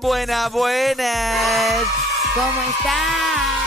Buenas, buenas. ¿Cómo están?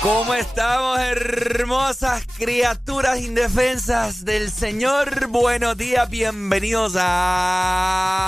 ¿Cómo estamos, hermosas criaturas indefensas del Señor? Buenos días, bienvenidos a...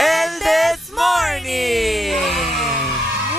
El This Morning.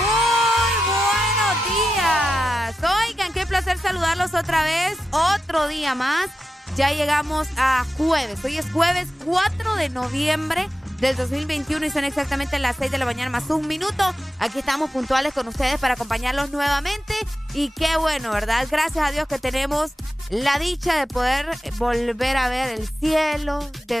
Muy buenos días. Oigan, qué placer saludarlos otra vez. Otro día más. Ya llegamos a jueves. Hoy es jueves 4 de noviembre del 2021 y son exactamente las 6 de la mañana más un minuto. Aquí estamos puntuales con ustedes para acompañarlos nuevamente. Y qué bueno, ¿verdad? Gracias a Dios que tenemos la dicha de poder volver a ver el cielo, de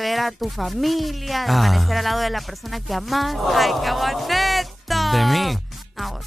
ver a tu familia, de Ah. amanecer al lado de la persona que amas. ¡Ay, qué bonito! ¿De mí? Vos.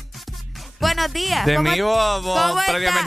Buenos días. ¿De ¿Cómo- mí vos, vos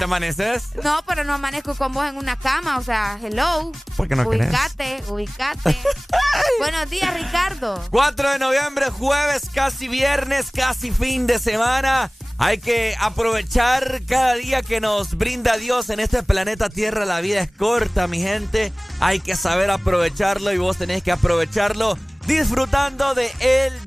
amaneces? No, pero no amanezco con vos en una cama, o sea, hello. ¿Por qué no querés? ubicate, ubicate. Buenos días, Ricardo. 4 de noviembre, jueves, casi viernes, casi fin de semana. Hay que aprovechar cada día que nos brinda Dios en este planeta Tierra. La vida es corta, mi gente. Hay que saber aprovecharlo y vos tenés que aprovecharlo disfrutando de el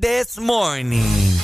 This Morning.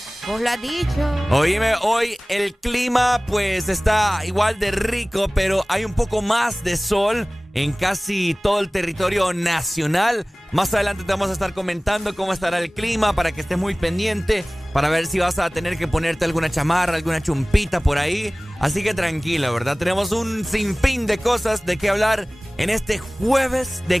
Vos lo has dicho. Oíme, hoy el clima pues está igual de rico, pero hay un poco más de sol en casi todo el territorio nacional. Más adelante te vamos a estar comentando cómo estará el clima para que estés muy pendiente, para ver si vas a tener que ponerte alguna chamarra, alguna chumpita por ahí. Así que tranquila, ¿verdad? Tenemos un sinfín de cosas de qué hablar en este jueves de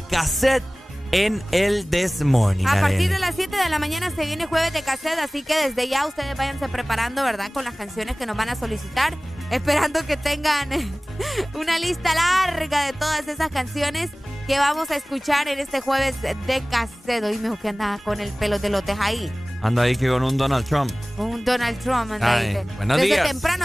cassette en el This Morning. A partir de las 7 de la mañana se viene jueves de cassette, así que desde ya ustedes váyanse preparando, ¿verdad? Con las canciones que nos van a solicitar, esperando que tengan una lista larga de todas esas canciones que vamos a escuchar en este jueves de cassette. Hoy me dijo que andaba con el pelo de lotes ahí. Anda ahí que con un Donald Trump. Un Donald Trump anda ahí. Ay, de- buenos Desde días. temprano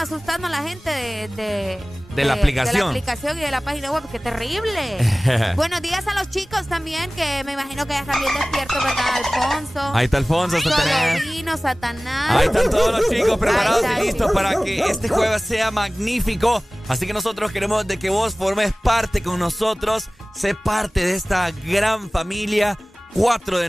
asustando a la gente de, de, De la aplicación. de la aplicación y de la página web. ¡Qué terrible! Buenos días a los chicos también, que me imagino que ya están bien despiertos, ¿verdad? Alfonso. Ahí está Alfonso, tener. Solovino, Satanás. Ahí están todos los chicos preparados Ahí y listos para que este jueves sea magnífico. Así que nosotros queremos de que vos formes parte con nosotros, sé parte de esta gran familia. 4 de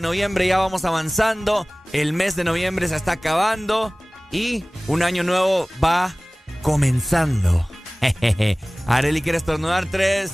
noviembre ya vamos avanzando, el mes de noviembre se está acabando y un año nuevo va comenzando. Jejeje. Areli quiere estornudar 3,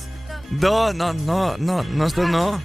2, no, no, no, no estornudó.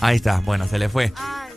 Ahí está, bueno, se le fue.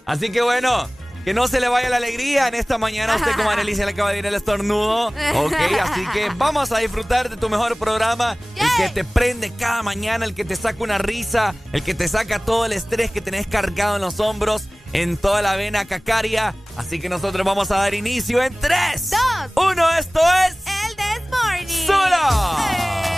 Así que bueno, que no se le vaya la alegría en esta mañana. Usted como Anneli se le acaba de ir el estornudo. Ok, así que vamos a disfrutar de tu mejor programa. El que te prende cada mañana, el que te saca una risa, el que te saca todo el estrés que tenés cargado en los hombros, en toda la vena cacaria. Así que nosotros vamos a dar inicio en 3, 2, 1. Esto es... El This Morning. ¡Solo!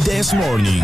This Morning.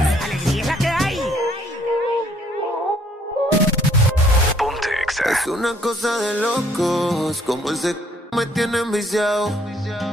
Es una cosa de locos, como ese me tiene enviciado.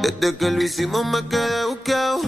Desde que lo hicimos me quedé buqueado.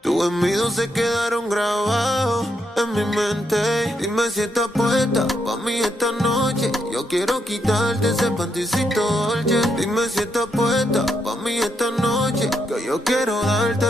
Tus envidios se quedaron grabados en mi mente. Dime si estás puesta pa' mí esta noche. Yo quiero quitarte ese panticito dolce. Dime si estás puesta pa' mí esta noche. Que yo quiero darte.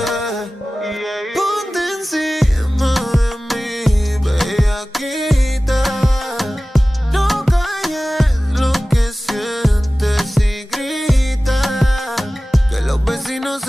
encima de mí, bellaquita. No calles lo que sientes y grita. Que los vecinos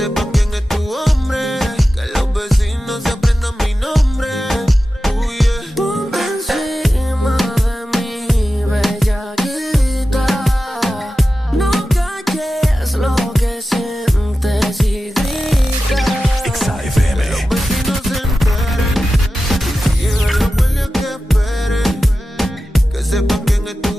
se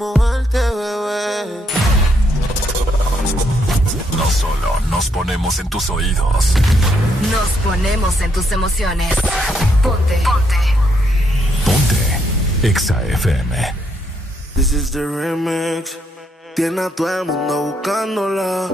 Moverte, bebé. No solo nos ponemos en tus oídos. Nos ponemos en tus emociones. Ponte. Ponte. Ponte. XAFM. This is the remix. Tiene a todo el mundo buscándola.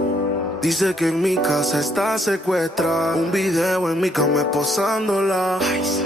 Dice que en mi casa está secuestrada. Un video en mi cama esposándola.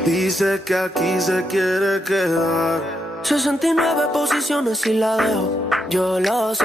Dice que aquí se quiere quedar. 69 posiciones y la dejo. Yo lo sé.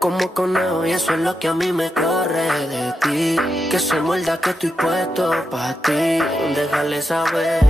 Como conejo y eso es lo que a mí me corre de ti. Que se muerda que estoy puesto para ti. Déjale saber.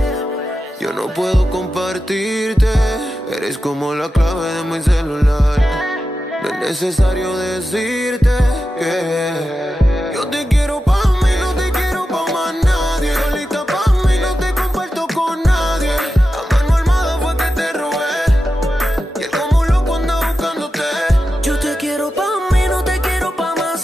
Yo no puedo compartirte. Eres como la clave de mi celular. No es necesario decirte que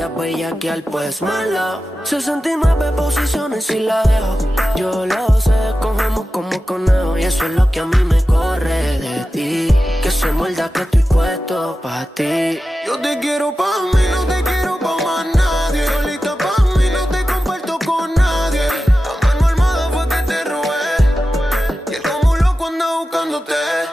Tú querías bellaquear, pues mala. 69 posiciones y la dejo. Yo lo sé, cogemos como conejo. Y eso es lo que a mí me corre de ti. Que se muerda que estoy puesto pa' ti. Yo te quiero pa' mí,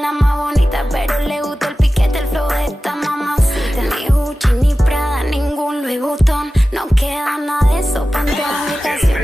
la más bonita. Pero le gusta el piquete, el flow de esta mamacita. Ni Gucci, ni Prada, ningún Louis Vuitton. No queda nada de eso pa' en tu habitación.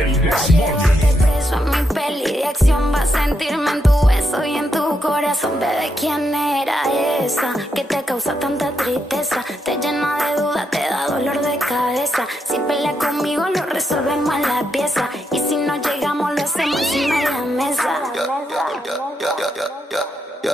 Llevarte preso a mi peli de acción. Va a sentirme en tu beso y en tu corazón. Bebé, ¿quién era esa que te causa tanta tristeza? Te llena de dudas, te da dolor de cabeza. Si peleas conmigo, lo resolvemos en la pieza.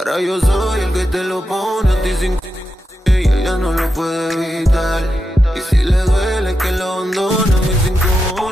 Ahora yo soy el que te lo pone a ti sin y ella no lo puede evitar. Y si le duele que lo abandone, mis cinco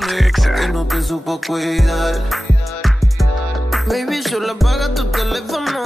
que no te supo cuidar. Baby, solo apaga tu teléfono.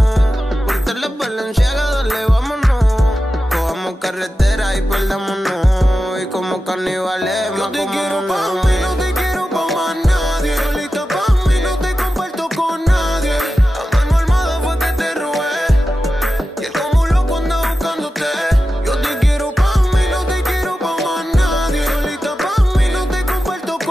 Ponte la valenciaga, dale, vámonos. Cojamos carretera y perdámonos. Y como carnivales, más como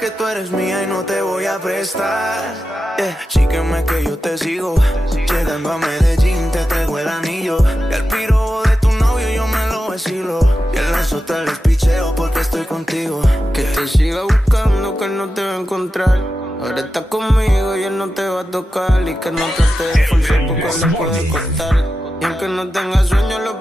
Que tú eres mía y no te voy a prestar. Yeah. Sígueme que yo te sigo. Llegando a Medellín, te traigo el anillo. Y al piro de tu novio yo me lo vacilo. Y el lazo te les picheo porque estoy contigo. Que te siga buscando, que no te va a encontrar. Ahora estás conmigo y él no te va a tocar. Y que no trate de forzar porque le puede costar. Y aunque no tenga sueño, lo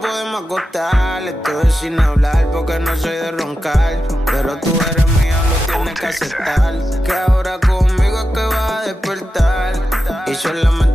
podemos acostar. Estoy sin hablar porque no soy de roncar. Pero tú eres tienes que aceptar. Que ahora conmigo es que vas a despertar. Y solamente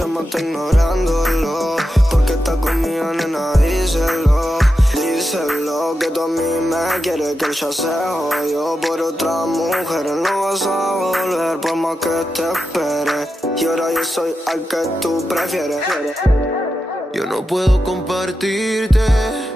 Llama está ignorándolo. Porque está conmigo, nena, díselo. Díselo que tú a mí me quieres que él ya se jodió por otra mujer. No vas a volver por más que te espere. Y ahora yo soy al que tú prefieres. Yo no puedo compartirte.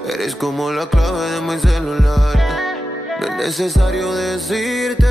Eres como la clave de mi celular. No es necesario decirte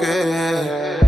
que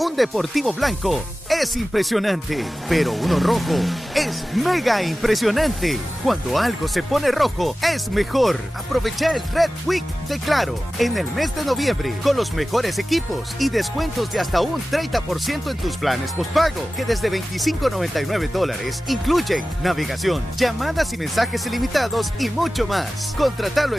Un deportivo blanco es impresionante, pero uno rojo es mega impresionante. Cuando algo se pone rojo, es mejor. Aprovecha el Red Week de Claro en el mes de noviembre con los mejores equipos y descuentos de hasta un 30% en tus planes postpago, que desde 25.99 dólares incluyen navegación, llamadas y mensajes ilimitados y mucho más. Contratalo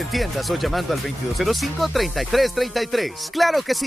en tiendas o llamando al 2205-3333. ¡Claro que sí!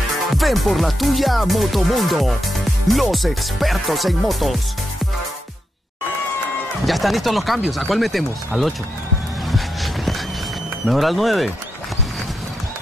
Ven por la tuya a Motomundo. Los expertos en motos. Ya están listos los cambios. ¿A cuál metemos? Al 8. Mejor al 9.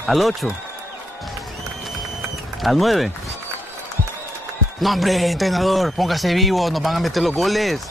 Al 8. Al 9. No, hombre, entrenador, póngase vivo, nos van a meter los goles.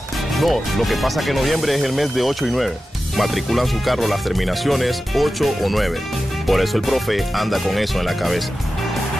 No, lo que pasa es que noviembre es el mes de 8 y 9. Matriculan su carro las terminaciones 8 o 9. Por eso el profe anda con eso en la cabeza.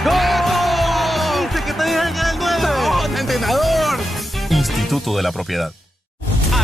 ¡Gol! ¡Dice que te el 9! ¡No, entrenador! Instituto de la Propiedad.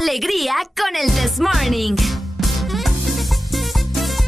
Alegría con el This Morning.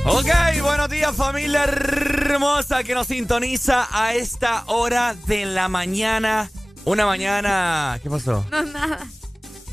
Ok, buenos días familia hermosa que nos sintoniza a esta hora de la mañana. Una mañana... ¿Qué pasó? No, nada.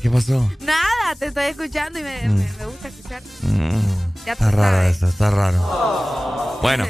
¿Qué pasó? Nada, te estoy escuchando y me, Mm. me- me gusta escuchar. Mm, Ya está raro eso, está raro. Bueno,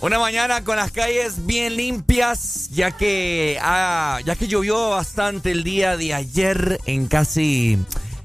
una mañana con las calles bien limpias, ya que, ah, ya que llovió bastante el día de ayer en casi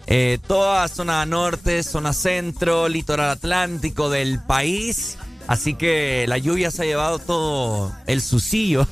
eh, toda zona norte, zona centro, litoral atlántico del país. Así que la lluvia se ha llevado todo el sucillo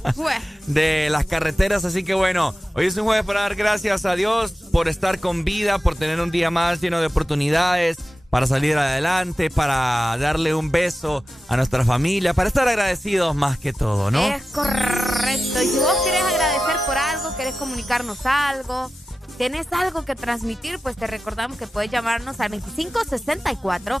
de las carreteras. Así que bueno, hoy es un jueves para dar gracias a Dios por estar con vida, por tener un día más lleno de oportunidades, para salir adelante, para darle un beso a nuestra familia, para estar agradecidos más que todo, ¿no? Es correcto. Y si vos querés agradecer por algo, querés comunicarnos algo, tenés algo que transmitir, pues te recordamos que puedes llamarnos al 2564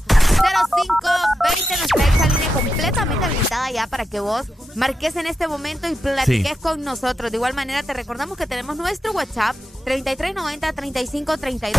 0520 nuestra esa línea completamente habilitada ya para que vos marques en este momento y platiques Sí. con nosotros. De igual manera te recordamos que tenemos nuestro WhatsApp 3390-3532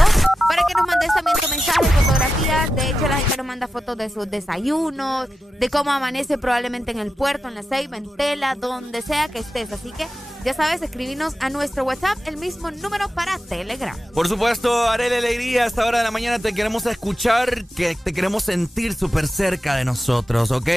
para que nos mandes también tu mensaje, fotografías. De hecho, la gente nos manda fotos de sus desayunos, de cómo amanece probablemente en el puerto, en la ceiba, en tela, donde sea que estés. Así que ya sabes, escribinos a nuestro WhatsApp, el mismo número para Telegram. Por supuesto, Arele Alegría, a esta hora de la mañana te queremos escuchar, que te queremos sentir súper cerca de nosotros, ¿ok?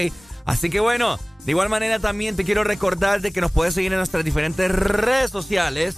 Así que bueno, de igual manera también te quiero recordar de que nos puedes seguir en nuestras diferentes redes sociales.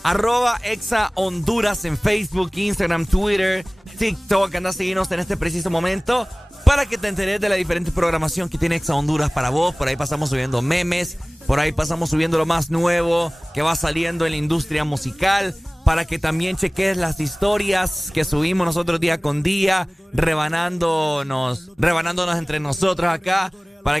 Arroba Exa Honduras en Facebook, Instagram, Twitter, TikTok. Anda a seguirnos en este preciso momento para que te enteres de la diferente programación que tiene Exa Honduras para vos. Por ahí pasamos subiendo memes, por ahí pasamos subiendo lo más nuevo que va saliendo en la industria musical. Para que también cheques las historias que subimos nosotros día con día, rebanándonos, rebanándonos entre nosotros acá para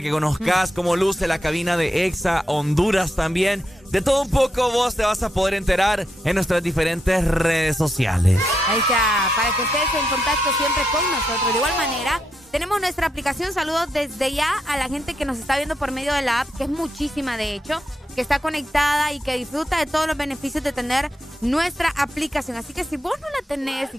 que conozcas cómo luce la cabina de Exa Honduras también. De todo un poco vos te vas a poder enterar en nuestras diferentes redes sociales. Ahí está, para que estés en contacto siempre con nosotros. De igual manera, tenemos nuestra aplicación. Saludos desde ya a la gente que nos está viendo por medio de la app, que es muchísima de hecho que está conectada y que disfruta de todos los beneficios de tener nuestra aplicación. Así que si vos no la tenés y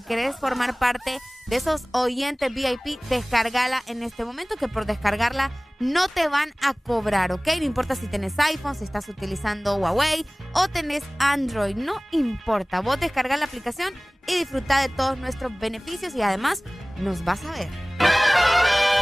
querés formar parte de esos oyentes VIP, descargala en este momento, que por descargarla no te van a cobrar, ¿ok? No importa si tenés iPhone, si estás utilizando Huawei o tenés Android, no importa. Vos descarga la aplicación y disfruta de todos nuestros beneficios y además nos vas a ver.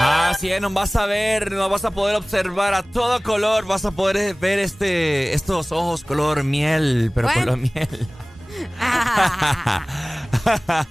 Así es, nos vas a ver, nos vas a poder observar a todo color, vas a poder ver este, estos ojos color miel, pero color miel.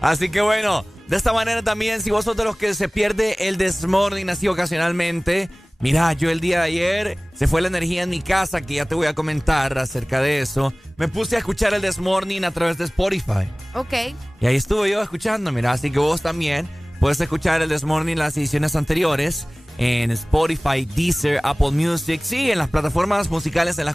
Así que bueno, de esta manera también, si vos sos de los que se pierde el desmorning así ocasionalmente, mira, yo el día de ayer se fue la energía en mi casa, que ya te voy a comentar acerca de eso. Me puse a escuchar el desmorning a través de Spotify. Ok. Y ahí estuve yo escuchando, mira, así que vos también Puedes escuchar el This Morning las ediciones anteriores en Spotify, Deezer, Apple Music, sí, en las plataformas musicales en las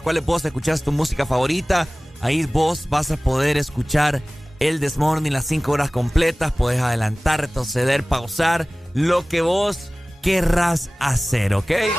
cuales vos escuchas tu música favorita. Ahí vos vas a poder escuchar el This Morning las 5 horas completas. Puedes adelantar, retroceder, pausar, lo que vos querrás hacer, ¿ok? Es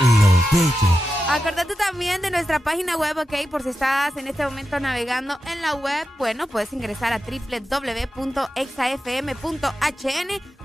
lo bello. Acordate también de nuestra página web, ok, por si estás en este momento navegando en la web, bueno, puedes ingresar a www.exafm.hn.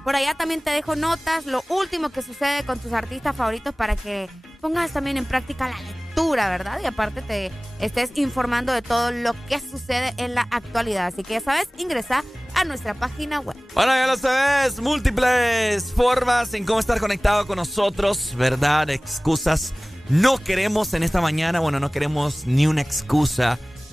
Por allá también te dejo notas, lo último que sucede con tus artistas favoritos para que pongas también en práctica la lectura, ¿verdad? Y aparte te estés informando de todo lo que sucede en la actualidad. Así que ya sabes, ingresa a nuestra página web. Bueno, ya lo sabes, múltiples formas en cómo estar conectado con nosotros, ¿verdad? Excusas no queremos en esta mañana, bueno, no queremos ni una excusa.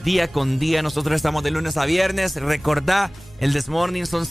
Día con día, nosotros estamos de lunes a viernes. Recordá, el Desmorning son,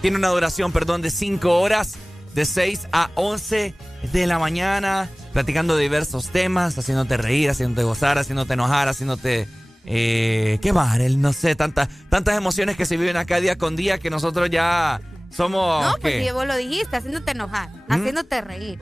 tiene una duración, perdón, de 5 horas, de 6 a 11 de la mañana, platicando diversos temas, haciéndote reír, haciéndote gozar, haciéndote enojar, haciéndote... Eh, ¿Qué más? No sé, tantas, tantas emociones que se viven acá día con día que nosotros ya somos... No, pues vos lo dijiste, haciéndote enojar, ¿Mm? haciéndote reír.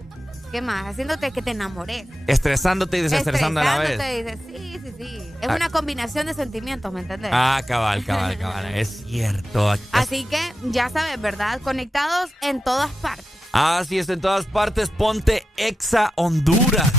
¿Qué más? Haciéndote que te enamores. Estresándote y desestresando a la vez. Dices, sí, sí, sí. Es ah. una combinación de sentimientos, ¿me entendés? Ah, cabal, cabal, cabal. es cierto. Así que ya sabes, ¿verdad? Conectados en todas partes. Así es, en todas partes. Ponte Exa Honduras.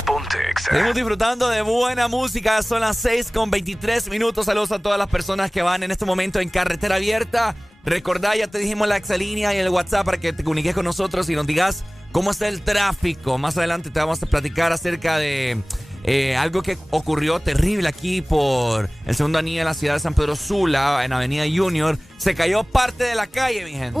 Ponte Exa. Estamos disfrutando de buena música. Son las 6 con 23 minutos. Saludos a todas las personas que van en este momento en carretera abierta. Recordá, ya te dijimos la exalínea y el WhatsApp para que te comuniques con nosotros y nos digas cómo está el tráfico. Más adelante te vamos a platicar acerca de eh, algo que ocurrió terrible aquí por el segundo anillo de la ciudad de San Pedro Sula, en Avenida Junior. Se cayó parte de la calle, mi gente.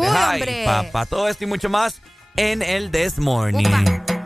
Ay, papá. Todo esto y mucho más en el This Morning.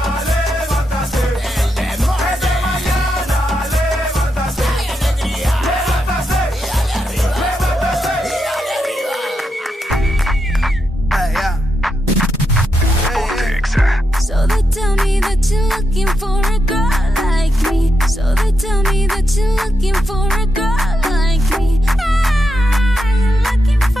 Looking for a girl like me. So they tell me that you're looking for a girl like me. Ah, I'm looking for.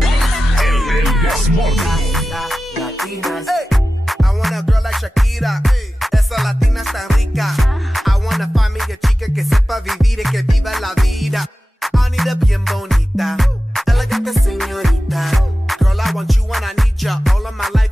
Hey, I want a girl like Shakira. Hey, esa latina está rica. I me a chica que sepa vivir y que viva la vida. I need a bien bonita, elegante señorita. Girl, I want you when I need ya. All of my life,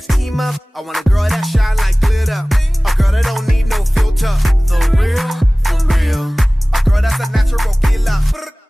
team up. I want a girl that shine like glitter. A girl that don't need no filter. The real, the real. A girl that's a natural killer.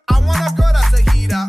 I want a girl that's a heater.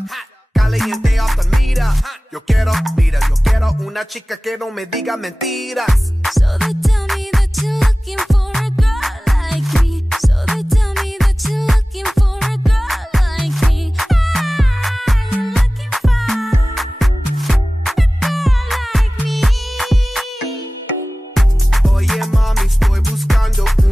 Caliente off the meter. Yo quiero, mira, yo quiero una chica que no me diga mentiras. So they tell me that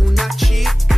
una chica.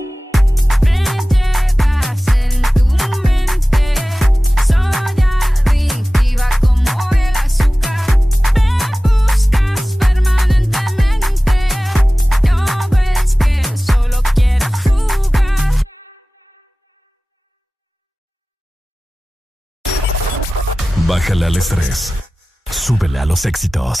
éxitos.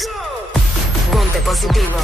Ponte positivo.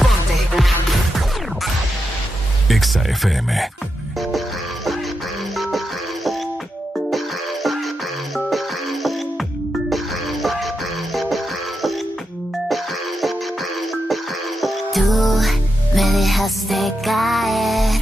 Ponte. Exa FM. Tú me dejaste caer,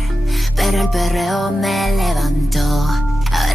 pero el perreo me levantó.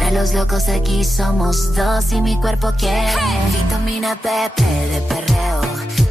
Para los locos aquí somos dos y mi cuerpo quiere hey. vitamina Pepe de perreo.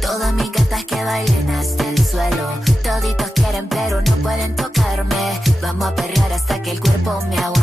Todas mis gatas que bailen hasta el suelo. Toditos quieren pero no pueden tocarme. Vamos a perrear hasta que el cuerpo me aguante.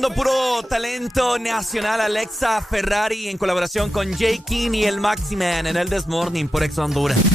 Puro talento nacional. Alexa Ferrari en colaboración con J. King y el Maximan en el This Morning por Ex Honduras.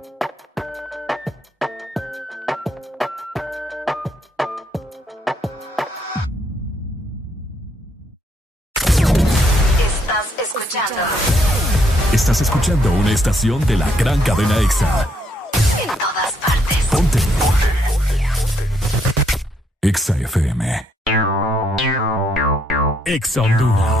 强度。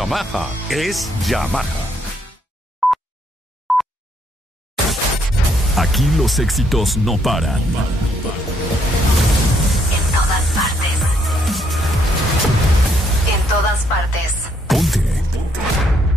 Yamaha es Yamaha. Aquí los éxitos no paran. En todas partes. En todas partes.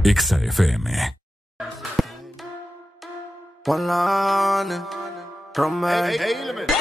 EXA FM. Juan Romeo,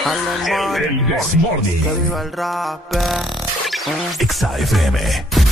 Alemán, El This Morning. que viva el rap. eh. EXA FM.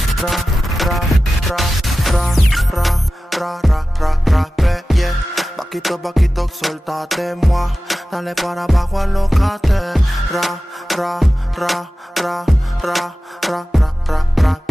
Vaquito, vaquito, suéltate, moi. Dale para abajo, alocate. Ra, ra, ra, ra, ra, ra, ra, ra, ra,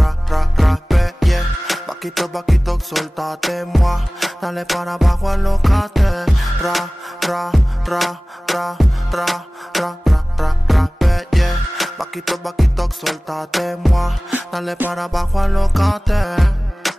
Vaquito, vaquito, soltate, moi. Dale para abajo, alocate. Ra, ra, ra, ra, ra, ra, ra, ra, ra, pe, yeah. Vaquito, vaquito, soltate, moi. Dale para abajo, alocate.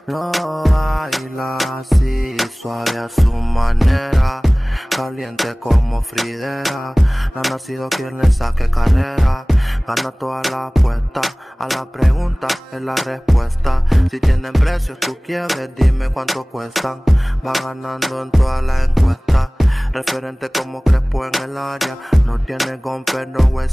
Lo baila así, suave a su manera, caliente como Fridera. No ha nacido quien le saque carrera, gana toda la apuesta. A la pregunta es la respuesta. Si tienen precios, tú quieres, dime cuánto cuestan. Va ganando en todas las encuestas. Referente como Crespo en el área. No tiene gon, pero es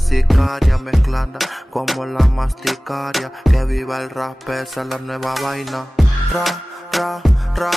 sicaria. Mezclada como la masticaria. Que viva el rap, esa es la nueva vaina. Ra, ra, ra,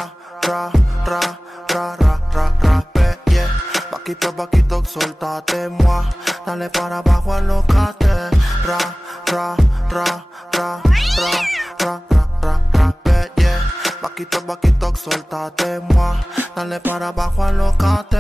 ra, ra, ra, ra, ra, ra, yeah. Vaquito, vaquito, soltate, moi. Dale para abajo, alocate. Ra, ra, ra, ra, ra, ra, ra, ra, ra, yeah. Vaquito, vaquito, soltate, moi. Dale para abajo, alocate.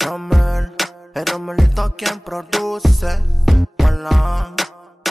Romel, el Romelito quien produce.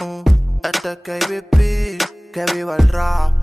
Mm, este es KBP, que viva el rap.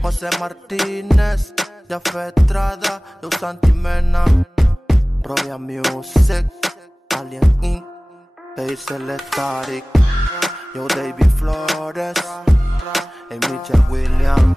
José Martínez, ya Estrada, Luz Antimena, Royal Music, Alien Inc., Hazel Static, Yo David Flores, y Michelle Williams.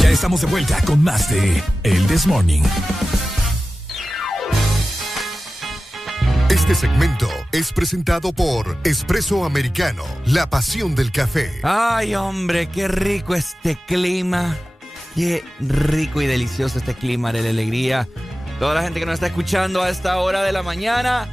Ya estamos de vuelta con más de El This Morning. Este segmento es presentado por Espresso Americano, la pasión del café. Ay, hombre, qué rico este clima. Qué rico y delicioso este clima de la alegría. Toda la gente que nos está escuchando a esta hora de la mañana,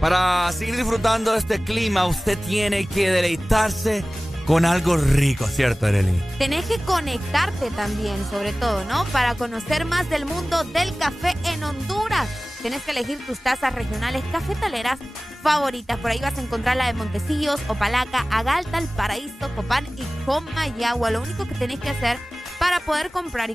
para seguir disfrutando de este clima, usted tiene que deleitarse con algo rico, ¿cierto, Arely? Tenés que conectarte también, sobre todo, ¿no? Para conocer más del mundo del café en Honduras. Tenés que elegir tus tazas regionales cafetaleras favoritas. Por ahí vas a encontrar la de Montecillos, Opalaca, Agalta, El Paraíso, Copán y Comayagua. Lo único que tenés que hacer para poder comprar y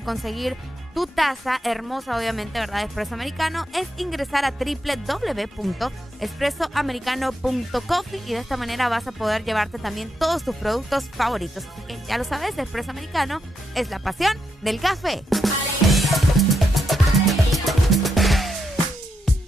conseguir tu taza hermosa, obviamente, ¿verdad? Espresso Americano, es ingresar a www.espressoamericano.coffee y de esta manera vas a poder llevarte también todos tus productos favoritos. Así que ya lo sabes, Espresso Americano es la pasión del café.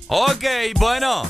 Ok, bueno.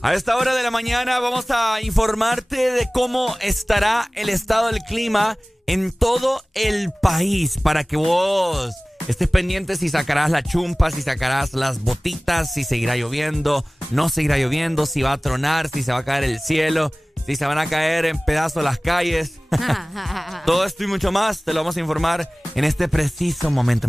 A esta hora de la mañana vamos a informarte de cómo estará el estado del clima en todo el país para que vos estés pendiente si sacarás la chumpa, si sacarás las botitas, si seguirá lloviendo, no seguirá lloviendo, si va a tronar, si se va a caer el cielo, si se van a caer en pedazos las calles. Todo esto y mucho más te lo vamos a informar en este preciso momento.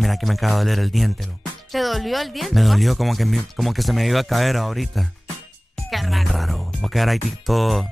Mira que me acaba de doler el diente. bro. ¿Te dolió el diente? Me dolió como que, como que se me iba a caer ahorita. Qué Bien raro. Va a quedar ahí todo.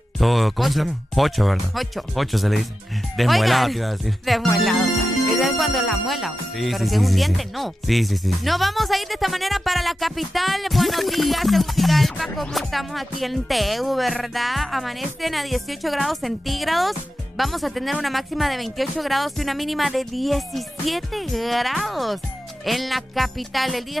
todo ¿Cómo se llama? Ocho, ¿verdad? Ocho. Ocho se le dice. Desmuelado, Oigan, te iba a decir. Desmuelado. Es cuando la muela. Sí, Pero sí, si es un diente, no. Sí, sí, sí. Nos vamos a ir de esta manera para la capital. Buenos días, Tegucigalpa. ¿Cómo estamos aquí en TEU, verdad? Amanecen a 18 grados centígrados. Vamos a tener una máxima de 28 grados y una mínima de 17 grados. En la capital el día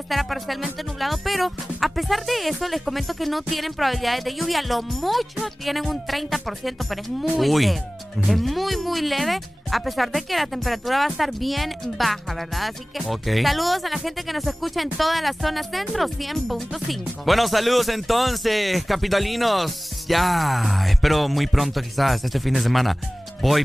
estará parcialmente nublado, pero a pesar de eso les comento que no tienen probabilidades de lluvia. Lo mucho tienen un 30%, pero es muy Uy. leve. Es muy, muy leve, a pesar de que la temperatura va a estar bien baja, ¿verdad? Así que saludos a la gente que nos escucha en toda la zona centro, 100.5. Bueno, saludos entonces, capitalinos. Ya, espero muy pronto, quizás este fin de semana, voy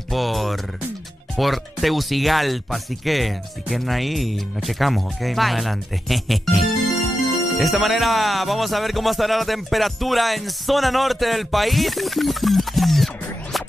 por por Tegucigalpa, así que si quieren ahí nos checamos, ¿ok? Más adelante. De esta manera vamos a ver cómo estará la temperatura en zona norte del país.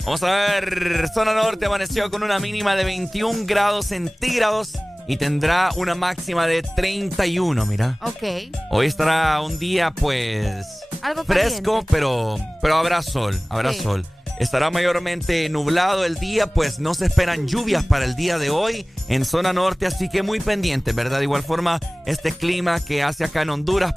Vamos a ver, zona norte amaneció con una mínima de 21 grados centígrados y tendrá una máxima de 31, mira. Ok. Hoy estará un día pues Algo fresco, pero, pero habrá sol, habrá sol. Estará mayormente nublado el día, pues no se esperan lluvias para el día de hoy en zona norte, así que muy pendiente, ¿verdad? De igual forma, este clima que hace acá en Honduras,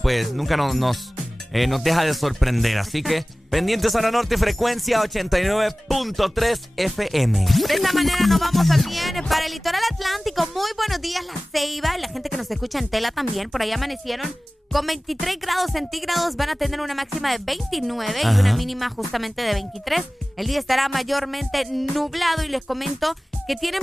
pues nunca nos, nos, eh, nos deja de sorprender. Así que pendientes a la norte, frecuencia 89.3 FM. De esta manera nos vamos también para el litoral atlántico. Muy buenos días, La Ceiba, y la gente que nos escucha en tela también. Por ahí amanecieron con 23 grados centígrados. Van a tener una máxima de 29 y una mínima justamente de 23. El día estará mayormente nublado y les comento que tienen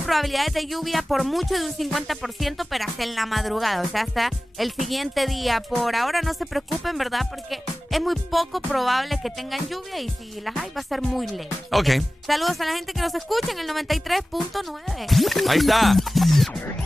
probabilidades de lluvia por mucho de un 50%, pero hasta en la madrugada, o sea, hasta el siguiente día. Por ahora no se preocupen, ¿verdad? Porque es muy poco probable que tengan lluvia y si las hay va a ser muy leve. Ok. Saludos a la gente que nos escucha en el 93.9. Ahí está.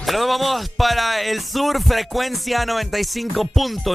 Pero vamos para el sur, frecuencia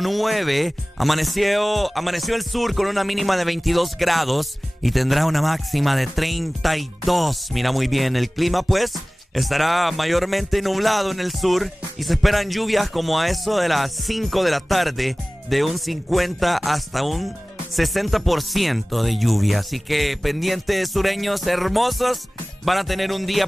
95.9. Amaneció, amaneció el sur con una mínima de 22 grados y tendrá una máxima de 32. Mira muy bien, el clima pues estará mayormente nublado en el sur y se esperan lluvias como a eso de las 5 de la tarde, de un 50 hasta un 60% de lluvia. Así que pendientes sureños hermosos van a tener un día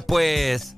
pues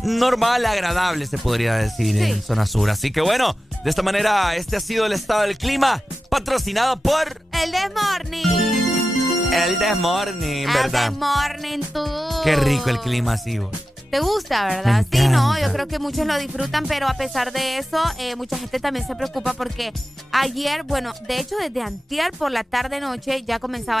normal, agradable se podría decir en zona sur. Así que bueno, de esta manera este ha sido el estado del clima patrocinado por El Desmorning. el Desmorning, El ¿verdad? Desmorning, tú. Qué rico el clima así. vos. ¿Te gusta, verdad? Sí, no, yo creo que muchos lo disfrutan, pero a pesar de eso, eh, mucha gente también se preocupa porque ayer, bueno, de hecho desde antier por la tarde-noche ya comenzaba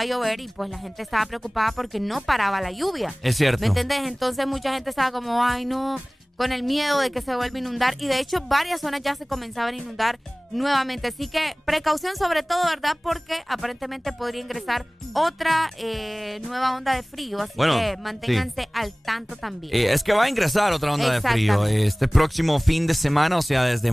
a llover y pues la gente estaba preocupada porque no paraba la lluvia. Es cierto. ¿Me entendés? Entonces mucha gente estaba como, ay no, con el miedo de que se vuelva a inundar y de hecho varias zonas ya se comenzaban a inundar nuevamente. Así que precaución sobre todo, ¿verdad? Porque aparentemente podría ingresar otra eh, nueva onda de frío, así Bueno, que manténganse al tanto también. Eh, es que va a ingresar otra onda de frío Exactamente. este próximo fin de semana, o sea, desde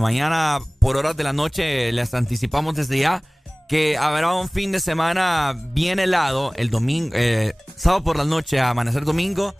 mañana por horas de la noche les anticipamos desde ya que habrá un fin de semana bien helado el domingo, eh, sábado por la noche a amanecer domingo.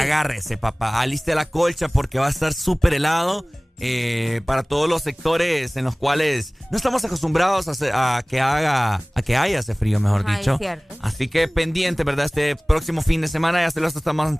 Agárrese, papá, aliste la colcha porque va a estar súper helado. eh, para todos los sectores en los cuales no estamos acostumbrados a, que haga a que haya ese frío, mejor Ajá, dicho. Así que pendiente, ¿verdad? Este próximo fin de semana ya se los estamos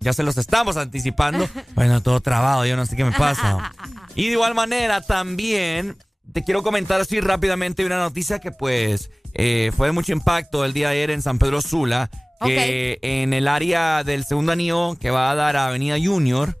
ya se los estamos anticipando. Bueno, todo trabado, yo no sé qué me pasa. Y de igual manera, también te quiero comentar así rápidamente una noticia que pues eh, fue de mucho impacto el día de ayer en San Pedro Sula, que en el área del segundo anillo que va a dar a Avenida Junior,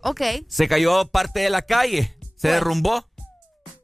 se cayó parte de la calle, se derrumbó,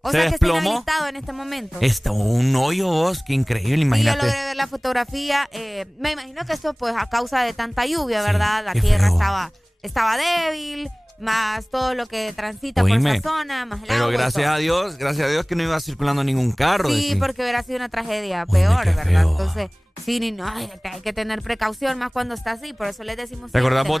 O se sea que está desplomó. inhabilitado en este momento. Está un hoyo, vos, qué increíble, Sí, yo imagínate. logré ver la fotografía. eh, me imagino que esto, pues, a causa de tanta lluvia, ¿verdad? La qué tierra feo. estaba, estaba débil, más todo lo que transita por esa zona, más el Pero agua gracias a Dios, gracias a Dios que no iba circulando ningún carro. Sí, porque hubiera sido una tragedia peor, ¿verdad? Entonces, sí, ni no, ay, hay que tener precaución más cuando está así. Por eso les decimos. ¿Te acordás, vos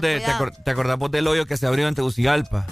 de, te, acor- te acordás vos del hoyo que se abrió en Tegucigalpa?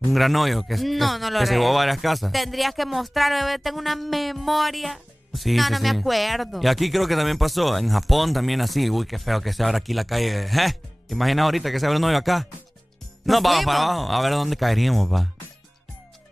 Un gran hoyo que, No, que- no lo que se llevó varias casas. Tendrías que mostrar, bebé, tengo una memoria. Sí, no, sí, no me sí. acuerdo. Y aquí creo que también pasó. En Japón también así. Uy, qué feo que se abra aquí la calle. ¿Eh? ¿Te imaginas ahorita que se abre un hoyo acá? No, vamos para abajo. A ver dónde caeríamos, pa.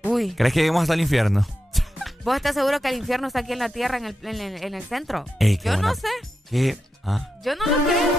Uy, ¿Crees que lleguemos hasta el infierno? ¿vos estás seguro que el infierno está aquí en la tierra, en el, en el, en el centro? Ey, Yo no sé. Qué, ah, Yo no lo creo.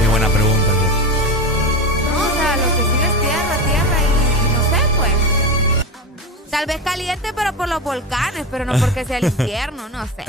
qué buena pregunta. Tal vez caliente, pero por los volcanes, pero no porque sea el infierno, no sé.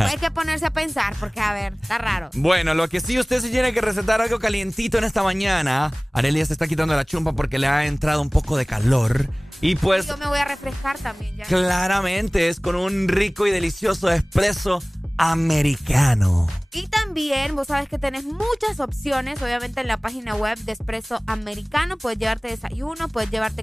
Hay que ponerse a pensar, porque a ver, está raro. Bueno, lo que sí usted se tiene que recetar algo calientito en esta mañana. Arelia se está quitando la chumpa porque le ha entrado un poco de calor. Y pues Yo me voy a refrescar también ya. claramente es con un rico y delicioso espresso americano. Y también, vos sabes que tenés muchas opciones, obviamente en la página web de Espresso Americano. Puedes llevarte desayuno, puedes llevarte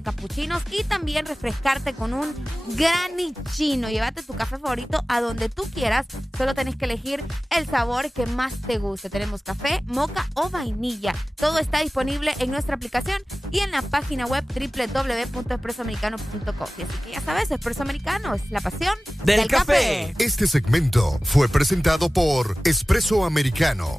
capuchinos y también refrescarte con un granichino. Llévate tu café favorito a donde tú quieras. Solo tenés que elegir el sabor que más te guste. Tenemos café, moca o vainilla. Todo está disponible en nuestra aplicación y en la página web www.espressoamericano.com. Y así que ya sabes, Espresso Americano es la pasión del, café. Este segmento fue presentado por Espresso Americano,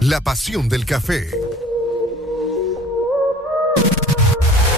la pasión del café.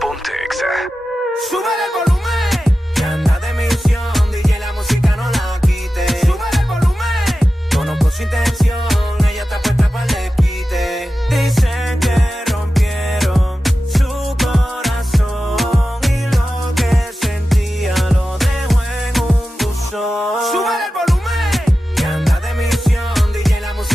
Ponte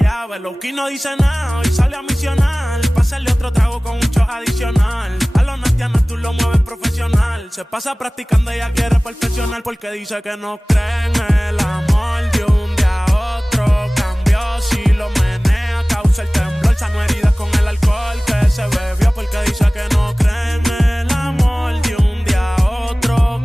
sabe. Loki no dice nada, hoy sale a misionar. Pásale otro trago con un shot adicional. A los natianos tú lo mueves profesional. Se pasa practicando, ella quiere perfeccionar porque dice que no cree en el amor de un día a otro. Cambió si lo menea, causa el temblor. Sano heridas con el alcohol que se bebió porque dice que no cree en el amor de un día a otro.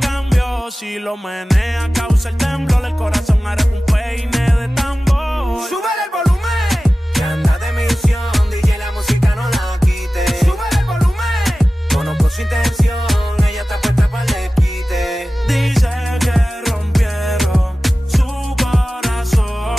Cambió si lo menea, causa el temblor. El corazón hará un peine de tambor. Súbele el volumen. Su intención, ella está puesta para el quite. Dice que rompieron su corazón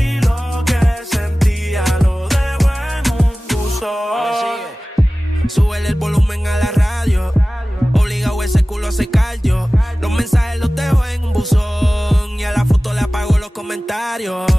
y lo que sentía lo dejó en un buzón. Súbele el volumen a la radio. Obligado ese culo a cardio. Los mensajes los dejo en un buzón. Y a la foto le apago los comentarios.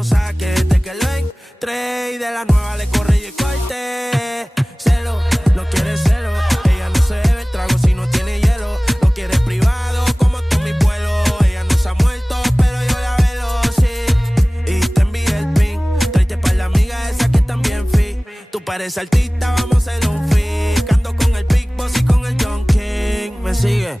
Pareces artista, vamos a hacer un fi. Ando con el Big Boss y con el John King. Me sigue.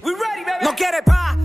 No quiere pa'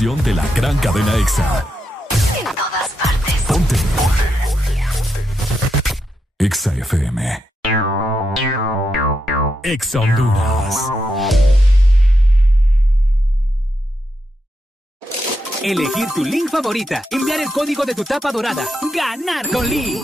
estación de la gran cadena EXA. en todas partes. Ponte. EXA FM. EXA Honduras. Elegir tu link favorita, enviar el código de tu tapa dorada, ganar con Link.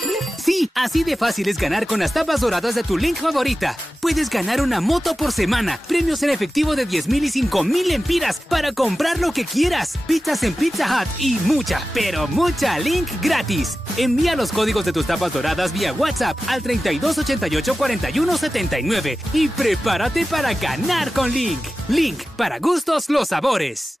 Sí, así de fácil es ganar con las tapas doradas de tu link favorita. Puedes ganar una moto por semana, premios en efectivo de 10 mil y 5 mil empiras para comprar lo que quieras, pizzas en Pizza Hut y mucha, pero mucha link gratis. Envía los códigos de tus tapas doradas vía WhatsApp al 3288-4179 y prepárate para ganar con Link. Link, para gustos los sabores.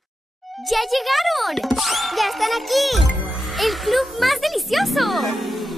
¡Ya llegaron! ¡Ya están aquí! ¡El club más delicioso!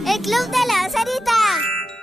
¡El club de la Sarita!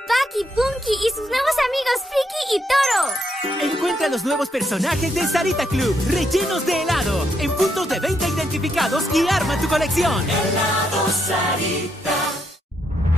Paki, Punky y sus nuevos amigos Friki y Toro. Encuentra los nuevos personajes de Sarita Club, rellenos de helado, en puntos de venta identificados y arma tu colección. Helado Sarita.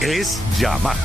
Es Yamaha.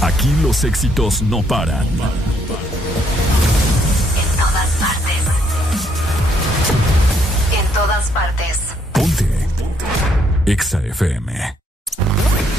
Aquí los éxitos no paran. En todas partes. En todas partes. Ponte. EXA FM.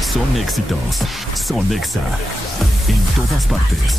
Son éxitos. Son EXA. En todas partes.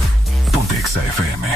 Ponte EXA FM.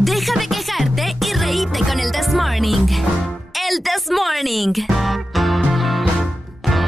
Deja de quejarte y reíte con el This Morning. el This Morning.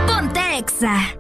Pontexa.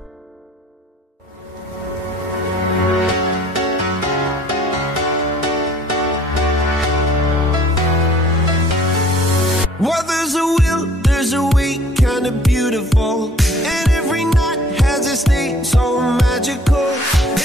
Well, there's a will, there's a way, kind of beautiful. And every night has a day, so magical.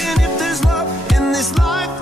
And if there's love in this life,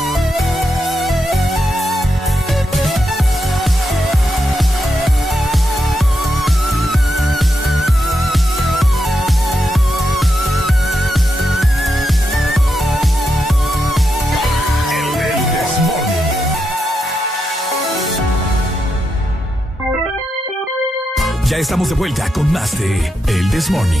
estamos de vuelta con más de El This Morning.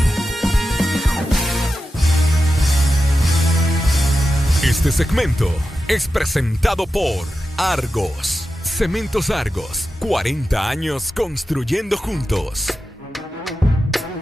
Este segmento es presentado por Argos. Cementos Argos. 40 años construyendo juntos.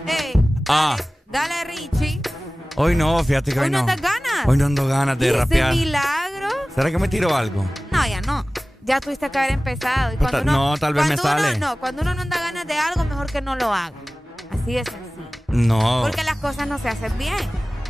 Ey, Ah, dale, Richie. hoy no, fíjate que hoy, Hoy no no. andas ganas. Hoy no ando ganas ¿Y de ese rapear. milagro? ¿Será que me tiro algo? No, ya no. Ya tuviste que haber empezado. Y cuando ta- uno- no, tal vez me uno- sale. no, cuando uno no anda ganas de algo, que no lo haga. Así de sencillo. No. Porque las cosas no se hacen bien.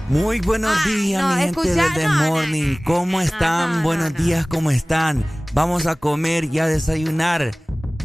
Muy buenos días, no, mi gente escucha, de The no, no, Morning. ¿Cómo están? buenos días, ¿cómo están? Vamos a comer y a desayunar.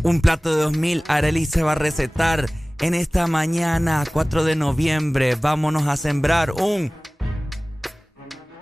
Un plato de 2000, Arely se va a recetar. En esta mañana, 4 de noviembre, vámonos a sembrar un,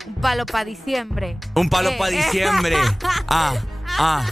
Un palo para diciembre. un palo Eh, para eh. diciembre. Ah, ah,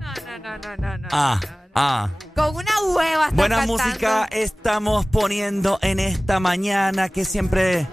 No, no, no, no, no. ah, ah. Con una hueva. Buena cantando. música estamos poniendo en esta mañana que siempre,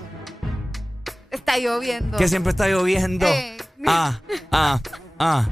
Está lloviendo. que siempre está lloviendo. Eh. Ah, ah, ah.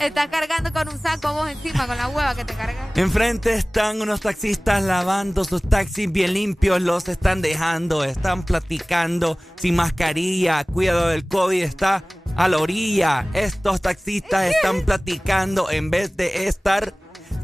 Estás cargando con un saco vos encima, con la hueva que te cargas. Enfrente están unos taxistas lavando sus taxis bien limpios, los están dejando, están platicando sin mascarilla, cuidado del COVID está a la orilla. Estos taxistas están platicando en vez de estar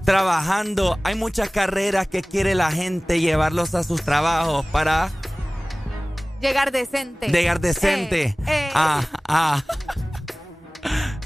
trabajando. Hay muchas carreras que quiere la gente llevarlos a sus trabajos para Llegar decente. llegar decente. Eh, eh. Ah, ah.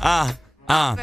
Ah, ah.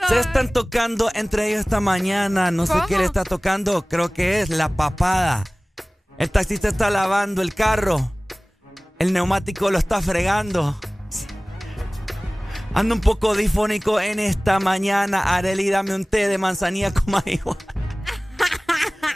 No, Se están tocando entre ellos esta mañana. No sé le está tocando. Creo que es la papada. El taxista está lavando el carro. El neumático lo está fregando. Ando un poco difónico en esta mañana. Areli, dame un té de manzanilla con marihuana.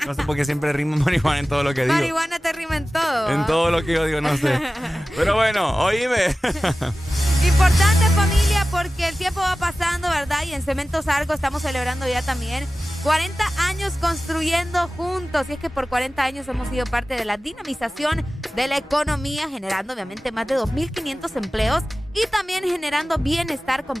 No sé por qué siempre rimo marihuana en todo lo que digo. Marihuana te rima en todo. En ¿ah? todo lo que yo digo, no sé. Pero bueno, oíme. Importante familia porque el tiempo va pasando, ¿verdad? Y en Cementos Argo estamos celebrando ya también 40 años construyendo juntos. Y es que por 40 años hemos sido parte de la dinamización de la economía, generando obviamente más de 2.500 empleos y también generando bienestar con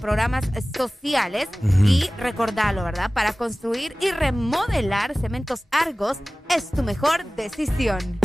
programas sociales. Y recordarlo, ¿verdad? Para construir y remodelar Cementos Argos es tu mejor decisión.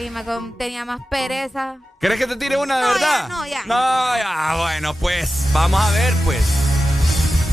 Rima con tenía más pereza. ¿Querés que te tire una de No, verdad? ya, no, ya. No, ya, bueno, pues vamos a ver, pues.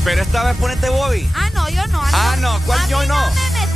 Pero esta vez ponete Bobby. Ah, no, yo no. Ah, no, ¿cuál A mí yo no?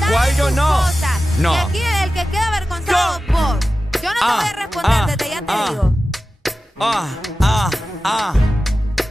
me ¿Cuál yo no? cosas. No. Y aquí el que queda avergonzado vos. Yo no te Ah, voy a responder, ah, desde ya te ah. digo. Ah, ah, ah.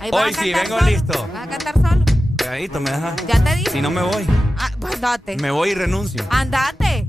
Ahí Hoy sí, vengo solo. listo. ¿Vas a cantar solo? Cuidadito, me deja. Ya te dije. Si no me voy. Ah, pues andate. Me voy y renuncio. Andate.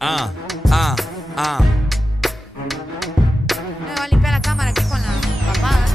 Ah, ah, ah. Me va a limpiar la cámara aquí con la papada.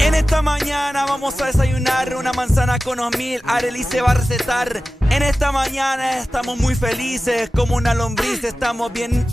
En esta mañana vamos a desayunar una manzana con mil. Arely se va a recetar. En esta mañana estamos muy felices. Como una lombriz estamos bien.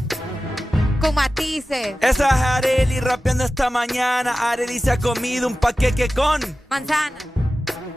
Con matices. Esa es Arely rapeando esta mañana. Arely se ha comido un paquete con. Manzana.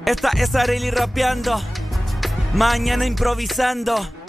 Esta es Arely rapeando. Mañana improvisando.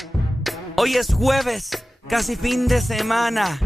Hoy es jueves. Casi fin de semana.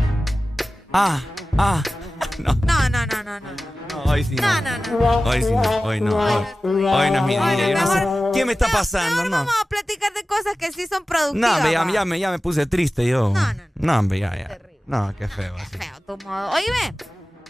Ah, ah. No, no, no, no, no. No, hoy sí no. No, no, no. Hoy sí no, hoy no. Hoy, hoy no es mi día. Yo no sé qué me está pasando, no. Vamos a platicar de cosas que sí son productivas. No, ya, ya me, ya me puse triste yo. No, no. No, hombre, ya, ya. No, qué feo. así. Feo tu modo. Oíme,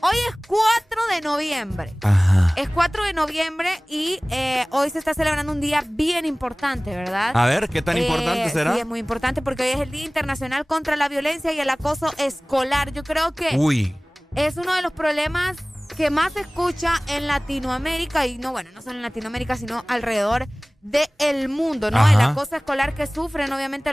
hoy es 4 de noviembre. Ajá. Es 4 de noviembre y eh, hoy se está celebrando un día bien importante, ¿verdad? A ver, ¿qué tan Eh, importante será? Sí, es muy importante porque hoy es el Día Internacional contra la Violencia y el Acoso Escolar. Yo creo que Uy. es uno de los problemas que más se escucha en Latinoamérica y no, bueno, no solo en Latinoamérica, sino alrededor del mundo, ¿no? Ajá. El acoso escolar que sufren obviamente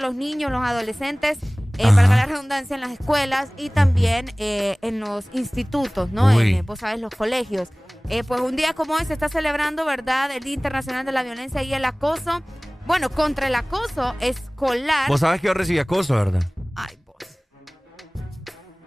los niños, los adolescentes, eh, para la redundancia, en las escuelas y también eh, en los institutos, ¿no? En, eh, vos sabes, los colegios. Eh, pues un día como hoy se está celebrando, ¿verdad? El Día Internacional de la Violencia y el Acoso. Bueno, contra el acoso escolar. Vos sabés que yo recibí acoso, ¿verdad? Ay, vos.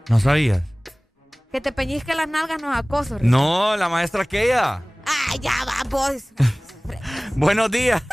¿No sabías? Que te peñizque las nalgas no es acoso. No, la maestra aquella. Ay, ya va, vos. Buenos días.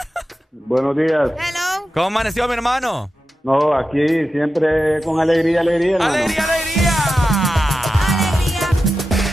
Buenos días. Hello. ¿Cómo amaneció mi hermano? No, aquí siempre con alegría, alegría. hermano. ¡Alegría, alegría!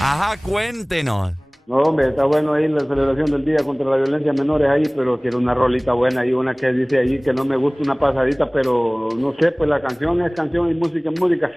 Ajá, cuéntenos. No, hombre, está bueno ahí la celebración del Día contra la Violencia a Menores ahí, pero quiero una rolita buena y una que dice ahí que no me gusta una pasadita, pero no sé, pues la canción es canción y música es música.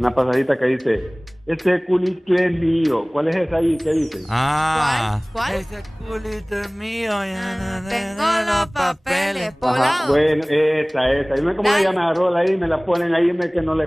Una pasadita que dice, este culito es mío. ¿Cuál es esa ahí? ¿Qué dice? Ah. ¿Cuál? Ese culito es mío. Tengo los papeles Ajá, bueno, esa, esa. Y me como Dale. le llama la rola ahí, me la ponen ahí, me, que no le,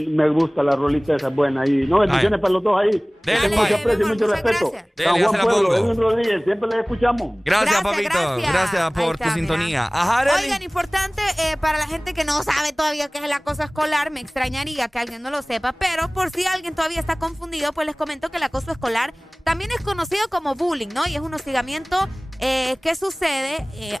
me gusta la rolita esa buena ahí. No, bendiciones para los dos ahí. Dele, mucho pues. aprecio y mucho respeto. Dele, Juan la Pueblo. Edwin Rodríguez, siempre le escuchamos. Gracias, Gracias, papito. gracias. Por está, tu mira. sintonía. Ajá. Oigan, importante eh, para la gente que no sabe todavía qué es el acoso escolar, me extrañaría que alguien no lo sepa, pero por si alguien todavía está confundido, pues les comento que el acoso escolar también es conocido como bullying, ¿no? Y es un hostigamiento eh, que sucede eh,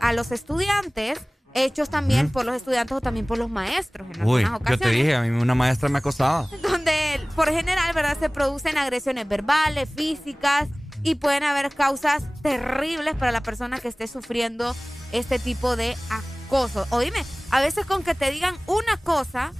a los estudiantes, hechos también por los estudiantes o también por los maestros en Uy, algunas yo te ocasiones. dije, a mí una maestra me acosaba. donde por general, ¿verdad? Se producen agresiones verbales, físicas y pueden haber causas terribles para la persona que esté sufriendo este tipo de acoso. Oíme, a veces con que te digan una cosa,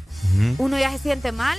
uno ya se siente mal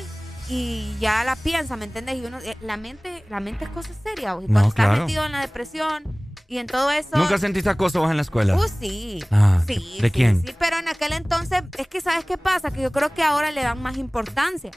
y ya la piensa, ¿me entiendes? Y uno, eh, la mente, la mente es cosa seria. No, Cuando estás claro. metido en la depresión y en todo eso. ¿Nunca sentiste acoso vos en la escuela? Uh, sí. Ah, sí. ¿de sí, quién? Sí, pero en aquel entonces, es que ¿sabes qué pasa? Que yo creo que ahora le dan más importancia.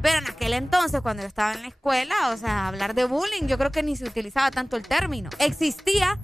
Pero en aquel entonces, cuando yo estaba en la escuela, o sea, hablar de bullying, yo creo que ni se utilizaba tanto el término. Existía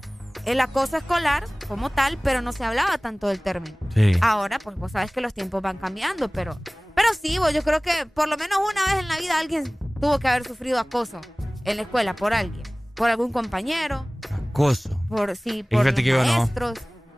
el acoso escolar como tal, pero no se hablaba tanto del término. Sí. Ahora, pues vos sabes que los tiempos van cambiando, pero, pero sí, vos, yo creo que por lo menos una vez en la vida alguien tuvo que haber sufrido acoso en la escuela por alguien, por algún compañero, acoso. Por, sí, por fíjate los que yo no.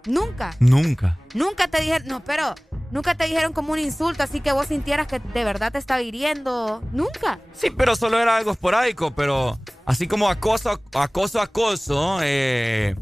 Nunca. Nunca. Nunca te dijeron, no, pero nunca te dijeron como un insulto, así que vos sintieras que de verdad te estaba hiriendo. Nunca. Sí, pero solo era algo esporádico, pero así como acoso, acoso, acoso, eh,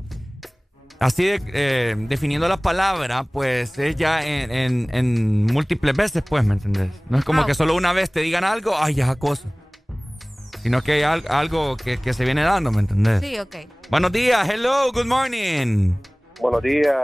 así de, eh, definiendo la palabra, pues es ya en, en- en múltiples veces, pues, ¿me entendés? No es como Ah, que solo una vez te digan algo, ay, ya es acoso. Sino que hay al- algo que, que se viene dando, ¿me entendés? Sí, ok. Buenos días, hello, good morning. Buenos días.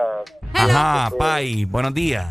Ajá, Pai, buenos días.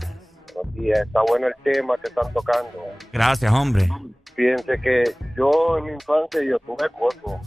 Buenos días. Está bueno el tema que están tocando. Gracias, hombre. Fíjense que yo en mi infancia yo tuve acoso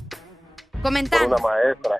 por Comentar. una maestra.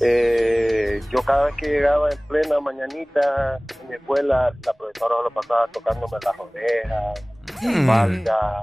Eh, yo cada vez que llegaba en plena mañanita en mi escuela, la profesora lo pasaba tocándome las orejas, la Mm. espalda,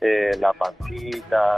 eh, la pancita,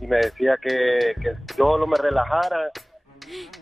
y me decía que, que yo lo me relajara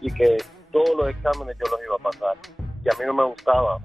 y que todos los exámenes yo los iba a pasar. Y a mí no me gustaba.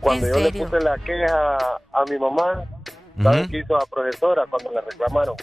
Cuando ¿En yo serio? le puse la queja a mi mamá, ¿sabes qué hizo la profesora cuando le reclamaron?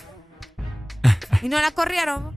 ¿Y no la corrieron?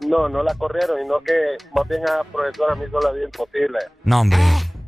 No, no la corrieron, sino que más bien a la profesora me hizo la vida imposible. No, hombre.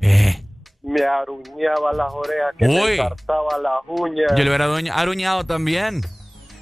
Eh. Me aruñaba las orejas, que me Uy. ensartaba las uñas. Yo le hubiera aruñ- aruñado también.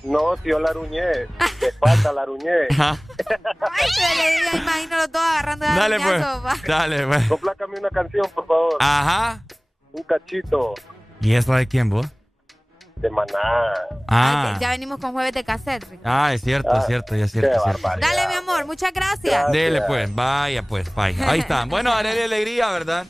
No, yo la aruñé, de falta la aruñé. Ajá. Ay, se le diga, imagínalo todo agarrando de Dale, pues. Dale, pues. Complácame una canción, por favor. Ajá. Un cachito ¿Y esa de quién, vos? de maná. Ah. Ya venimos con jueves de cassette. Ah, es cierto, es cierto, ya es cierto. qué es cierto. Dale, mi amor, muchas gracias. Dele, pues, vaya, pues, vaya. Ahí está. Bueno, Arely Alegría, ¿verdad?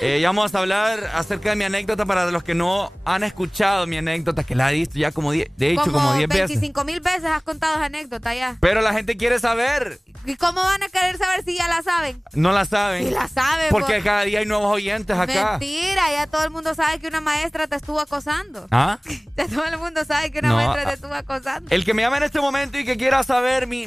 Eh, ya vamos a hablar acerca de mi anécdota para los que no han escuchado mi anécdota, que la he visto ya como 10, de hecho, como 10 veces. 25 mil veces has contado esa anécdota ya. Pero la gente quiere saber. ¿Y cómo van a querer saber si ya la saben? No la saben. Sí la saben, Porque vos. cada día hay nuevos oyentes acá. Mentira, ya todo el mundo sabe que una maestra te estuvo acosando. ¿Ah? Ya todo el mundo sabe que una No, maestra te ah. estuvo acosando. El que me llame en este momento y que quiera saber mi,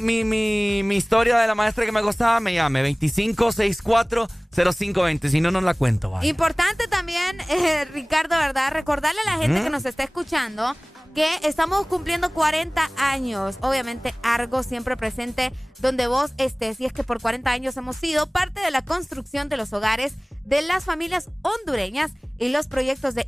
mi, mi, mi historia de la maestra que me acostaba, me llame 25640520. Si no, no la cuento. Importante también, eh, Ricardo, ¿verdad? Recordarle a la gente ¿Mm? que nos está escuchando que estamos cumpliendo 40 años. Obviamente, Argo siempre presente donde vos estés. Y es que por 40 años hemos sido parte de la construcción de los hogares de las familias hondureñas y los proyectos de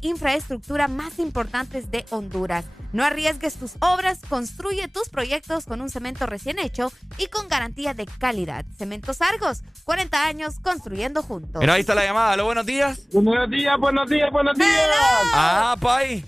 infraestructura más importantes de Honduras. No arriesgues tus obras, construye tus proyectos con un cemento recién hecho y con garantía de calidad. Cementos Argos, 40 años construyendo juntos. Mira, ahí está la llamada. Hola, buenos días. Buenos días, buenos días, buenos días. Ah, Pai.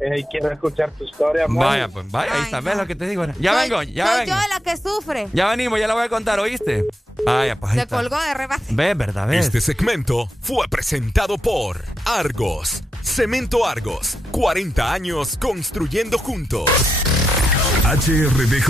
Eh, quiero escuchar tu historia, man. Vaya, pues, vaya, ahí está. ¿Ves lo que te digo? Ya Soy- vengo, ya soy vengo. yo la que sufre. Ya venimos, ya la voy a contar, ¿oíste? Vaya, pues Se colgó de rebate. ¿Ves, verdad? ¿Ves? Este segmento fue presentado por Argos. Cemento Argos. 40 años construyendo juntos. HRDJ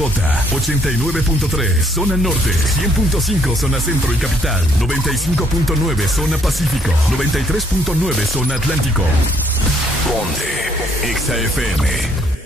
89.3 Zona Norte 100.5 Zona Centro y Capital 95.9 Zona Pacífico 93.9 Zona Atlántico Ponte XAFM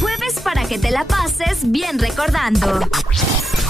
Jueves para que te la pases bien recordando.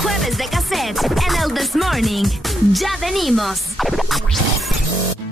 Jueves de cassette en el This Morning. Ya venimos.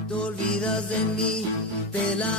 Te olvidas de mí, te la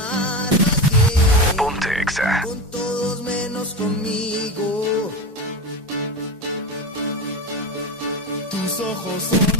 Ponte Exa con todos menos conmigo. Tus ojos son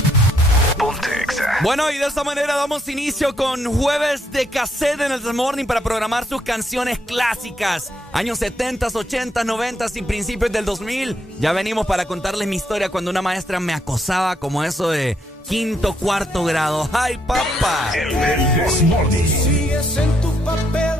Bueno, y de esta manera damos inicio con jueves de cassette en el This Morning para programar sus canciones clásicas. Años 70, 80, 90 y principios del 2000. Ya venimos para contarles mi historia cuando una maestra me acosaba como eso de quinto, cuarto grado. ¡Ay, papá! Sigues en tu papel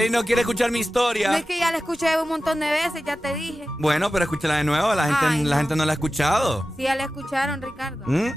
Arely no quiere escuchar mi No historia. es que ya la escuché un montón de veces, ya te dije. Bueno, pero escúchala de nuevo. La gente, Ay, la no. gente no la ha escuchado. Sí, ya la escucharon, Ricardo. ¿Mm?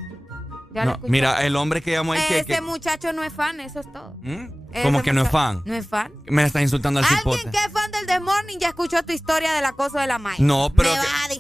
Ya No, mira, el hombre que llamó ahí que, Ese que- muchacho no es fan, eso es todo. ¿Mm? Como que no es fan. No es fan. Me está insultando al Alguien cipote. que es fan del The Morning ya escuchó tu historia del acoso de la maestra. No, pero Me que- va a.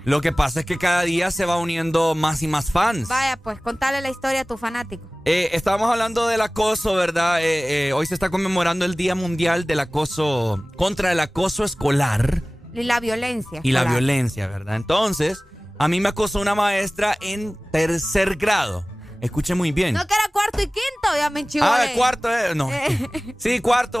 Lo que pasa es que cada día se va uniendo más y más fans. Vaya, pues, contale la historia a tu fanático. Eh, estábamos hablando del acoso, ¿verdad? Eh, eh, hoy se está conmemorando el Día Mundial del Acoso contra el Acoso Escolar Y la violencia. y la violencia, ¿verdad? Entonces, a mí me acosó una maestra en tercer grado. Escuche muy bien. No que era cuarto y quinto, ya me enchivolé. ah, cuarto, eh, no. Eh, Sí, cuarto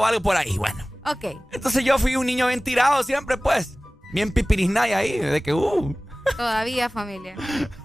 o algo por ahí, bueno. ok. Entonces yo fui un niño bien tirado siempre, pues. Bien pipirisnay ahí, de que, uh. Todavía, familia.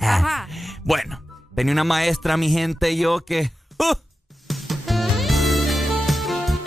Ajá. Bueno, tenía una maestra, mi gente, yo que... uh.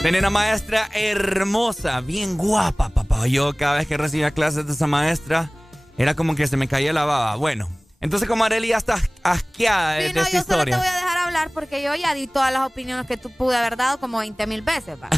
Tenía una maestra hermosa, bien guapa, papá. Yo cada vez que recibía clases de esa maestra, era como que se me caía la baba. Bueno, entonces como Arely ya está asqueada Sí, de no, esta yo solo te voy a dejar hablar porque yo ya di todas las opiniones que tú pude haber dado como 20 mil veces, va.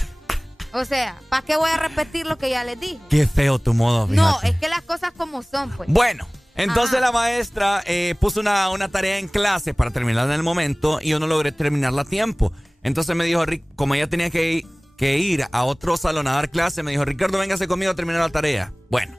O sea, ¿para qué voy a repetir lo que ya les dije? Qué feo tu modo, No, es que las cosas como son, pues. Bueno, entonces Ajá. la maestra eh, puso una, una tarea en clase para terminarla en el momento y yo no logré terminarla a tiempo. Entonces me dijo, Rick, como ella tenía que ir, que ir a otro salón a dar clase, me dijo, Ricardo, véngase conmigo a terminar la tarea. Bueno,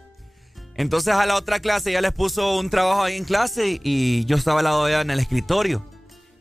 entonces a la otra clase ella les puso un trabajo ahí en clase y, yo estaba al lado de ella en el escritorio.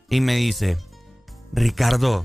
Y me dice, Ricardo.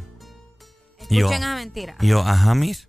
Yo, esa mentira. y yo, ajá, mis.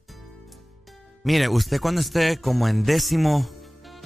Mire, usted cuando esté como en décimo,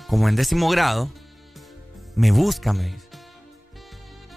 como en décimo grado, me busca, me dice.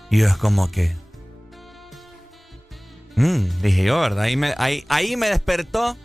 Y yo es como que. mm, dije yo, ¿verdad? Ahí me, ahí, ahí me despertó,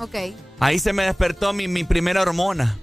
Ok. ahí se me despertó mi, mi primera hormona.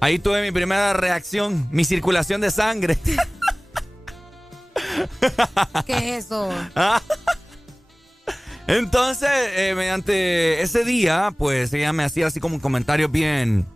Ahí tuve mi primera reacción, mi circulación de sangre. ¿Qué es eso? Ah. Entonces, eh, mediante ese día, pues ella me hacía así como comentarios bien,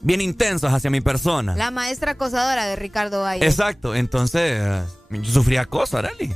bien intensos hacia mi persona. La maestra acosadora de Ricardo Valle. Exacto, entonces yo sufría acoso, Arely.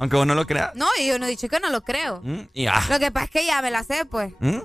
Aunque vos no lo creas. No, y yo no he dicho que no lo creo. Mm, y ah, Lo que pasa es que ya me la sé, pues. ¿mm?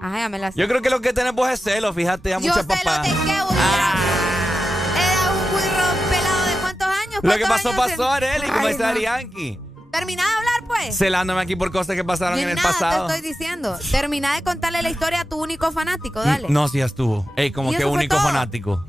Ajá, ya me la sé. Yo creo que lo que tenés vos es celo, fíjate, ya Yo mucha sé papá. lo de qué vos era, un pelado de cuántos años. Lo que ¿Cuántos pasó, pasó, Arely, como dice no. Yankee. Terminá de hablar, pues. Celándome aquí por cosas que pasaron Ni en el pasado. te estoy diciendo. Terminá de contarle la historia a tu único fanático, dale. No, sí ya estuvo. Ey, como ¿Y que único fanático.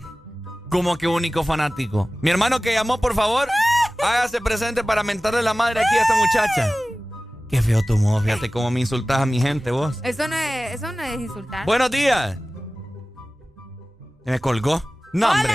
Como que único fanático. Mi hermano que llamó, por favor, hágase presente para mentarle la madre aquí a esta muchacha. Qué feo tu modo, fíjate cómo me insultas a mi gente vos. Eso no es, eso no es insultar. Buenos días. Se me colgó. No, hombre.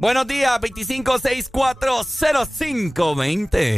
Buenos días, 25640520.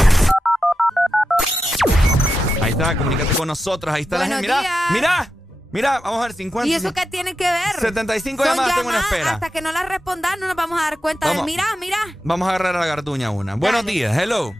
Ahí está, comunícate con nosotros. Ahí está la Buenos gente. Mira, días. mira. Mira, vamos a ver, 50. ¿Y eso qué tiene que ver? 75 Son llamadas tengo una llamadas, espera. Hasta que no las respondan, no nos vamos a dar cuenta Vamos. de, mira, mira. Vamos a agarrar a la garduña una. Buenos días, hello.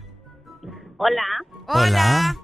Hola. Hola.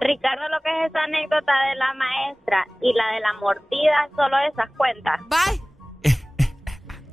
Ricardo, lo que es esa anécdota de la maestra y la de la mordida, solo esas cuentas. Bye.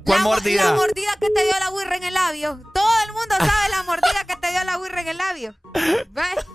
¿Cuál La mordida? mordida que te dio la wirra en el labio. Todo el mundo sabe la mordida que te dio la wirra en el labio. ¿Ves?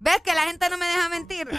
¿Ves que la gente no me deja mentir?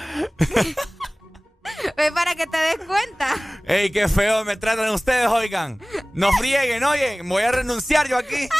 ¿Ves para que te des cuenta? Ey, qué feo me tratan ustedes, oigan. No frieguen, oye, voy a renunciar yo aquí.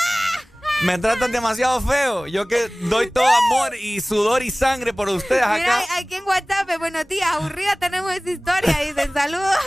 Me tratan demasiado feo. Yo que doy todo amor y sudor y sangre por ustedes Mira, acá. aquí en WhatsApp, buenos días, aburrida tenemos esa historia. Dicen saludos.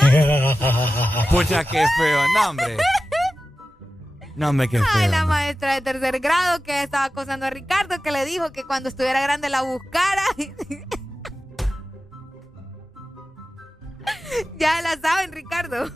Pucha, qué feo. No, hombre. No, hombre, qué Ay, feo. la maestra de tercer grado que estaba acosando a Ricardo, que le dijo que cuando estuviera grande la buscara. ya la saben, Ricardo.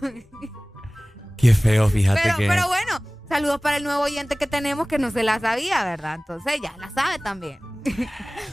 Qué feo, fíjate Pero, que. pero bueno, saludos para el nuevo oyente que tenemos que no se la sabía, ¿verdad? Entonces ya la sabe también.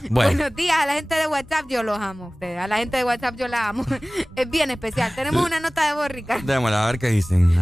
Bueno. Buenos días a la gente de WhatsApp, yo los amo a ustedes. A la gente de WhatsApp yo la amo. es bien especial. Tenemos una nota de voz, Ricardo. Démosla, a ver qué dicen.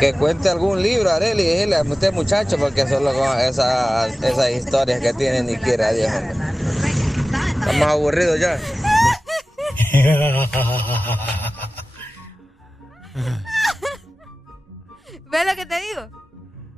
Que cuente algún libro, Areli, dile a usted muchacho, porque solo con esas, esas historias que tiene ni quiera Dios. Estamos aburridos ya. ¿Ves lo que te digo?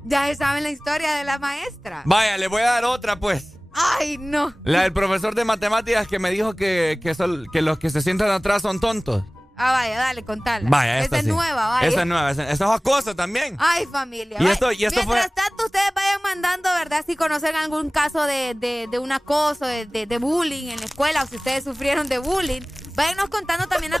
Ya se saben la historia de la maestra. Vaya, le voy a dar otra, pues. Ay, no. La del profesor de matemáticas que me dijo que, que, son- que los que se sientan atrás son tontos. Ah, vaya, dale, contala. Vaya, Esa esta es sí. nueva, vaya. Esa es nueva. Esa, esa es acoso también. Ay, familia. Y vaya. esto- y esto fue- Mientras tanto, ustedes vayan mandando, ¿verdad? Si conocen algún caso de, de- de un acoso, de, de- de bullying en la escuela, o si ustedes sufrieron de bullying, váyanos contando también a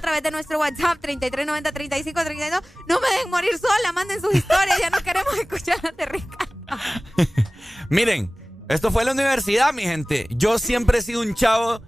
través de nuestro WhatsApp 3390-3532. No me dejen morir sola, manden sus historias, ya no queremos escuchar las de Ricardo. Miren, esto fue la universidad, mi gente. Yo siempre he sido un chavo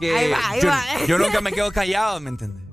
que Ahí va, ahí yo, va. yo nunca me quedo callado, ¿me entiendes?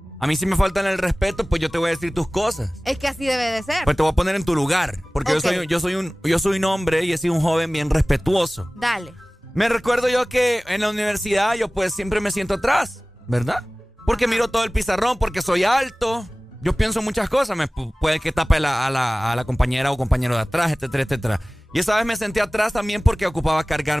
A mí si me faltan el respeto, pues yo te voy a decir tus cosas. Es que así debe de ser. Pues te voy a poner en tu lugar, porque yo soy yo soy un yo soy un hombre y he sido un joven bien respetuoso. Dale. Me recuerdo yo que en la universidad yo pues siempre me siento atrás, ¿verdad? Porque miro todo el pizarrón, porque soy alto. Yo pienso muchas cosas, me pu- puede que tape la- a, la, a la compañera o compañero de atrás, etcétera, etcétera. Y esa vez me senté atrás también porque ocupaba cargar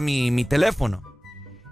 mi, mi teléfono.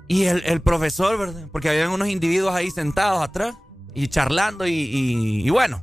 Y el, el profesor, ¿verdad? Porque habían unos individuos ahí sentados atrás y charlando y, y- y bueno.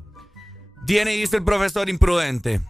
Viene y dice el profesor imprudente.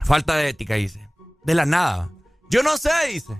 Falta de ética, dice. De la nada. Yo no sé, dice.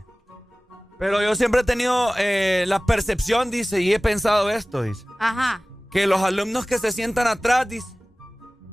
Pero yo siempre he tenido eh, la percepción, dice, y he pensado esto, dice. Ajá. Que los alumnos que se sientan atrás, dice,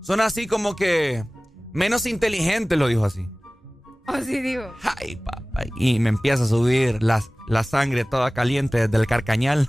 son así como que menos inteligentes, lo dijo así. Así digo. Ay, papá. Y me empieza a subir la, la sangre toda caliente desde el carcañal.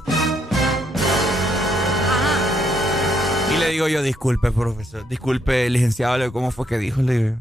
Le digo yo, disculpe, profesor, disculpe, licenciado, le ¿cómo fue que dijo? Le digo,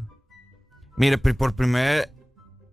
mire, por primer,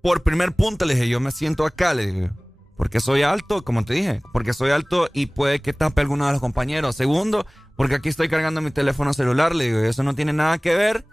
por primer punto le dije, yo me siento acá, le digo, porque soy alto, como te dije, porque soy alto y puede que tape alguno de los compañeros. Segundo, porque aquí estoy cargando mi teléfono celular, le digo, eso no tiene nada que ver.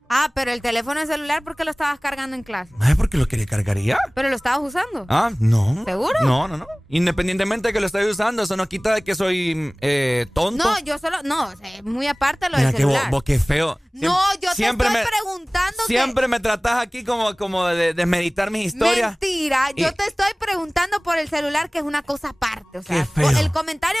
Ah, pero el teléfono celular, ¿por qué lo estabas cargando en clase? Ay, porque lo quería cargar ya. Pero lo estabas usando. Ah, no. ¿Seguro? No, no, no. Independientemente de que lo esté usando, eso no quita de que soy eh, tonto. No, yo solo, no, o sea, muy aparte lo Mira del que vos, celular. vos qué feo. No, yo te estoy me- preguntando Siempre me tratás aquí como, como de desmeditar mis historias. Mentira, yo te estoy preguntando por el celular, que es una cosa aparte. O sea, el comentario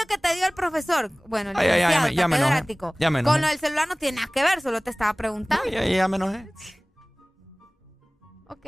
que te dio el profesor, bueno, el Ay, ay, ay, ya me- ya me Ya con lo del celular no tiene nada que ver, solo te estaba preguntando. Ya, ya me enojé. Ok.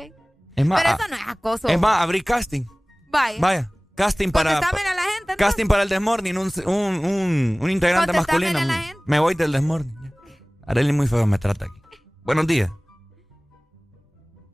Es más, Pero ah, eso no es acoso. es más, abrí casting. Vaya. Vaya, casting para. A la gente, ¿no? Casting para el Desmorning, un, un, un, un integrante masculino. a la gente. Me voy del Desmorning. Ya. Arely muy feo me trata aquí. Buenos días.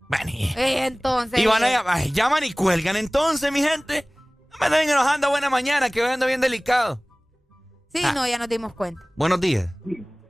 Bueno, y- Eh, entonces. Y van a ay, llaman y cuelgan entonces, mi gente. No me anden enojando buena mañana, que hoy ando bien delicado. Sí, Ah. no, ya nos dimos cuenta. Buenos días.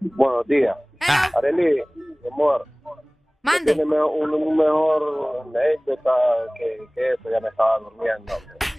Buenos días. Ah. Arely, mi amor. Mande. Tiene un, un mejor anécdota que, que eso, ya me estaba durmiendo.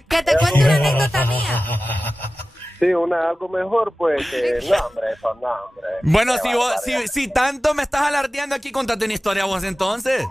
Que te cuente una anécdota mía. Sí, una algo mejor, pues, que no, hombre, eso no, hombre. Bueno, si, vos, si, si tanto me estás alardeando aquí, contate una historia vos entonces.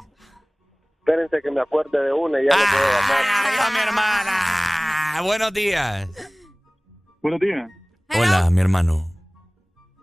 Espérense que me acuerde de una y ya lo puedo llamar. Ay, mi hermana. Buenos días. Buenos días. Hola, mi hermano.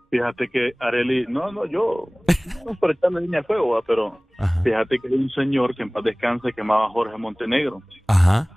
Fíjate que Areli, no, no, yo no por estar en línea de fuego, ¿va? pero fíjate que hay un señor que en paz descanse que llamaba Jorge Montenegro. Ajá.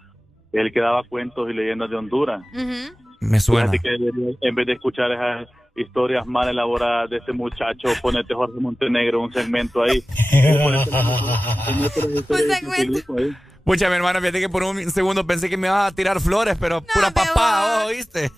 Él que daba cuentos y leyendas de Honduras. Me suena. Fíjate que debería, en vez de escuchar esas historias mal elaboradas de este muchacho, ponete Jorge Montenegro un segmento ahí. Un segmento. Pucha, mi hermano, fíjate que por un segundo pensé que me ibas a tirar flores, pero pura papá, ¿oíste?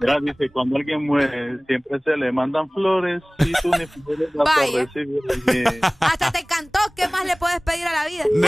Mira, dice, cuando alguien muere, siempre se le mandan flores y tú ni flores vas a Vaya. recibir. Hasta te cantó. ¿Qué más le puedes pedir a la vida?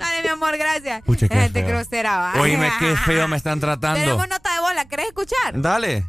Dale, mi amor, gracias. Pucha, qué Gente feo. grosera, va. Oíme, qué feo me están tratando. Tenemos nota de bola. ¿Querés escuchar? Dale.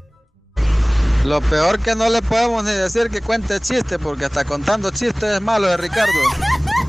Lo peor que no le podemos ni decir que cuente chistes, porque hasta contando chistes es malo de Ricardo.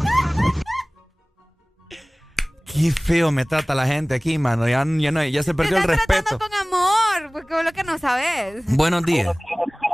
Qué feo me trata la gente aquí, mano. Ya, ya, no, ya se perdió el respeto. Con amor, porque es lo que no sabes. Buenos días.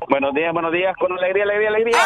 Buenos días, buenos días, con alegría, alegría, alegría.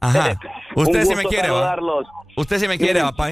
Ajá. Usted sí me quiere, ¿va? saludarlos. Usted sí me quiere, papá.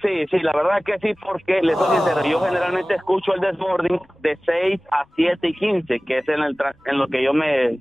Sí, sí, la verdad que sí, porque les soy sincero, yo generalmente escucho el Desmorning de 6 a 7 y 15, que es en, el tra- en lo que yo me...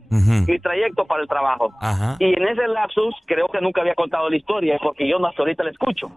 mi trayecto para el trabajo. Ajá. Y en ese lapsus creo que nunca había contado la historia, porque yo no hasta ahorita la escucho.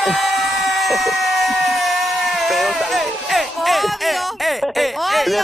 Les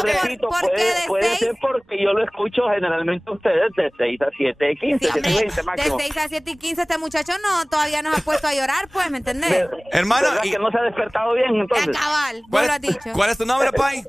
repito, puede, puede ser porque yo lo escucho generalmente a ustedes de 6 a 7 y 15, Sí, 7 y 20 De máximo. 6 a 7 y 15 este muchacho no todavía nos ha puesto a llorar, pues, ¿me entendés? Hermano, ¿Verdad que no se ha despertado bien entonces? Cabal, lo has dicho. ¿Cuál es tu nombre, Pai?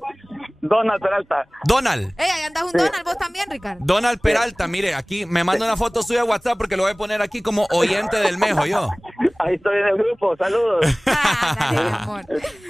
Donald Peralta. Donald. Ey, ahí andas un Donald, vos también, Ricardo. Donald Peralta, mire, aquí me manda una foto suya a WhatsApp porque lo voy a poner aquí como oyente del mejo yo. Ahí estoy en el grupo, saludos.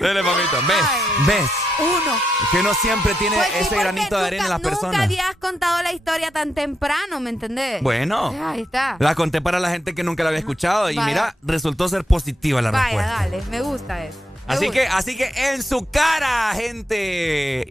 Dale, mamita. ¿Ves? ¿Ves? Uno. Que uno siempre tiene Pues sí, ese granito de arena en las Nunca personas. habías contado la historia tan temprano, ¿me entendés? Bueno. Ahí está. La conté para la gente que nunca la había escuchado y Vaya. mira, resultó ser positiva la Vaya, respuesta. dale, me gusta eso. Así que, así que en su cara, gente.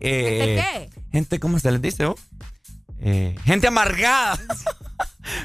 eh, ¿Gente Gente, ¿cómo se les dice? oh? Eh, gente amargada.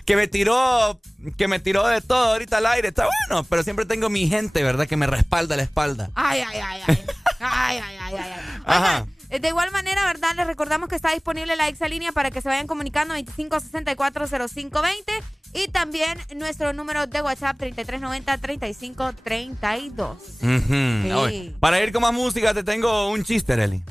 que me tiró, que me tiró de todo ahorita al aire. Está bueno, pero siempre tengo mi gente, ¿verdad? Que me respalda la espalda. Ay, ay, ay, ay. Ay, ay, ay, ay, ay. Ajá. Eh, De igual manera, ¿verdad? Les recordamos que está disponible la exalínea para que se vayan comunicando 25640520 y también nuestro número de WhatsApp 3390-3532. Ujú. Sí. Oye, Para ir con más música, te tengo un chiste, Eli.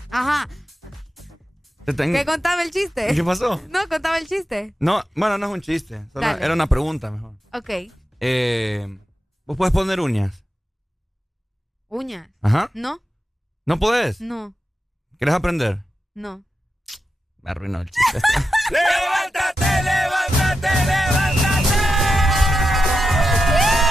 Ajá. Te tengo... ¿Qué contaba el chiste? ¿Qué pasó? No, contaba el chiste. No, bueno, no es un chiste. solo era una pregunta mejor. Ok. Eh, ¿Vos puedes poner uñas? Uñas. Ajá. ¿No? ¿No podés? No, ¿Quieres aprender? no. Me arruinó el chiste. ¡Levántate, levántate, levántate!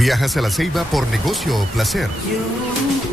¿Viajas a la Ceiba por negocio o placer?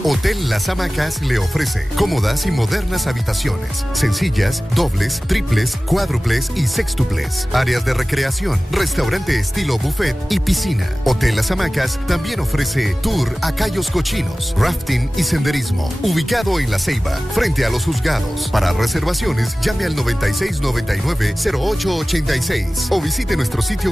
Hotel Las Hamacas le ofrece cómodas y modernas habitaciones, sencillas, dobles, triples, cuádruples y sextuples, áreas de recreación, restaurante estilo buffet y piscina. Hotel Las Hamacas también ofrece tour a Cayos Cochinos, rafting y senderismo, ubicado en La Ceiba, frente a los juzgados. Para reservaciones, llame al 9699-0886 o visite nuestro sitio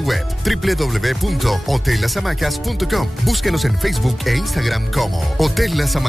web www.hotellasamacas.com. Búsquenos en Facebook e Instagram como Hotel Las Hamacas.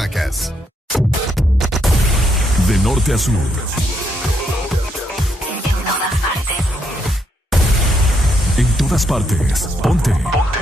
De norte a sur. En todas partes. Ponte. Ponte.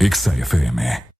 Exa FM.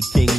king.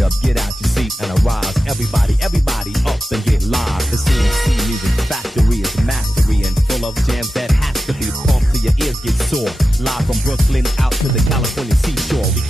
Get up, get out your seat and arise. Everybody, everybody up and get live. The CNC Music Factory is mastery and full of jams that has to be pumped till your ears get sore. Live from Brooklyn out to the California seashore. We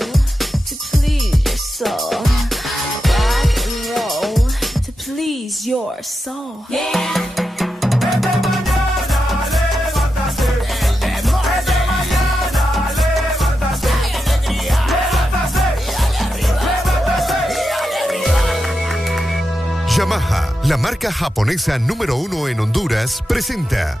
número uno en Honduras presenta.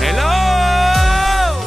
¡Hello!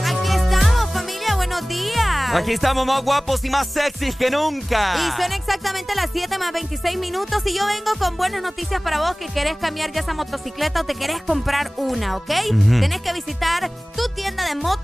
Aquí estamos, familia, buenos días. Aquí estamos más guapos y más sexys que nunca. Y son exactamente las 7 más 26 minutos y yo vengo con buenas noticias para vos que querés cambiar ya esa motocicleta o te querés comprar una, ¿ok? Tenés que visitar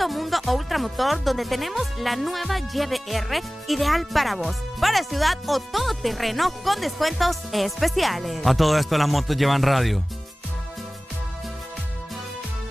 Moto Mundo o Ultramotor donde tenemos la nueva YBR ideal para vos, para ciudad o todo terreno con descuentos especiales. A todo esto las motos llevan radio.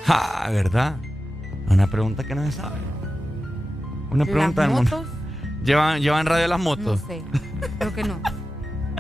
Ja, ¿verdad? Una pregunta que no se sabe. Una pregunta ¿Las del mundo. motos? ¿Llevan, ¿Llevan radio las motos? No sé, creo que no.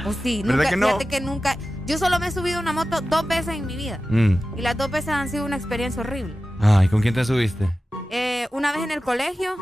O sí, ¿Verdad nunca, que no? fíjate que nunca. Yo solo me he subido una moto dos veces en mi vida. Mm. Y las dos veces han sido una experiencia horrible. Ay, ¿con quién te subiste? El colegio,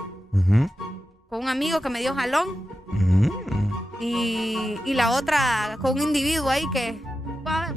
con un amigo que me dio jalón. Y, y la otra con un individuo ahí que. a ver,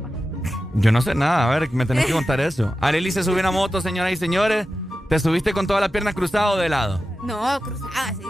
Yo no sé nada, a ver, me tenés que contar eso. Areli se subió a una moto, señoras y señores. ¿Te subiste con todas las piernas cruzadas o de lado? No, cruzada, sí.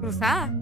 Cruzada.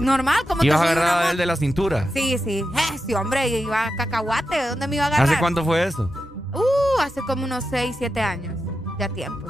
Normal, como te ¿Ibas subes a él de la cintura? Sí, sí. Eh, sí, hombre, iba a cacahuate. ¿De dónde me iba a agarrar? ¿Hace cuánto fue eso? Uh, hace como unos 6, 7 años. Ya tiempo.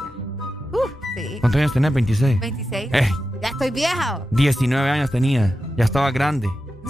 Uh, sí. ¿Cuántos años tenés? 26. 26. Eh. Ya estoy vieja. 19 años tenía. Ya estaba grande.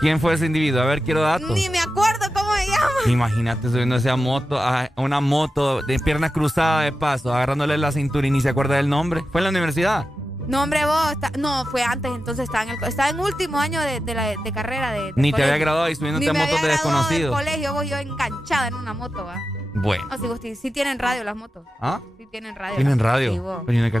¿Quién fue ese individuo? A ver, quiero datos. Ni me acuerdo cómo se llama. Imagínate subiéndose a moto, a una moto de pierna cruzada de paso, agarrándole la cintura y ni se acuerda del nombre. Fue en la universidad. No, hombre, vos. está- no, fue antes, entonces estaba en el estaba en último año de, de la, de carrera. De, Ni te había graduado y subiéndote Ni a me motos de desconocidos. colegio, vos, yo enganchada en una moto, va. Bueno. No, vos, sí, tienen radio las motos. ¿Ah? Sí tienen radio. Tienen radio. sí, vos. Pero yo nunca he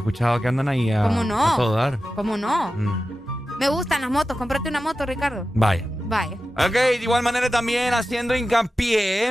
escuchado que andan ahí a, ¿Cómo no? a todo dar. ¿Cómo no? Mm, Me gustan las motos. Cómprate una moto, Ricardo. Vaya. Vaya. Ok, de igual manera también haciendo hincapié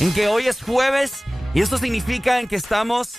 en que hoy es jueves y esto significa en que estamos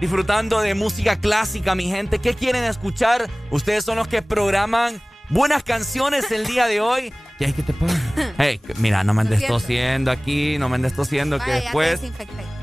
disfrutando de música clásica, mi gente. ¿Qué quieren escuchar? Ustedes son los que programan buenas canciones el día de hoy. ¿Qué hay que te pasa? Hey, mira, no me andes Tosiendo. aquí, no me andes tosiendo que Vaya, después,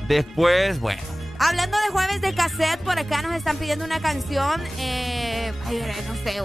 después, bueno. Hablando de jueves de cassette, por acá nos están pidiendo una canción, eh, ay, no sé.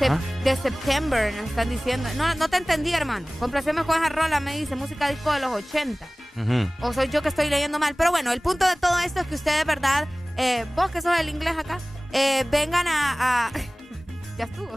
Sep- ¿Ah? de September, nos están diciendo. No, no te entendí, hermano. Complaceme con esa rola, me dice, música disco de los 80. Ujú. O soy yo que estoy leyendo mal. Pero bueno, el punto de todo esto es que ustedes, ¿verdad? Eh, vos que sos el inglés acá, eh, vengan a... a- ya estuvo.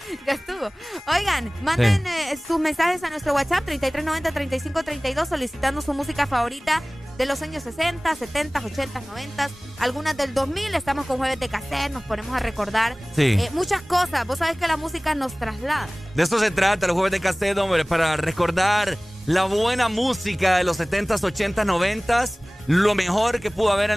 ya estuvo. Oigan, manden Sí. eh, sus mensajes a nuestro WhatsApp 3390-3532 solicitando su música favorita de los años 60, 70, 80, 90, algunas del 2000. Estamos con jueves de cassette, nos ponemos a recordar Sí. eh, muchas cosas. Vos sabés que la música nos traslada. De esto se trata los jueves de cassette, hombre, para recordar la buena música de los 70s, 80s, 90s, lo mejor que pudo haber en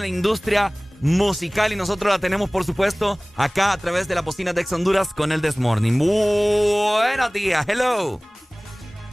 la industria musical y nosotros la tenemos, por supuesto, acá a través de la bocina de Ex Honduras con el Desmorning. Buenos días, hello.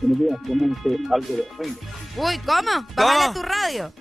Buenos días. Algo de Uy, ¿cómo? Bájale tu radio.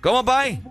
¿Cómo, Pai?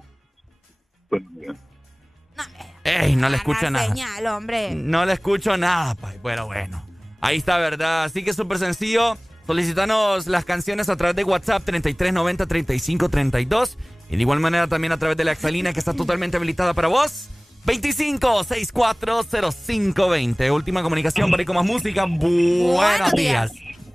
Ey, no le escucho nada. señal, hombre. No le escucho nada, Pai. Bueno, bueno. Ahí está, ¿verdad? Así que es súper sencillo. Solicitanos las canciones a través de WhatsApp 3390-3532. Y de igual manera también a través de la exalina que está totalmente habilitada para vos. 25640520. Última comunicación para ir con más música. Buenos días.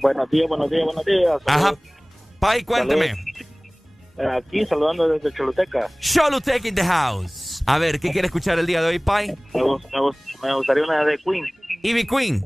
Buenos días, buenos días, buenos días. Ajá. Pai, cuénteme. Aquí saludando desde Choluteca. Choluteca in the house. A ver, ¿qué quiere escuchar el día de hoy, Pai? Me, gust- me gust- me gustaría una de Queen. Ivy Queen.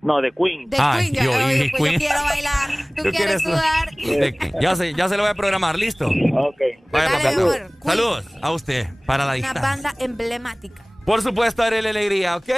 No, de Queen. De Ay, Queen, ya, yo, yo Queen. quiero bailar. Tú ¿Tú quieres sudar. De- Ya se, ya se lo voy a programar, ¿listo? Ok. Vaya, Dale, papá. amor. Saludos a usted para la Una distancia. banda emblemática. Por supuesto, haré la alegría, ¿ok?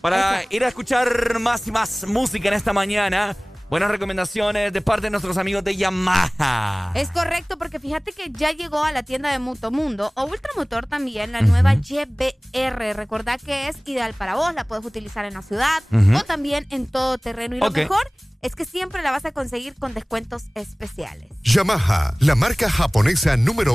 Para ir a escuchar más y más música en esta mañana, buenas recomendaciones de parte de nuestros amigos de Yamaha. Es correcto, porque fíjate que ya llegó a la tienda de Mundo o Ultramotor también la nueva YBR. Recordá que es ideal para vos, la puedes utilizar en la ciudad o también en todo terreno. Y lo mejor es que siempre la vas a conseguir con descuentos especiales. Yamaha, la marca japonesa número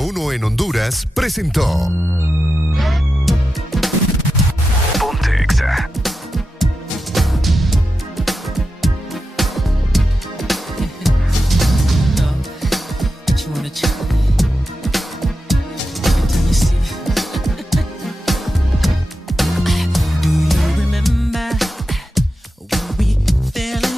uno en Honduras, presentó.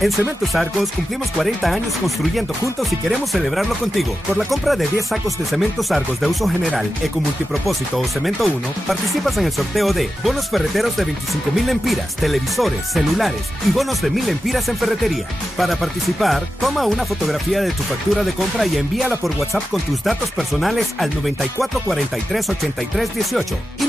En Cementos Argos cumplimos 40 años construyendo juntos y queremos celebrarlo contigo. Por la compra de 10 sacos de Cementos Argos de uso general, eco multipropósito o cemento 1, participas en el sorteo de bonos ferreteros de 25 mil empiras, televisores, celulares y bonos de 1000 empiras en ferretería. Para participar, toma una fotografía de tu factura de compra y envíala por WhatsApp con tus datos personales al 94 43 83 18. Y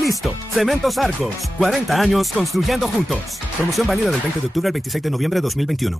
listo, Cementos Argos, 40 años construyendo juntos. Promoción válida del 20 de octubre al 26 de noviembre de 2021.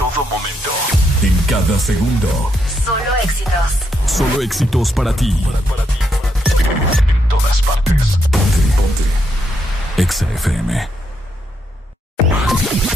En todo momento. En cada segundo. Solo éxitos. Solo éxitos para ti. En todas partes. Ponte, ponte. Exa FM.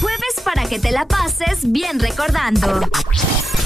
Jueves para que te la pases bien recordando.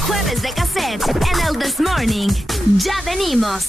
Jueves de cassette en el This Morning. Ya venimos.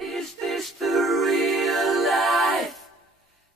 Is this the real life?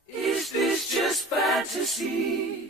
Is this just fantasy?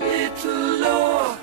little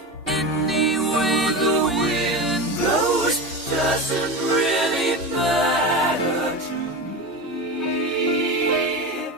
way the wind blows doesn't really matter to me.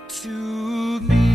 To me.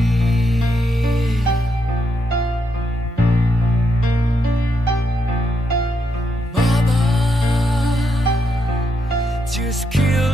Mama just killed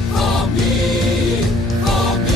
For me. For me.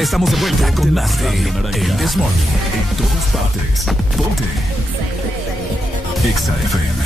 Estamos de vuelta con más de El Desmorning. En todas partes. Ponte. Exa FM.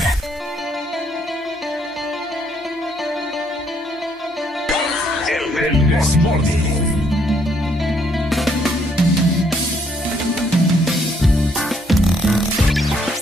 El Desmorning.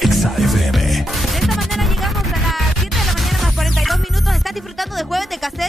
Exa FM.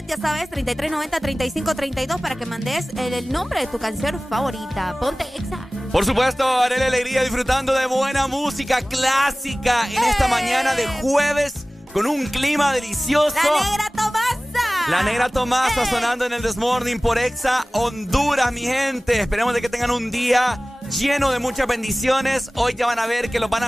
Ya sabes, 3390-3532 para que mandes el, el nombre de tu canción favorita. Ponte exa. Por supuesto, haré la alegría disfrutando de buena música clásica en esta mañana de jueves con un clima delicioso. La negra Tomasa. La negra Tomasa sonando en el Desmorning por Exa Honduras, mi gente. Esperemos de que tengan un día lleno de muchas bendiciones. Hoy ya van a ver que los van a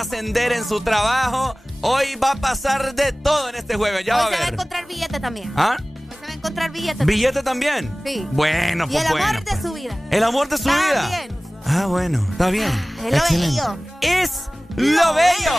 ascender en su trabajo. Hoy va a pasar de todo en este jueves. Ya va Hoy a se va a ver. encontrar billete también. ¿Ah? Encontrar billete. ¿Billete también? Sí. Bueno, Y pues el amor bueno. de su vida. El amor de su vida. También. Ah, bueno, está bien. Es lo bello. Es lo bello.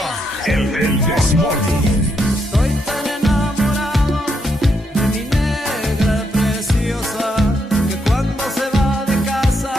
El. Mi negra preciosa, cuando se va de casa,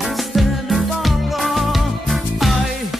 triste me pongo. Ay,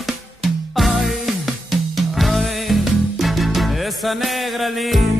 ay, ay, esa negra linda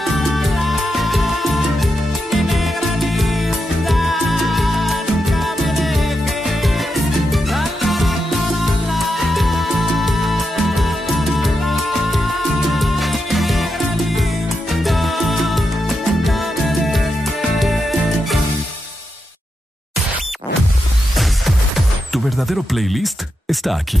verdadero playlist está aquí.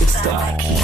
Está aquí.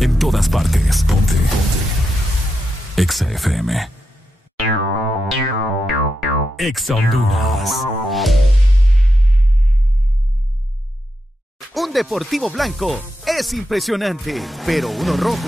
En todas partes. Ponte. Ponte. Exa FM. Exa Honduras. Un deportivo blanco es impresionante, pero uno rojo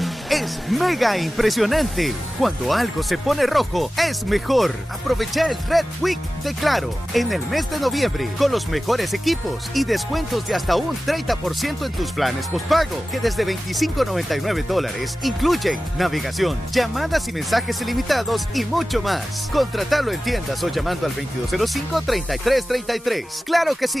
es mega impresionante. Cuando algo se pone rojo, es mejor. Aprovecha el Red Week de Claro en el mes de noviembre con los mejores equipos y descuentos de hasta un 30% en tus planes postpago, que desde 25.99 dólares incluyen navegación, llamadas y mensajes ilimitados y mucho más. Contratalo en tiendas o llamando al 2205-3333. ¡Claro que sí!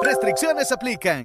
Restricciones aplican.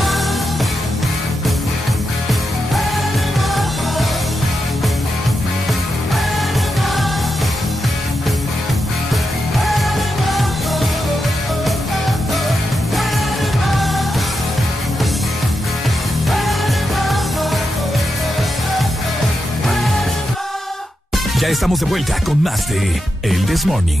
Ya estamos de vuelta con más de El This Morning.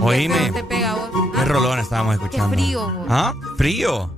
Oíme. Te pega vos. Qué rolón estábamos escuchando. frío, vos. ¿Ah? ¿Frío?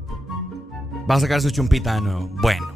Va a sacar su chumpita de nuevo. Bueno.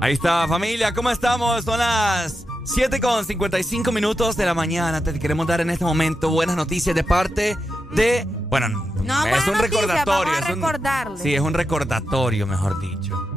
Ahí está, familia. ¿Cómo estamos? Son las 7 con 55 minutos de la mañana. Te queremos dar en este momento buenas noticias de parte de... Bueno, No, es un noticias, recordatorio. vamos a es un- sí, es un recordatorio, mejor dicho.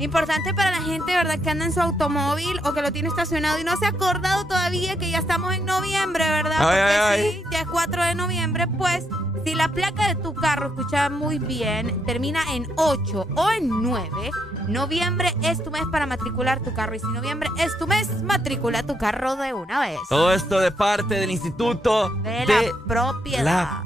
Importante para la gente, ¿verdad? Que anda en su automóvil o que lo tiene estacionado y no se ha acordado todavía que ya estamos en noviembre, ¿verdad? Ay, Porque ay, sí, ya es 4 de noviembre, pues si la placa de tu carro, escucha muy bien, termina en 8 o en 9, noviembre es tu mes para matricular tu carro. Y si noviembre es tu mes, matricula tu carro de una vez. Todo esto de parte del Instituto De de, la propiedad. la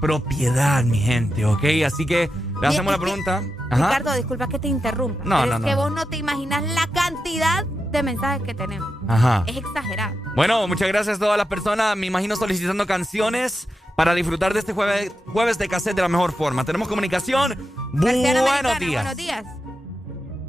Propiedad, mi gente, ¿ok? Así que le hacemos la pregunta. Ajá. Ricardo, disculpa que te interrumpa. No, pero no, es no. que vos no te imaginas la cantidad de mensajes que tenemos. Ajá. Es exagerado. Bueno, muchas gracias a todas las personas, me imagino solicitando canciones para disfrutar de este jueves, jueves de cassette de la mejor forma. Tenemos comunicación. Buenos días. Buenos días.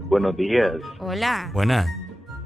Buenos días. Hola. Buenas.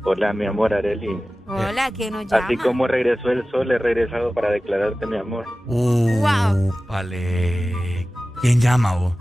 Hola, mi amor Areli. Hola, ¿quién nos llama? Así como regresó el sol, he regresado para declararte mi amor. Uh, Wow. Vale. ¿Quién llama vos?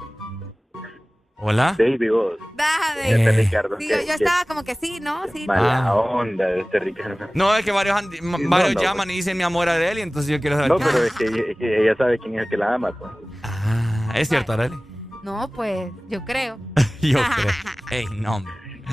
¿Hola? Baby, vos. Baja Eh. Este Ricardo. Sí, que- yo, que estaba como que sí, ¿no? Sí. Mala Ah. onda de este Ricardo. No, es que varios, han- ma- No, varios no, llaman y dicen mi amor a Arely, entonces yo quiero saber. No, quién- pero es que, es que ella sabe quién es el que la ama. Pues. Ah, es cierto, Arely. No, pues yo creo. Yo creo. Ey, no.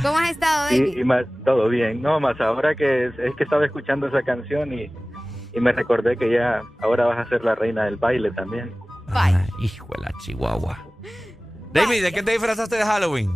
¿Cómo has estado, David? Y, y más, todo bien. No, más ahora que es, es que estaba escuchando esa canción y, y me recordé que ya ahora vas a ser la reina del baile también. Ah, hijo de la chihuahua. David, ¿de qué te disfrazaste de Halloween?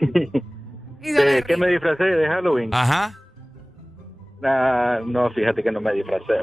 ¿De qué me disfracé de Halloween? Ajá. Ah, no, fíjate que no me disfracé.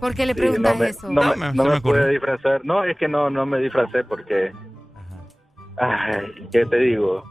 ¿Por qué le Sí, preguntas no me, eso? No, No, me, me- no me me pude disfrazar. No, es que no, no me disfracé porque... Ay, ¿qué te digo?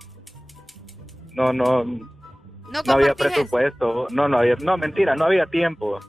No, no, No no había presupuesto. No, no había, no, mentira, no había tiempo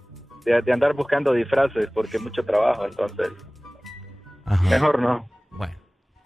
de, de andar buscando disfraces porque mucho trabajo, entonces. Mejor no.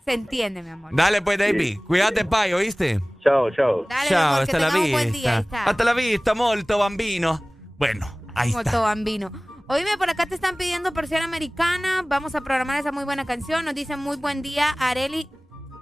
Se entiende, mi amor. Dale pues, David. Cuídate, pay, ¿oíste? Chao, chao. Dale, Chao, amor, que hasta la un buen día. vista. Está. Hasta la vista, molto bambino. Bueno, ahí Molto está. bambino. Oíme, por acá te están pidiendo persiana americana. Vamos a programar esa muy buena canción. Nos dicen muy buen día, Areli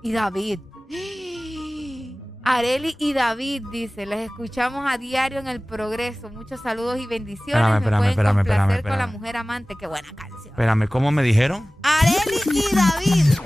y David. Areli y David, dice, les escuchamos a diario en el progreso. Muchos saludos y bendiciones. Espérame, Me espérame, pueden espérame, espérame, con la espérame. mujer amante. Qué buena canción. Espérame, ¿cómo me dijeron? Areli y David.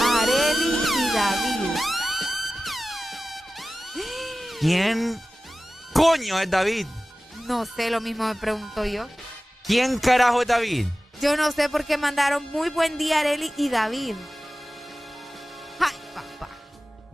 Areli y David. ¿Quién coño es David? No sé, lo mismo me pregunto yo. ¿Quién carajo es David? Yo no sé por qué mandaron muy buen día Areli y David.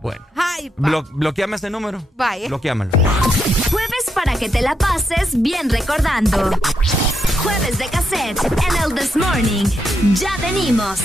Bueno. Ay, Blo bloqueame ese número. Vaya. Bloqueámelo. Jueves para que te la pases bien recordando. Jueves de cassette en el This Morning. Ya venimos.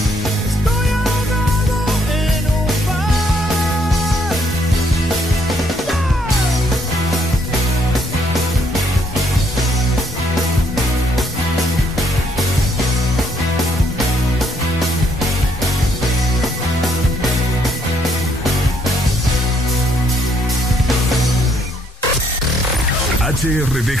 HRDJ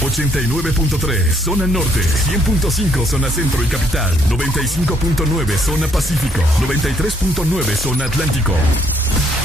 89.3 zona norte, 100.5 zona centro y capital, 95.9 zona pacífico, 93.9 zona atlántico.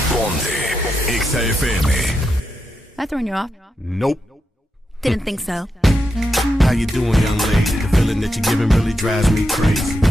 Ponte XAFM. I throwing you off? Nope. Didn't think so. How you doing, young lady? The feeling that you're giving really drives me crazy.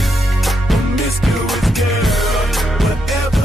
Let's do it, girl. Whatever.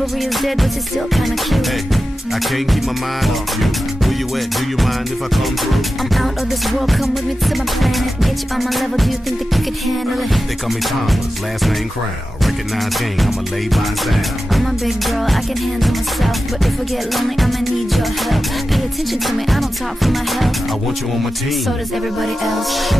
Is dead, but you're still kinda cute. Hey, I can't keep my mind off you. Where you at? Do you mind if I come through? I'm out of this world, come with me to my planet. Get you on my level, do you think that you could handle it? They call me Thomas, last name Crown. Recognize I'ma lay mine down. I'm a big girl, I can handle myself. But if I get lonely, I'ma need your help. Pay attention to me, I don't talk for my health. I want you on my team. So does everybody else.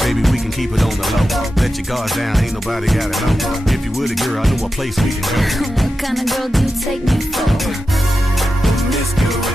Baby, we can keep it on the low. Let your guard down, ain't nobody gotta know. If you were the girl, I know a place we can go. What kind of girl do you take me for? Promiscuous girl,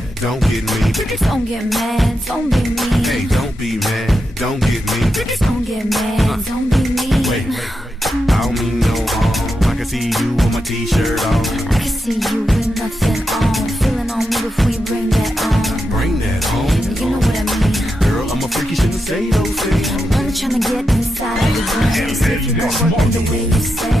Don't get mad, don't be mean. Hey, don't be mad, don't get me. Don't get mad, don't be mean. Wait, wait, wait. I don't mean no harm. I can see you with my t-shirt on. I can see you with nothing on. Feeling on me before you bring that on. Bring that on. You know what I mean. Girl, I'm a freak, you shouldn't say those things. I'm only trying to get inside of your brain. See if you gon' work it the way you say.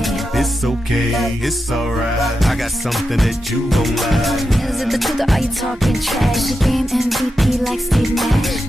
It's okay, it's alright. I got something that you gon' like. Is it the truth or are you talking trash? The game MVP like Steve Nash.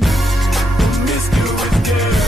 Promiscuous girl,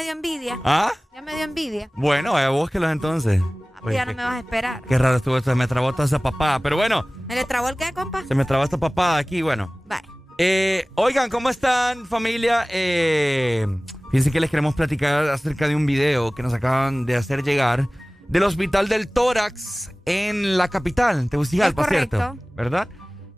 me dio envidia. ¿Ah? Ya me dio envidia. Bueno, vaya, búsquelos entonces. Oye, ya no qué, me vas a esperar. qué raro estuvo esto. Se me trabó toda esa papada. Pero bueno, ¿Me le trabó el qué, compa? se me trabó esta papada aquí. Bueno. Bye. Eh, oigan, ¿cómo están, familia? Eh, fíjense que les queremos platicar acerca de un video que nos acaban de hacer llegar del Hospital del Tórax en la capital, Tegucigalpa. ¿cierto? ¿Verdad?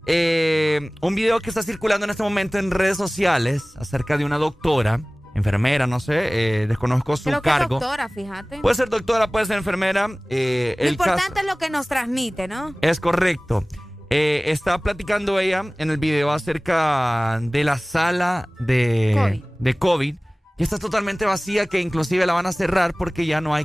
Eh, un video que está circulando en este momento en redes sociales acerca de una doctora enfermera, no sé, eh, desconozco su Creo que cargo. es doctora, fíjate. Puede ser doctora, puede ser enfermera. eh, Lo el caso- importante es lo que nos transmite, ¿no? es correcto. Eh, está platicando ella en el video acerca de la sala de COVID. de COVID, que está totalmente vacía, que inclusive la van a cerrar porque ya no hay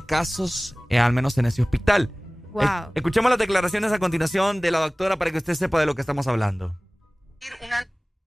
casos, eh, al menos en ese hospital. Wow. Eh, escuchemos las declaraciones a continuación de la doctora para que usted sepa de lo que estamos hablando.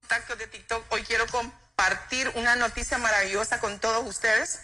contactos de TikTok, hoy quiero compartir una noticia maravillosa con todos ustedes.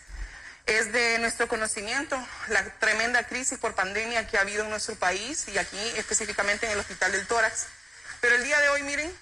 Es de nuestro conocimiento la tremenda crisis por pandemia que ha habido en nuestro país y aquí específicamente en el Hospital del Tórax. Pero el día de hoy, miren,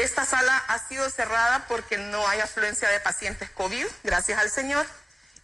esta sala ha sido cerrada porque no hay afluencia de pacientes COVID, gracias al Señor.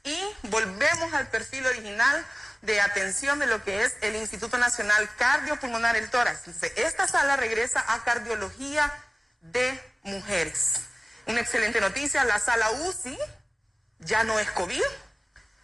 Y volvemos al perfil original de atención de lo que es el Instituto Nacional Cardiopulmonar el Tórax. Esta sala regresa a cardiología de mujeres. Una excelente noticia, la sala UCI ya no es COVID,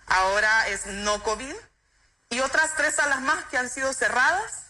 ahora es no COVID. Y otras tres salas más que han sido cerradas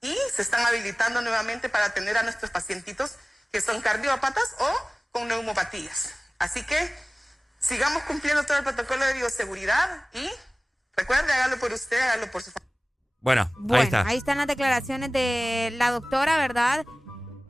y se están habilitando nuevamente para atender a nuestros pacientitos que son cardiópatas o con neumopatías. Así que sigamos cumpliendo todo el protocolo de bioseguridad y recuerde, hágalo por usted, hágalo por su familia. Bueno, Bueno, ahí está. ahí están las declaraciones de la doctora, ¿verdad?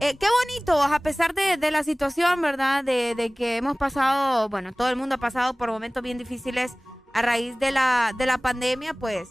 Eh, qué bonito, a pesar de, de la situación, ¿verdad? De, de que hemos pasado, bueno, todo el mundo ha pasado por momentos bien difíciles a raíz de la, de la pandemia, pues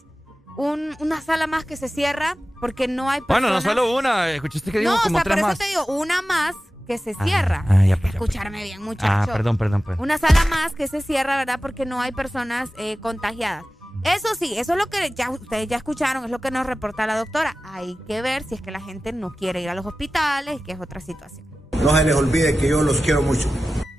un- una sala más que se cierra porque no hay personas. Bueno, no solo una, escuchaste que dijo No, o como sea, por eso te digo, una más que se cierra. Ah, ya, pues, ya, pues. Escucharme bien, muchacho. Ah, perdón, perdón, pues. Una sala más que se cierra, ¿verdad? Porque no hay personas eh, contagiadas. Eso sí, eso es lo que ya ustedes ya escucharon, es lo que nos reporta la doctora. Hay que ver si es que la gente no quiere ir a los hospitales, que es otra situación. No se les olvide que yo los quiero mucho.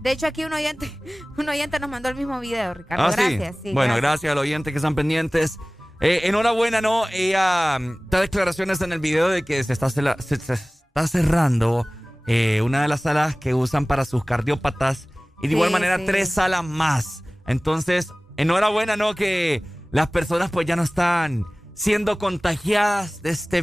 De hecho, aquí un oyente, un oyente nos mandó el mismo video, Ricardo. Ah, gracias. sí, bueno, gracias. gracias al oyente que están pendientes. Eh, enhorabuena, ¿no? Ella mm, da declaraciones en el video de que se está, se, se está cerrando eh, una de las salas que usan para sus cardiópatas y de Sí, igual manera sí. tres salas más. Entonces, enhorabuena, ¿no? Que las personas pues ya no están siendo contagiadas de este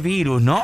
virus, ¿no?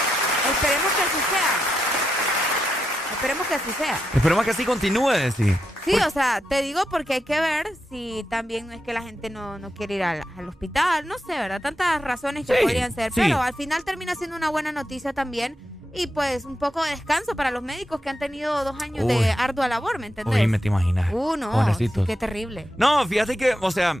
Esperemos que así sea. Esperemos que así sea. Esperemos que así continúe, decir. Sí, o sea, te digo porque hay que ver si también no es que la gente no, no quiere ir al, al hospital, no sé, ¿verdad? Tantas razones que Sí, podrían ser, sí. pero al final termina siendo una buena noticia también y pues un poco de descanso para los médicos que han tenido dos años Uy. de ardua labor, ¿me entendés? Oye, me te imaginas. Uh, no, Pobrecitos. qué terrible. No, fíjate que, o sea,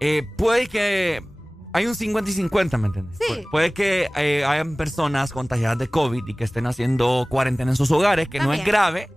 eh, puede que hay un 50 y 50, ¿me entiendes? Sí. Pu- Puede que eh, hayan personas contagiadas de COVID y que estén haciendo cuarentena en sus hogares, que no es grave.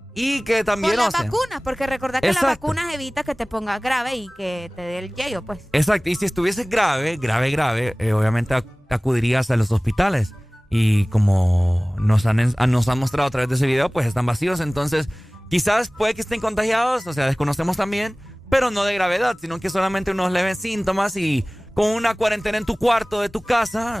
Y que también, o las sea, vacunas, porque recordad que las Exacto. vacunas evita que te pongas grave y que te dé el yello, pues. Exacto, y si estuviese grave, grave, grave, eh, obviamente ac- acudirías a los hospitales. Y como nos han, ah, nos han mostrado a través de ese video, pues están vacíos. Entonces, quizás puede que estén contagiados, o sea, desconocemos también, pero no de gravedad, sino que solamente unos leves síntomas y con una cuarentena en tu cuarto de tu casa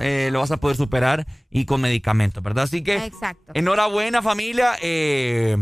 eh, lo vas a poder superar y con medicamentos, ¿verdad? Así que, Exacto. enhorabuena familia. eh,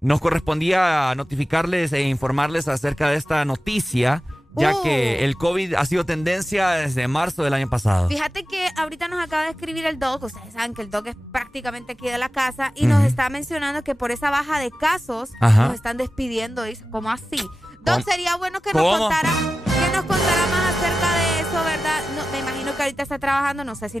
nos correspondía notificarles e informarles acerca de esta noticia, ya Uh. que el COVID ha sido tendencia desde marzo del año pasado. Fíjate que ahorita nos acaba de escribir el doc, ustedes saben que el doc es prácticamente aquí de la casa y nos está mencionando que por esa baja de casos Ajá. nos están despidiendo, dice, ¿cómo así? Doc, ¿Cómo? sería bueno que nos ¿Cómo? contara, que nos contara más acerca de eso, ¿verdad? No, me imagino que ahorita está trabajando, no sé si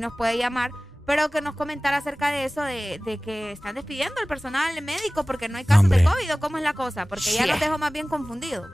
nos puede llamar, pero que nos comentara acerca de eso, de, de que están despidiendo al personal médico porque no hay casos de. COVID, ¿o ¿cómo es la cosa? Porque ya los dejo más bien confundidos.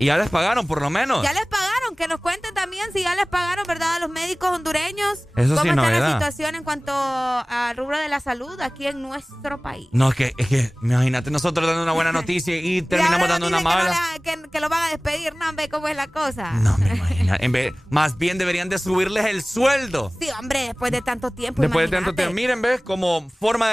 Y ya les pagaron por lo menos. Ya les pagaron, que nos cuenten también si ya les pagaron, ¿verdad? A los médicos hondureños. Eso ¿Cómo es está la situación en cuanto al rubro de la salud aquí en nuestro país? No, es que, es que, imagínate nosotros dando una buena noticia y terminamos dando una que, mala. no la- que, que lo van a despedir, no, cómo es la cosa. No, me imagino. En vez, más bien deberían de subirles el sueldo. Sí, hombre, después de tanto tiempo. Después de tanto tiempo. Miren, ¿ves? Como forma de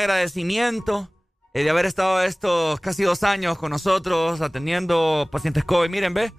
agradecimiento eh, de haber estado estos casi dos años con nosotros atendiendo pacientes COVID. Miren, ¿ves?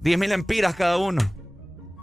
10 mil empiras cada uno.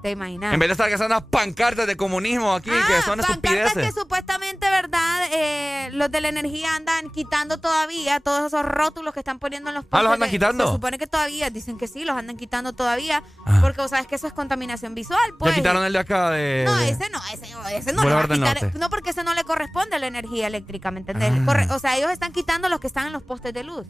¿Te imaginas? En vez de estar gastando unas pancartas de comunismo aquí, que son Pancartas que supuestamente, ¿verdad? Eh, los de la energía andan quitando todavía todos esos rótulos que están poniendo en los Ah, ¿los postes andan quitando? Se supone que todavía, dicen que sí, los andan quitando todavía. Ah. Porque, o sabes que eso es contaminación visual, pues. Ya quitaron el de acá de... No, ese no, ese, ese no le va a quitar. No, porque ese no le corresponde a la energía eléctrica, ¿me entendés? Ah. Corre- o sea, ellos están quitando los que están en los postes de luz.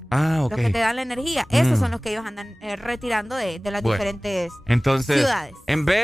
Ah, ok. Los que te dan la energía. Esos Mm. son los que ellos andan eh, retirando de, de las Bueno. diferentes Entonces, ciudades. en vez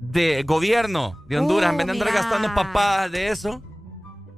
de gobierno de Honduras, Uh, en vez de andar mira. gastando papadas de eso,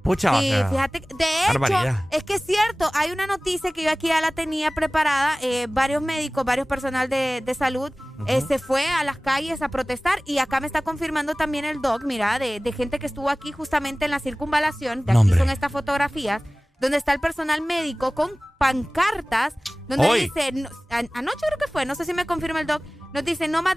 pucha, o Sí, sea, fíjate, que- de hecho, barbaridad. es que es cierto, hay una noticia que yo aquí ya la tenía preparada, eh, varios médicos, varios personal de, de salud eh, se fue a las calles a protestar y acá me está confirmando también el doc, mira, de, de gente que estuvo aquí justamente en la circunvalación, de aquí son estas fotografías, donde está el personal médico con pancartas, donde Hoy. dice, no- an- anoche creo que fue, no sé si me confirma el doc, nos dice, no más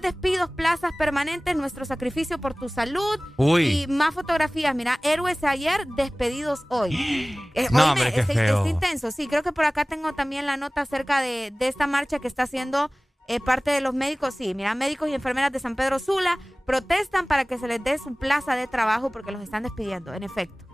despidos, plazas permanentes, nuestro sacrificio por tu salud. Uy. Y más fotografías, mira, héroes ayer, despedidos hoy. Eh, No, hombre, está intenso. Sí, creo que por acá tengo también la nota acerca de, de esta marcha que está haciendo eh, parte de los médicos. Sí, mira, médicos y enfermeras de San Pedro Sula protestan para que se les dé su plaza de trabajo porque los están despidiendo, en efecto.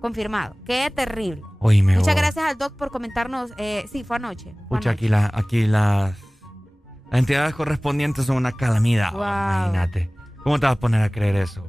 Confirmado. Qué terrible. Oíme, Muchas gracias al doc por comentarnos. eh, sí, fue anoche. fue Pucha, anoche. aquí, la, aquí las, las entidades correspondientes son una calamidad. Wow. Imagínate. ¿Cómo te vas a poner a creer eso?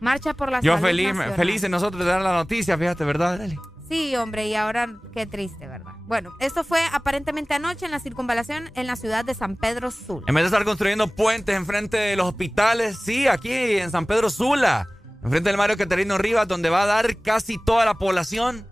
Marcha por la Yo salud feliz, nacional. feliz en nosotros de dar la noticia, fíjate, ¿verdad? Dale. Sí, hombre, y ahora qué triste, ¿verdad? Bueno, esto fue aparentemente anoche en la circunvalación en la ciudad de San Pedro Sula. En vez de estar construyendo puentes enfrente de los hospitales, sí, aquí en San Pedro Sula, enfrente del Mario Caterino Rivas, donde va a dar casi toda la población.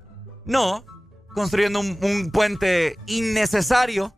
No, construyendo un, un puente innecesario.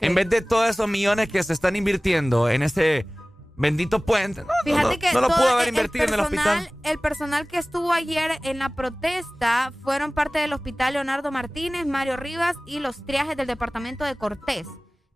En vez de todos esos millones que se están invirtiendo en ese bendito puente. No, no, Fíjate no, que no lo pudo haber invertido en el hospital. el personal que estuvo ayer en la protesta fueron parte del hospital Leonardo Martínez, Mario Rivas y los triajes del departamento de Cortés,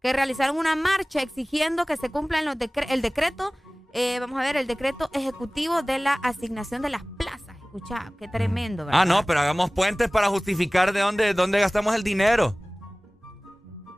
que realizaron una marcha exigiendo que se cumpla los decre- el decreto, eh, vamos a ver, el decreto ejecutivo de la asignación de las plazas. Escucha, qué tremendo, ¿verdad? Ah, no, pero hagamos puentes para justificar de dónde, dónde gastamos el dinero.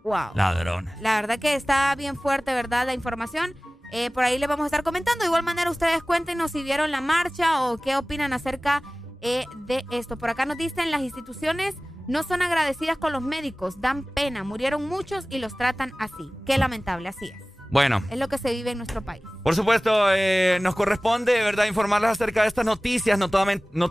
Wow. Ladrones. La verdad que está bien fuerte, ¿verdad? La información. Eh, por ahí les vamos a estar comentando. De igual manera, ustedes cuéntenos si vieron la marcha o qué opinan acerca eh, de esto. Por acá nos dicen las instituciones no son agradecidas con los médicos, dan pena, murieron muchos y los tratan así. Qué lamentable, así es. Bueno, Es lo que se vive en nuestro país. por supuesto, eh, nos corresponde, ¿verdad?, informarles acerca de estas noticias. No todo, no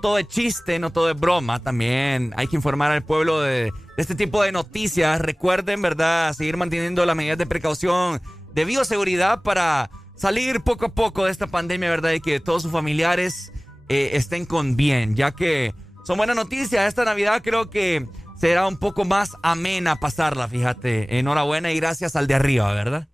todo es chiste, no todo es broma. También hay que informar al pueblo de, de este tipo de noticias. Recuerden, ¿verdad?, seguir manteniendo las medidas de precaución, de bioseguridad para salir poco a poco de esta pandemia, ¿verdad?, y que todos sus familiares eh, estén con bien, ya que son buenas noticias. Esta Navidad creo que será un poco más amena pasarla, fíjate. Enhorabuena y gracias al de arriba, ¿verdad?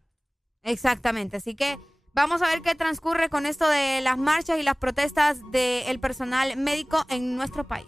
Exactamente. Así que vamos a ver qué transcurre con esto de las marchas y las protestas del personal médico en nuestro país.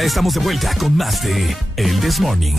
Ya estamos de vuelta con más de El This Morning.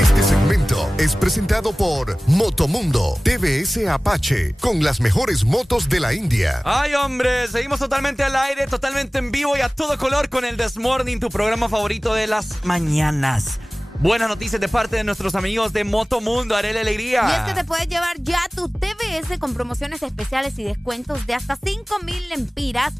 Este segmento es presentado por Motomundo TVS Apache con las mejores motos de la India. Ay, hombre, seguimos totalmente al aire, totalmente en vivo y a todo color con el This Morning, tu programa favorito de las mañanas. Buenas noticias de parte de nuestros amigos de Motomundo, Arele Alegría. Y es que te puedes llevar ya tu TBS con promociones especiales y descuentos de hasta 5 mil lempiras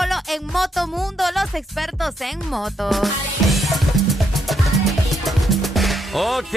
solo en Motomundo, los expertos en motos. Ok.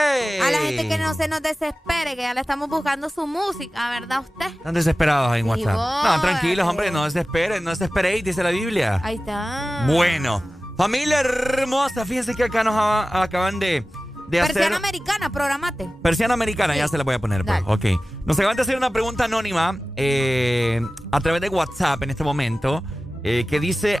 A la gente que no se nos desespere, que ya le estamos buscando su música, ¿verdad usted? Están desesperados ahí en WhatsApp. vos, No, tranquilos, hombre, no desesperen, no desesperéis, dice la Biblia. Ahí está. Bueno, familia hermosa, fíjense que acá nos acaban de, de hacer... Persiana americana, programate. Persiana americana, ya se la voy a poner. pues. Ok. Nos acaban de hacer una pregunta anónima eh, a través de WhatsApp en este momento eh, que dice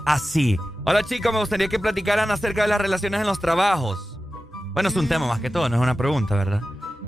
así. Hola chicos, me gustaría que platicaran acerca de las relaciones en los trabajos. Bueno, es un tema más que todo, no es una pregunta, ¿verdad?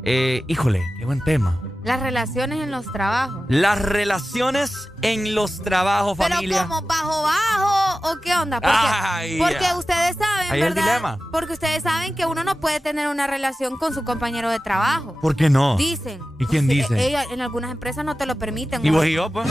Eh, híjole, qué buen tema. Las relaciones en los trabajos. Las relaciones en los trabajos, Pero familia. como bajo bajo o qué onda? Porque, Ay, porque ya. ustedes saben, Ahí es el ¿verdad? dilema. Porque ustedes saben que uno no puede tener una relación con su compañero de trabajo. ¿Por qué no? Dicen. ¿Y quién Sí, dice? ella- en algunas empresas no te lo permiten. ¿Y vos y yo, pues?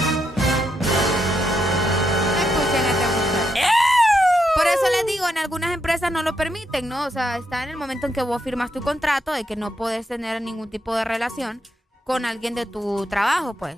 En algunas empresas no lo permiten, ¿no? O sea, está en el momento en que vos firmas tu contrato de que no puedes tener ningún tipo de relación con alguien de tu trabajo, pues.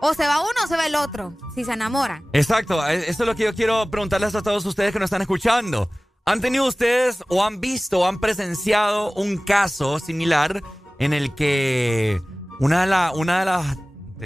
O se va uno o se va el otro, si se enamoran. Exacto, eh, eso es lo que yo quiero preguntarles a todos ustedes que nos están escuchando. ¿Han tenido ustedes o han visto o han presenciado un caso similar en el que una de, la, una de las,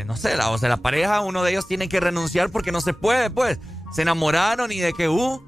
no sé, la, o sea, la pareja, uno de ellos tiene que renunciar porque no se puede, pues? Se enamoraron y de que, uh.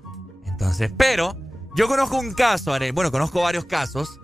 Entonces, pero yo conozco un caso, Are- bueno, conozco varios casos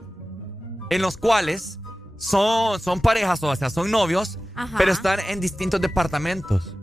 en los cuales son, son parejas, o sea, son novios, Ajá. pero están en distintos departamentos.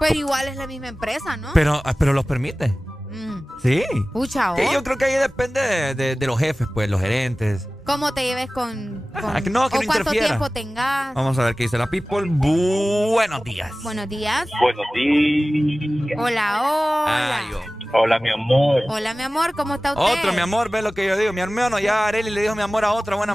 Pero igual es la misma empresa, ¿no? Pero, ah, pero los permite. Mm. Sí. Pucha, Que yo creo que ahí depende de, de- de los jefes, pues, los gerentes. ¿Cómo te lleves con, con- Ah, que no, que o no cuánto tiempo tengas? Vamos a ver qué dice la people. Buenos días. Buenos días. Buenos días. Hola, hola. Ay, oh. Hola, mi amor. Hola, mi amor, ¿cómo está usted? Otro, mi amor, ve lo que yo digo. Mi hermano, ya Areli le dijo mi amor a otra buena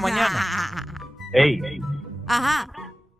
mañana. Ey, Ajá.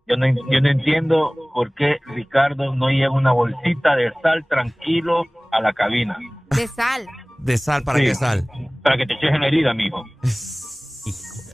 yo no, yo no entiendo por qué Ricardo no lleva una bolsita de sal tranquilo a la cabina. De sal. ¿De sal? ¿Para Sí. qué sal? Para que te eches en la herida, mijo.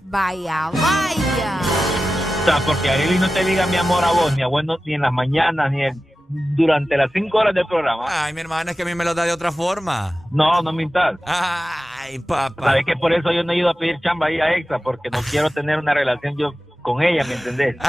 Vaya, vaya. O sea, porque Arely no te diga mi amor a vos, ni a vos no- ni en las mañanas, ni en- durante las cinco horas del programa. Ay, mi hermano, es que a mí me lo da de otra forma. No, no mintas. Ay, papá. Sabes que por eso yo no he ido a pedir chamba ahí a Exa, porque no quiero tener una relación yo con ella, ¿me entendés?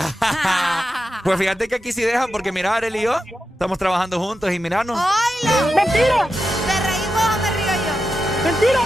Pues fíjate que aquí sí dejan, porque mira, Areli y yo estamos trabajando juntos y miranos. ¡Hola! ¡Mentira! ¿Te reímos o me río yo? ¡Mentira!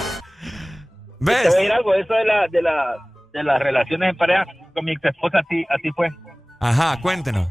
¿Ves? Te voy a decir algo, eso de, la, de, la, de las relaciones en pareja con mi ex esposa, así, así fue. Ajá, cuéntenos.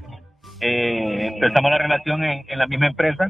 Eh, empezamos la relación en, en la misma empresa,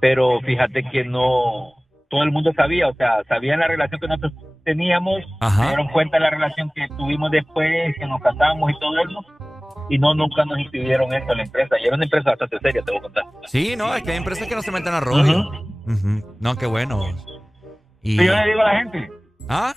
pero fíjate que no todo el mundo sabía, o sea, sabían la relación que nosotros teníamos, Ajá. se dieron cuenta de la relación que tuvimos después, que nos casamos y todo eso, y no, nunca nos impidieron esto en la empresa, y era una empresa bastante seria, te voy a contar. Sí, no, es que hay empresas que no se meten a rollo. No, qué bueno. Y... Y yo le digo a la gente, ¿Ah?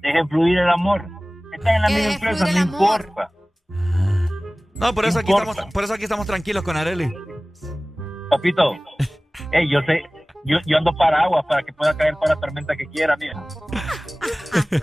dejen fluir el amor, están en la misma empresa, no importa. No, por eso, aquí importa. estamos, por eso aquí estamos tranquilos con Areli. Papito, hey, yo sé, yo, yo ando para agua para que pueda caer toda la tormenta que quiera, mira.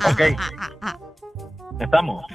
ok. Estamos.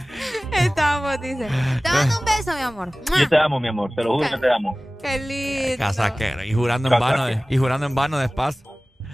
Estamos, dice. Te mando un beso, mi amor. Yo te amo, mi amor, te lo juro que te amo. Qué lindo. Casaquero. Y jurando en vano, de- y jurando en vano despacio.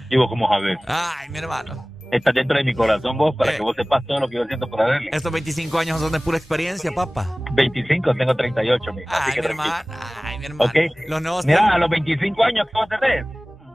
Y vos como sabés, Ay, mi hermano. Estás dentro de mi corazón vos Eh. para que vos sepas todo lo que yo siento por Adele. Estos 25 años son de pura experiencia, papá. 25, tengo 38, mi Ay, mi hermano. Ay, mi hermano. Los nuevos Mira, a los 25 años, ¿cómo te ves?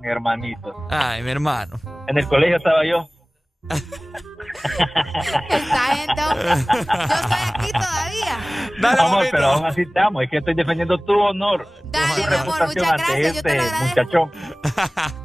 Mi hermanito. Ay, mi hermano. En el colegio estaba yo. Está entonces. Yo estoy aquí todavía. Dale, Amor, pero aún así te amo. Es que estoy defendiendo tu honor. Dale, tu mi amor, muchas ante gracias. Yo te lo este agradezco. muchachón.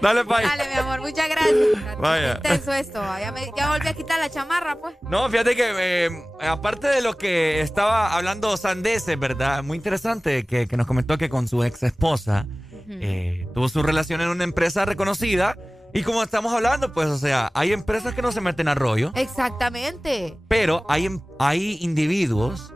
Dale. Dale, mi amor, muchas gracias. Vaya. Intenso esto. Ya, me, ya volví a quitar la chamarra, pues. No, fíjate que eh, aparte de lo que estaba hablando Sandeses, ¿verdad? Muy interesante que, que nos comentó que con su ex esposa eh, tuvo su relación en una empresa reconocida. Y como estamos hablando, pues, o sea, hay empresas que no se meten a rollo, Exactamente. pero hay, em- hay individuos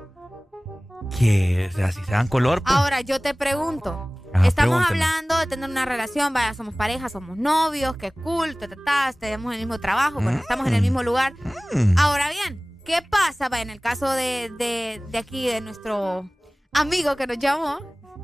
que, o sea, si se dan color, pues, Ahora, yo te pregunto. Ajá, Estamos pregúntame. hablando de tener una relación, vaya, somos pareja, somos novios, qué cool, ta, ta, tenemos el mismo trabajo, bueno, estamos en el mismo lugar. Mm. Ahora bien, ¿qué pasa, vaya, en el caso de, de, de aquí, de nuestro amigo que nos llamó,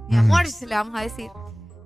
mi amor, si le vamos a decir,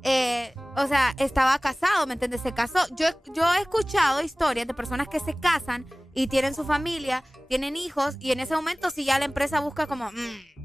eh, o sea, estaba casado, ¿me entiendes? Se casó. Yo, yo he escuchado historias de personas que se casan y tienen su familia, tienen hijos, y en ese momento si ya la empresa busca como... mm,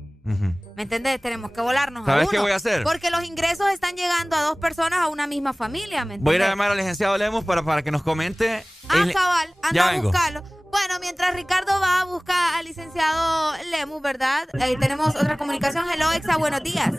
¿Me entiendes? Tenemos que volarnos a ¿Sabes uno. qué voy a hacer? Porque los ingresos están llegando a dos personas a una misma familia, ¿me voy a ir a llamar al licenciado Lemos para, para que nos comente. Ah, el- cabal, anda a buscarlo. Bueno, mientras Ricardo va a buscar al licenciado Lemus, ¿verdad? Ahí tenemos otra comunicación. Hello, Exa, buenos días.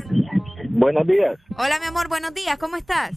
Buenos días. Hola, mi amor, buenos días. ¿Cómo estás?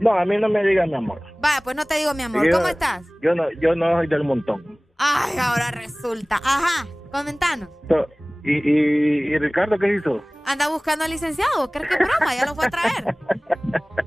No, a mí no me diga mi amor. Va, pues no te digo mi amor. Yo- ¿Cómo estás? Yo no, yo no soy del montón. Ay, ahora resulta. Ajá, comentanos. So, ¿Y, y, y Ricardo qué hizo? Anda buscando al licenciado. ¿Crees que es broma? Ya lo fue a traer.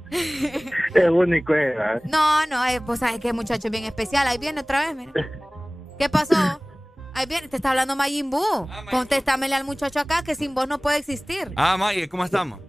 Es único, eh. No, no, eh, pues sabes que muchacho es bien especial. Ahí viene otra vez, mira. ¿Qué pasó? Ahí viene, te está hablando Majin Buu. Contéstamele al muchacho acá que sin vos no puede existir. Ah, May, ¿cómo estamos?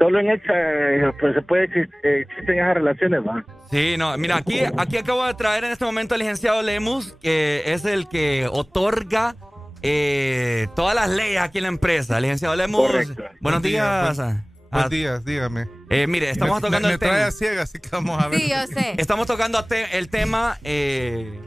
Solo en esta eh, pues se puede eh, existen esas relaciones, ¿va? Sí, no, mira, aquí, aquí acabo de traer en este momento al licenciado Lemus, que es el que otorga eh, todas las leyes aquí en la empresa. Licenciado Lemus, Correcto. buenos Buen día, días. buen- Ah, Buenos días, dígame. eh, mire, estamos Me- tocando me, el me trae tema. a ciegas, así que vamos a ver. Sí, yo sé. Estamos tocando te- el tema. eh,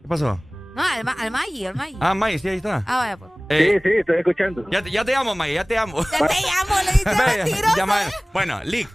¿Qué pasó? No, al, Ma- al Maggi, al Maggi. Ah, May, sí, ahí está. Ah, vaya, pues. Eh, sí, estoy escuchando. Ya, te- ya te amo, May, ya te amo. Ya te llamo, le dice bueno, Lick,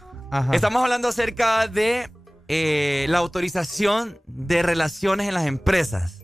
estamos hablando acerca de eh, la autorización de relaciones en las empresas.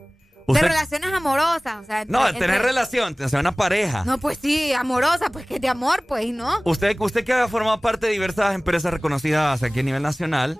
De relaciones amorosas, o sea. no, entre- tener entre- relación, o sea, una pareja. No, pues sí, amorosa, pues que es de amor, pues, no. Usted, usted que ha formado parte de diversas empresas reconocidas aquí a nivel nacional,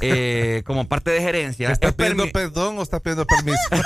eh, como parte de gerencia. ¿Estás es pidiendo perdón o estás pidiendo permiso?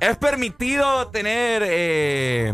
Es permitido tener, eh,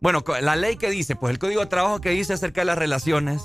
bueno, la ley que dice, pues el código de trabajo que dice acerca de las relaciones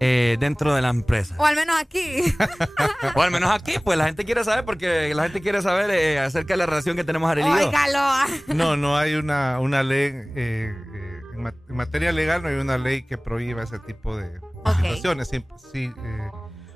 eh, dentro de la empresa. O al menos aquí. O al menos aquí, pues la gente quiere saber porque la gente quiere saber eh, acerca de la relación que tenemos. Óigalo. No, no hay una, una ley, eh, eh, en, ma- en materia legal no hay una ley que prohíba ese tipo de situaciones. Sí, sí, eh,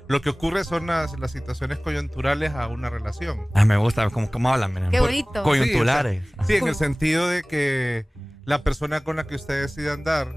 lo que ocurre son las, las situaciones coyunturales a una relación. Ah, me gusta cómo, cómo hablan, miren. Qué bonito. Coyuntulares. Sí, o sea, sí, en el sentido de que la persona con la que usted decide andar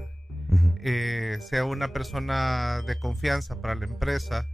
eh, sea una persona de confianza para la empresa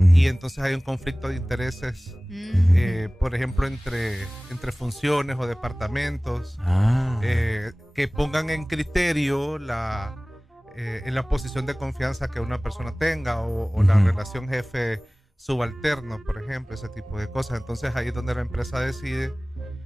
y entonces hay un conflicto de intereses, eh, por ejemplo, entre, entre funciones o departamentos, Ah. eh, que pongan en criterio la, eh, en la posición de confianza que una persona tenga o, o la Ujú. relación jefe subalterno, por ejemplo, ese tipo de cosas. Entonces ahí es donde la empresa decide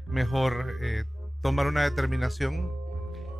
mejor eh, tomar una determinación.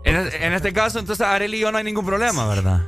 En, en este caso, entonces, Arely y yo no hay ningún problema, ¿verdad?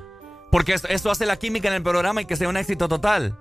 Porque eso hace la química en el programa y que sea un éxito total.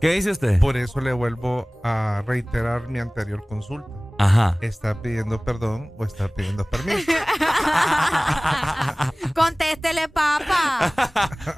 ¿Qué dice usted? Por eso le vuelvo a reiterar mi anterior consulta. Ajá. ¿Está pidiendo perdón o está pidiendo permiso? Contéstele, papá.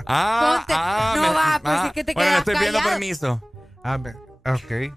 Ah, Conte- ah, no me- va, pues ah, es que te bueno, le quedas estoy pidiendo callado. permiso. Ah, me- ok.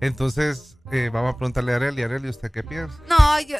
Entonces, eh, vamos a preguntarle a Arely. Arely, ¿usted qué piensa? No, yo,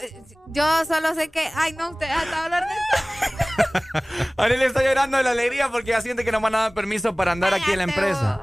yo solo sé que. Ay, no, usted hasta hablar de esto. Arely está llorando de la alegría porque ya siente que no me han dado permiso para andar aquí en la empresa.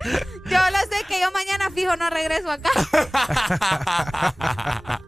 Yo lo sé que yo mañana fijo no regreso acá.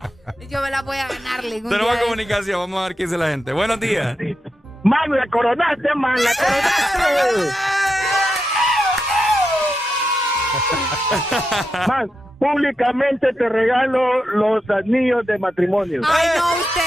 yo me la voy a ganar, Lin, un Tenemos de- comunicación, vamos a ver qué dice la gente. Buenos días. Man, la coronaste, man, la coronaste. man, públicamente te regalo los anillos de matrimonio. Ay, no, usted.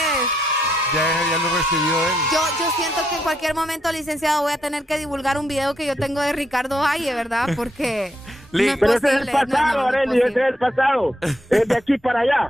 Ya, ya lo recibió él. Yo, yo siento que en cualquier momento, licenciado, voy a tener que divulgar un video que yo tengo de Ricardo Valle, ¿verdad? Porque. no es Pero ese es el posible. No, no, pasado, no ese es el pasado. Es de aquí para allá.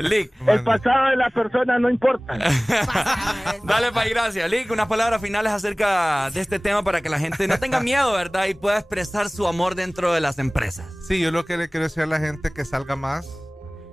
Lick. El pasado de la persona no importa. Dale, Pai, gracias. Lick, unas palabras finales acerca de este tema para que la gente no tenga miedo, ¿verdad? Y pueda expresar su amor dentro de las empresas. Sí, yo lo que le quiero decir a la gente que salga más,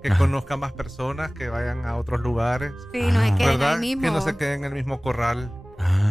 que conozca más personas, que vayan a otros lugares. Sí, no se queden ¿verdad? ahí mismo. Que no se queden en el mismo corral.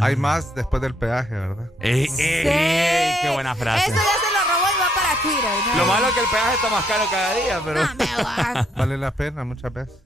Hay más después del peaje, ¿verdad? ¡Ey, ey, ey! ¡Qué buena frase! Eso ya se lo robó y va para Twitter. ¿no? Lo malo es que el peaje está más caro cada día, pero... Vale la pena muchas veces.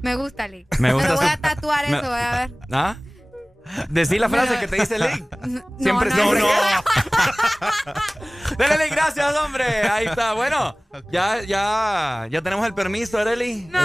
Me gusta, Lee. Me gusta Pero voy a tatuar me- eso, voy a ver. ¿Ah? Decí la frase que te dice Link. Siempre no, siempre- no. Dale, Link, gracias, hombre. Ahí está. Bueno, ya, ya, ya tenemos el permiso, Arely. No,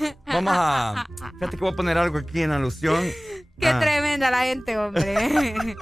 Eh, vamos a. Fíjate que voy a poner algo aquí en alusión. Qué Ah. tremenda la gente, hombre.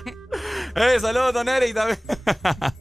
Eh, saludos, don Eric. también.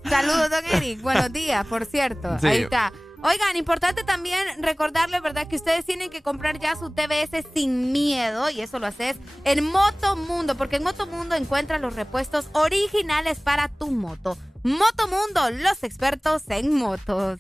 Saludos, don Eric. Buenos días, por cierto. Sí. Ahí está. Oigan, importante también recordarles, ¿verdad? Que ustedes tienen que comprar ya su TBS sin miedo y eso lo haces en Motomundo, porque en Motomundo encuentras los repuestos originales para tu moto. Motomundo, los expertos en motos.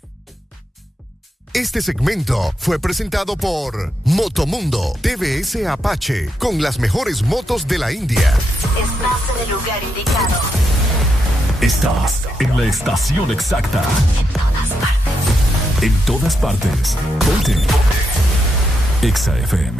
Este segmento fue presentado por Motomundo TVS Apache con las mejores motos de la India. Estás en el lugar indicado. Estás en la estación exacta. En todas partes. Ponte. Exa FM.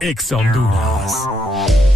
Exa Honduras.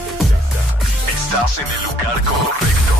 Estás en el lugar correcto.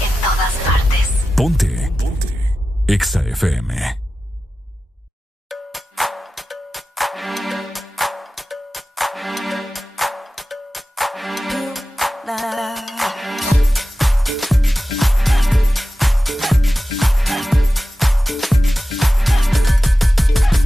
En todas partes. Ponte. Ponte. Exa FM.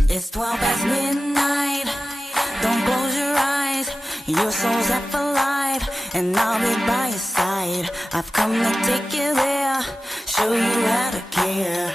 It's 12 past midnight. Don't close your eyes. Your soul's up for life, and I'll be side. I've come to take you there, show you how to care.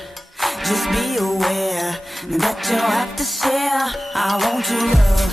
Just be aware that you'll have to share. I want your love.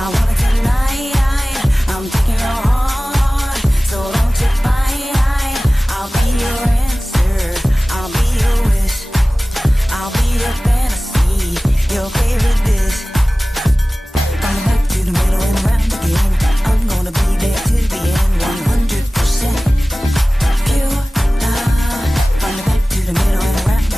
I want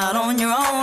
out on your own.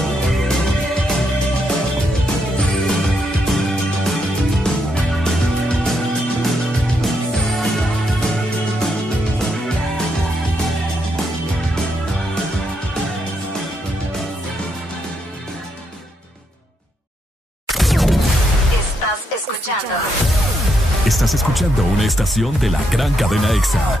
de la gran cadena EXA.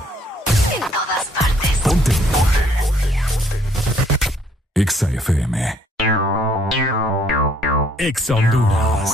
En todas partes. Ponte. Ponte. EXA FM. EXA Honduras.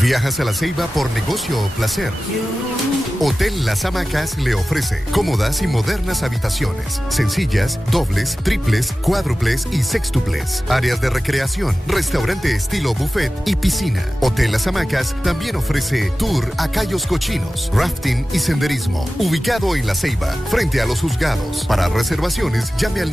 Viajas a la Ceiba por negocio o placer. You. Hotel Las Hamacas le ofrece cómodas y modernas habitaciones, sencillas, dobles, triples, cuádruples y sextuples, áreas de recreación, restaurante estilo buffet y piscina. Hotel Las Hamacas también ofrece tour a Cayos Cochinos, rafting y senderismo, ubicado en La Ceiba, frente a los juzgados. Para reservaciones, llame al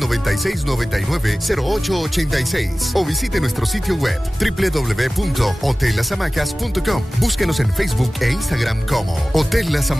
9699-0886 o visite nuestro sitio web www.hotellasamacas.com. Búsquenos en Facebook e Instagram como Hotel Las Hamacas.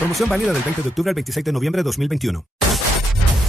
Promoción válida del 20 de octubre al 26 de noviembre de 2021.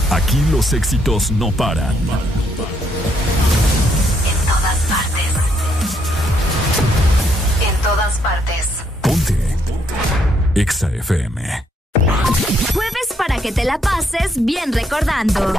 Aquí los éxitos no paran. En todas partes. En todas partes. Ponte. Ponte. Exa FM. Jueves para que te la pases bien recordando.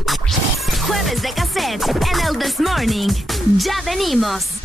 Jueves de cassette en el This Morning. Ya venimos.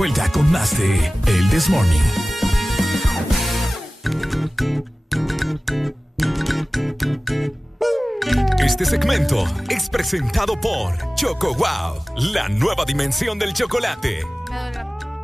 Vuelta con más de El This Morning. Este segmento es presentado por Choco Wow, la nueva dimensión del chocolate.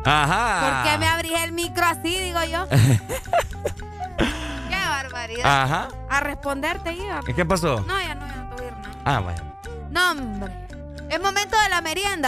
Ajá. ¿Por qué me abrís el micro así, digo yo? Qué barbaridad. Ajá. A responderte iba. ¿Y qué pasó? No, ya no, ya no te voy a ir nada. Ah, bueno.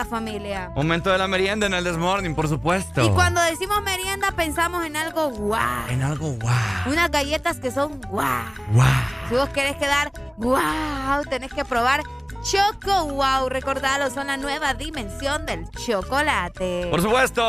Familia. Momento de la merienda en el This Morning, por supuesto. Y cuando decimos merienda pensamos en algo guau. En algo guau. Unas galletas que son guau. Guau. Si vos querés quedar guau, tenés que probar Choco Wow. Recordalo, son la nueva dimensión del chocolate. Por supuesto.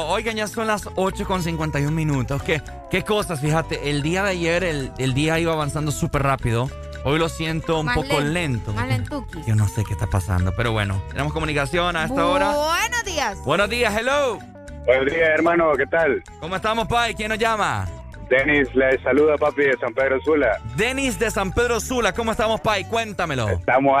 Oigan, ya son las 8 con 51 minutos. ¿Qué, qué cosas? Fíjate, el día de ayer el, el día iba avanzando súper rápido. Hoy lo siento un Más poco lento, lento. Más lentuquis. Yo no sé qué está pasando, pero bueno, tenemos comunicación a esta hora. Buenos días. Buenos días, hello. Buenos días, hermano, ¿qué tal? ¿Cómo estamos, Pai? ¿Quién nos llama? Denis, le saluda papi de San Pedro Sula. Denis de San Pedro Sula. ¿Cómo estamos, Pai? Cuéntamelo. Estamos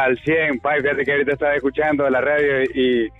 al 100, pai, fíjate que ahorita estaba escuchando la radio y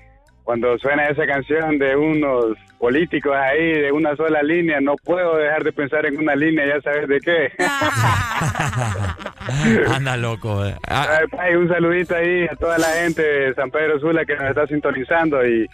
cuando suena esa canción de unos políticos ahí de una sola línea, no puedo dejar de pensar en una línea, ya sabes de qué. Anda loco. eh. Ah, Ay, pai, un saludito ahí a toda la gente de San Pedro Sula que nos está sintonizando y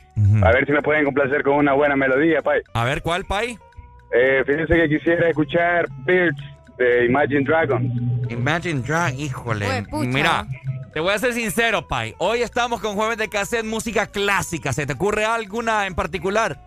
a ver si me pueden complacer con una buena melodía, pai. a ver, ¿cuál, Pai? Eh, fíjense que quisiera escuchar Birds de Imagine Dragons. Imagine Drag, híjole. Juepucha. Mira, te voy a ser sincero, Pai. Hoy estamos con jueves de cassette, música clásica. ¿Se te ocurre alguna en particular?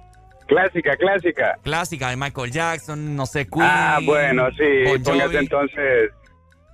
Clásica, clásica. Clásica de Michael Jackson, no sé, Queen. Ah, bueno, sí, Bon póngase entonces,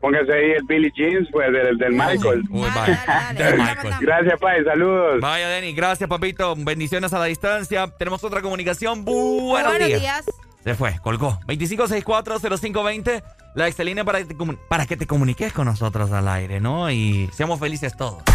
póngase ahí el Billy Jeans, pues, del, del Michael. Uy, vaya. Del Michael. Gracias, Pai, saludos. Vaya, Denny, gracias, papito. Bendiciones a la distancia. Tenemos otra comunicación. Buenos, Buenos días. días. Se fue, colgó. 25640520, la excelínea para, que te para que te comuniques con nosotros al aire, ¿no? Y seamos felices todos.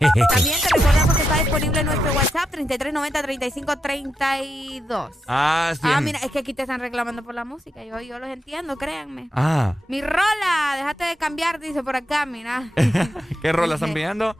También te recordamos que está disponible nuestro WhatsApp 3390-3532. ah, sí. Ah, mira, es que aquí te están reclamando por la música. Yo, yo los entiendo, créanme. Ah, Mi rola, déjate de cambiar, dice por acá, mira. ¿qué rol están pidiendo?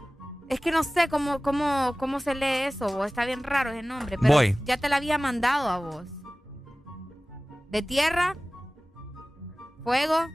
Es que no sé cómo, cómo, cómo se lee eso, vos. Está bien raro ese nombre. Pero Voy. ya te la había mandado a vos. De tierra, fuego,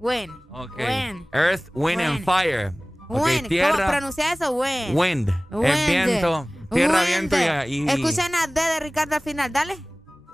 wind. Ok. Wind. Earth, Wind and. Fire. Ok, Wind. ¿Cómo tierra, pronuncia eso? Wind. wind. Wind. El viento, tierra, Wind. viento y, y- Escuchen a D de Ricardo al final, dale.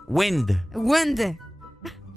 Wind. Wind.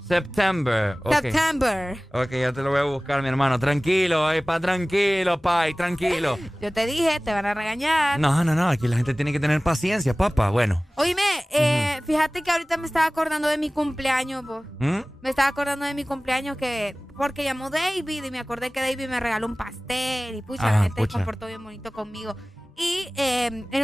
September. ok. September. Ok, ya te lo voy a buscar, mi hermano. Tranquilo, eh, pa, tranquilo, pai, tranquilo. Yo te dije, te van a regañar. No, no, no, aquí la gente tiene que tener paciencia, papá. Bueno. Oíme, eh, fíjate que ahorita me estaba acordando de mi cumpleaños, vos. ¿Mm? Me estaba acordando de mi cumpleaños que... Porque llamó David y me acordé que David me regaló un pastel y pucha, la Ah, gente se comportó bien bonito conmigo. Y eh, en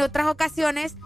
otras ocasiones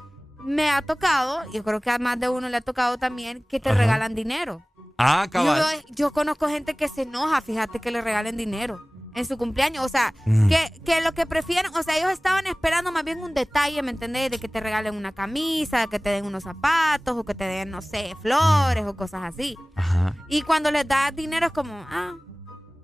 me ha tocado, yo creo que a más de uno le ha tocado también, que te Ajá. regalan dinero. Ah, Yo, cabal. yo conozco gente que se enoja, fíjate, que le regalen dinero en su cumpleaños. O sea, Mm. que, que lo que prefieren, o sea, ellos estaban esperando más bien un detalle, ¿me entendés? De que te regalen una camisa, que te den unos zapatos, o que te den, no sé, flores o cosas así. Ajá. Y cuando les das dinero es como, ah,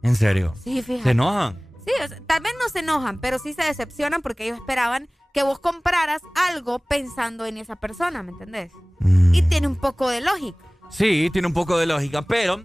¿En serio? sí, fíjate. ¿Se enojan? Sí, o sea, tal vez no se enojan, pero sí se decepcionan porque ellos esperaban que vos compraras algo pensando en esa persona, ¿me entendés? Mm. Y tiene un poco de lógica. Sí, tiene un poco de lógica, pero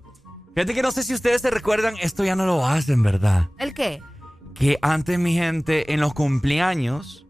fíjate que no sé si ustedes se recuerdan, esto ya no lo hacen, ¿verdad? ¿El qué? Que antes mi gente en los cumpleaños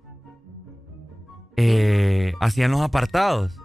eh, hacían los apartados.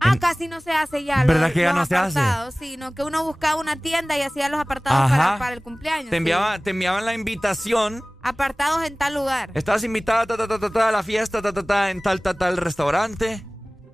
Ah, casi no se hace ya. ¿Verdad los- que ya los no se hace? apartados, Sino que uno buscaba una tienda y hacía los apartados para, para el cumpleaños. Te sí. enviaban, te enviaban la invitación. Apartados en tal lugar. Estabas invitada ta, ta, ta, ta, ta, a la fiesta ta, ta, ta, en tal, tal, tal restaurante.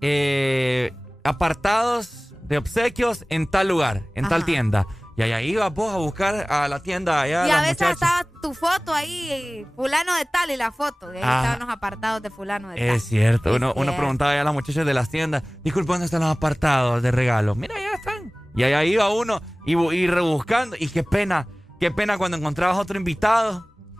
Eh, apartados de obsequios en tal lugar, en tal Ajá. tienda. Y allá ibas vos a buscar a la tienda allá. y a veces muchachas. estaba tu foto ahí, fulano de tal y la foto. Y ahí Ah. estaban los apartados de fulano de tal. Es cierto. Uno, Es uno cierto. preguntaba ya a las muchachas de las tiendas, disculpe, ¿dónde están los apartados de regalos? Mira, ya están. Y allá iba uno y, y rebuscando. Y qué pena, qué pena cuando encontrabas otro invitado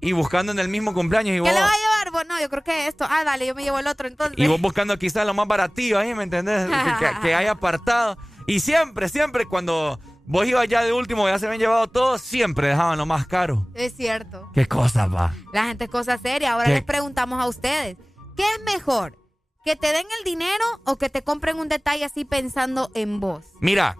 y buscando en el mismo cumpleaños y vos, ¿Qué le va a llevar? Vos, no, yo creo que esto. Ah, dale, yo me llevo el otro entonces. y vos buscando quizás lo más baratillo ahí, ¿me entendés? que, que- que hay apartado. Y siempre, siempre cuando vos ibas ya de último, ya se habían llevado todo, siempre dejaban lo más caro. Es cierto. ¿Qué cosa, va? La gente es cosa seria. Ahora ¿Qué? les preguntamos a ustedes. ¿Qué es mejor? ¿Que te den el dinero o que te compren un detalle así pensando en vos? Mira,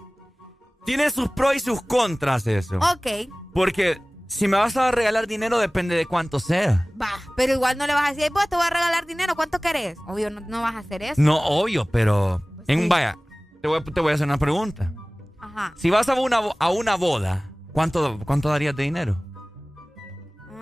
tiene sus pros y sus contras eso. Ok, Porque si me vas a regalar dinero depende de cuánto sea. va. Pero igual no le vas a decir, vos te voy a regalar dinero, ¿cuánto querés? Obvio, no, no vas a hacer eso. No, obvio, pero... Pues en, vaya, te voy, a- te voy a hacer una pregunta. Ajá. Si vas a una, a una boda, ¿cuánto, ¿cuánto darías de dinero?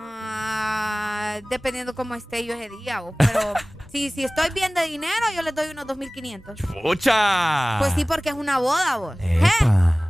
Ah, dependiendo cómo esté yo ese día. vos. Pero si, si estoy bien de dinero, yo les doy unos 2.500. ¡Pucha! Pues sí, porque es una boda, vos. Epa.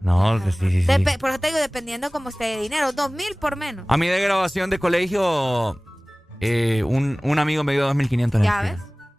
No, sí, sí, sí. Por eso te digo, dependiendo cómo esté de dinero. 2.000 por menos. A mí de grabación de colegio, eh, un, un amigo me dio 2.500 ¿Ya lempiras.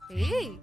ves? Sí.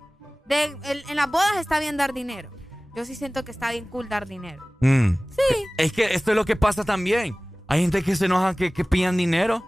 De- en, en las bodas está bien dar dinero. Yo sí siento que está bien cool dar dinero. Mm. Sí. Es que esto es lo que pasa también. Hay gente que se enoja que, que pillan dinero.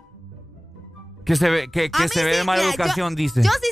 Que se ve, que, que se ve sí, de mala mira, educación, yo, dice. Yo sí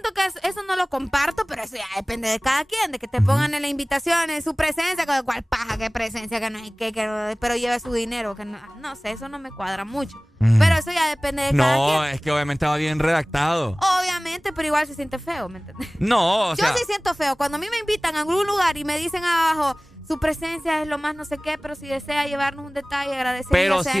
eso, no lo comparto, pero eso ya depende de cada quien, de que te pongan en la invitación, en su presencia, con cuál paja, qué presencia, que no hay que no- pero lleve su dinero, que no, no sé, eso no me cuadra mucho. Mm. Pero eso ya depende de cada No, quien. es que obviamente va bien redactado. Obviamente, pero igual se siente feo, ¿me entiendes? No, o yo sea, sí siento feo. Cuando a mí me invitan a algún lugar y me dicen abajo, su presencia es lo más no sé qué, pero si desea llevarnos un detalle, agradecer. pero si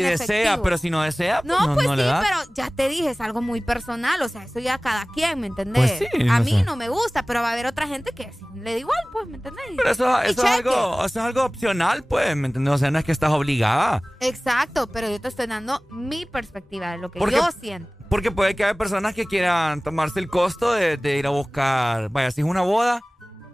desea, pero si no desea, pues No, no, pues no sí, le da. pero ya te dije, es algo muy personal, o sea, eso ya cada quien, ¿me entendés? Pues sí, a no mí sé. no me gusta, pero va a haber otra gente que le da igual, pues, ¿me entendés? Pero eso, es algo, eso es algo opcional, pues, ¿me entiendes? O sea, no es que estás obligada. Exacto, pero yo te estoy dando mi perspectiva de lo que Porque- yo siento. Porque puede que haya personas que quieran tomarse el costo de, de ir a buscar, vaya, si es una boda,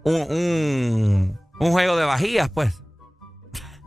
un, un, un juego de vajillas, pues.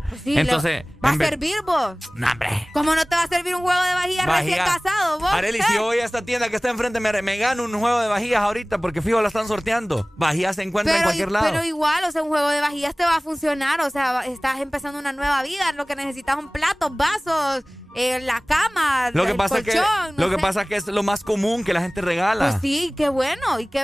Pues sí, Entonces, va a servir vos. No, hombre. ¿Cómo no te va a servir un juego de vajillas recién Vajilla. casado, vos? Areli, ¿Eh? si yo voy a esta tienda que está enfrente, me, me gano un juego de vajillas ahorita porque fijo la están sorteando. Vajillas se encuentran en cualquier lado. pero igual, o sea, un juego de vajillas te va a funcionar. O sea, va- estás empezando una nueva vida. Lo que necesitas son platos, vasos, eh, la cama, lo que el pasa que no lo que pasa es que es lo más común que la gente regala. Pues sí, qué bueno y qué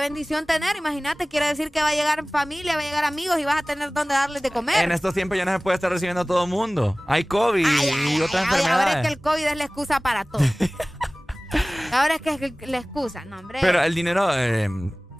bendición tener. Imagínate, quiere decir que va a llegar familia, va a llegar amigos y vas a tener donde darles de comer. En estos tiempos ya no se puede estar recibiendo a todo el mundo. Hay COVID y otras Ay, ahora enfermedades. es que el COVID es la excusa para todo. ahora es que es la excusa, no, hombre. Pero el dinero, eh,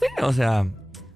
sí, o sea,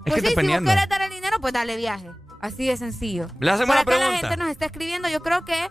es pues que sí, si vos quieres dar el dinero, pues dale viaje. Así de sencillo. Le hacemos Por una acá la pregunta. gente nos está escribiendo. Yo creo que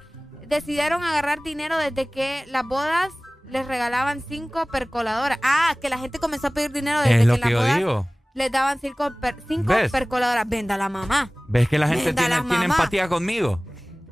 decidieron agarrar dinero desde que las bodas les regalaban cinco percoladoras. Ah, que la gente comenzó a pedir dinero desde Es lo que que las yo bodas digo. les daban cinco, per- cinco ¿Ves? percoladoras. Venda la mamá. ¿Ves que la gente Venda tiene, la tiene empatía conmigo?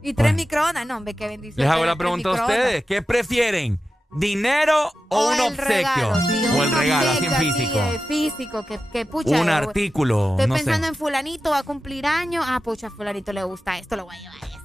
Y tres microondas. No, hombre, qué bendición. Les hago la pregunta a ustedes. ¿Qué prefieren? ¿Dinero o, O un obsequio? regalo, sí, o el regalo, así en físico. así, eh, físico, que, que pucha. un eh, artículo, Estoy no pensando sé. en fulanito, va a cumplir años. Ah, pucha, fulanito le gusta esto, lo voy a llevar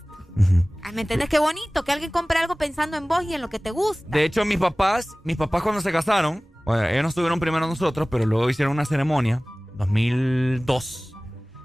Ah, ¿Me entiendes? Qué bonito que alguien compre algo pensando en vos y en lo que te gusta. De hecho, mis papás, mis papás cuando se casaron, bueno, ellos no estuvieron primero nosotros, pero luego hicieron una ceremonia, 2002.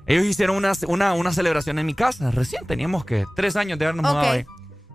Ellos hicieron una, una, una celebración en mi casa, recién teníamos que tres años de habernos mudado ahí.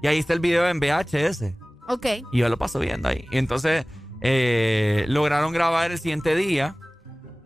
Y ahí está el video en VHS. Ok. Y yo lo paso viendo ahí. Y entonces eh, lograron grabar el siguiente día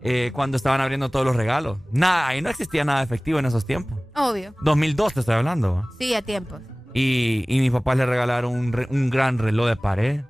eh, cuando estaban abriendo todos los regalos. Nada, ahí no existía nada efectivo en esos tiempos. Obvio. 2002 te estoy hablando. Sí, a tiempo. Y, y mis papás le regalaron un, re- un gran reloj de pared.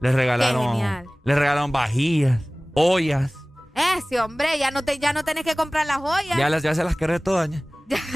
Les regalaron, les regalaron vajillas, ollas. Ese hombre, ya no te, ya no tenés que comprar las joyas. Ya, las, ya se las quedé todas. ya.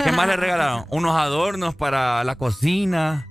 ¿Qué más les regalaron? Unos adornos para la cocina.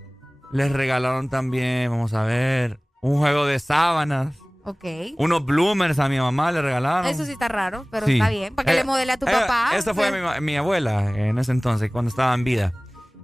Les regalaron también, vamos a ver, un juego de sábanas. Ok. Unos bloomers a mi mamá le regalaron. Eso sí está raro, pero Sí. está bien. Para que Eh, le modele a tu eh, papá. Esa fue Pues, mi, abuela en ese entonces, cuando estaba en vida.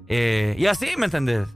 Eh, y así, ¿me entendés?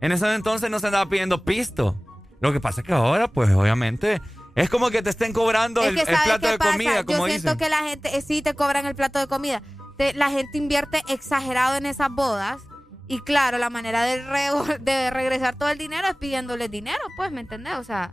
En ese entonces no se andaba pidiendo pisto. Lo que pasa es que ahora, pues obviamente, es como que te estén cobrando Es el, que el ¿sabes plato qué de pasa? comida, como Yo siento dicen. que la gente, eh, sí te cobran el plato de comida. Te- la gente invierte exagerado en esas bodas. Y claro, la manera de, re- de regresar todo el dinero es pidiéndole dinero, pues, ¿me entendés? O sea,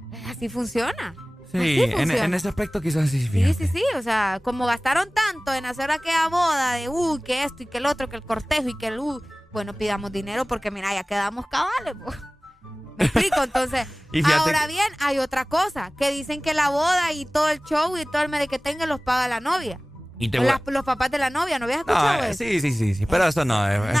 así funciona. Sí, en, en ese aspecto quizás sí. Sí, fíjate. sí, sí. O sea, como gastaron tanto en hacer aquella boda de, uy, que esto y que el otro, que el cortejo y que el, uh, bueno, pidamos dinero porque, mira, ya quedamos cabales. po. Me explico, entonces. Y ahora bien, hay otra cosa, que dicen que la boda y todo el show y todo el medio que tenga los paga la novia. Y te las- los papás de la novia, ¿no habías escuchado eh, eso? sí, sí, sí, sí, pero eso no, es, es Hombre,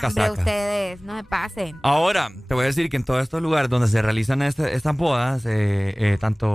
casaca. ustedes, no se pasen. Ahora, te voy a decir que en todos estos lugares donde se realizan este- estas bodas, eh, eh, tanto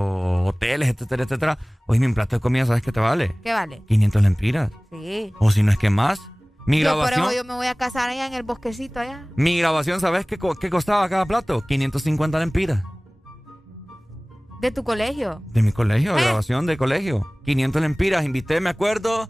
hoteles, etcétera, etcétera, oye, mi plato de comida, ¿sabes qué te vale? ¿Qué vale? 500 lempiras. Sí. O si no es que más. Mi Yo por grabación, eso yo me voy a casar allá en el bosquecito allá. mi grabación, ¿sabes qué, qué costaba cada plato? 550 lempiras. De tu colegio. De mi colegio, Eh. grabación de colegio. 500 lempiras. Invité, me acuerdo,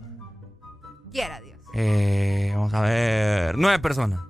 Quiera Dios. eh, vamos a ver, nueve personas.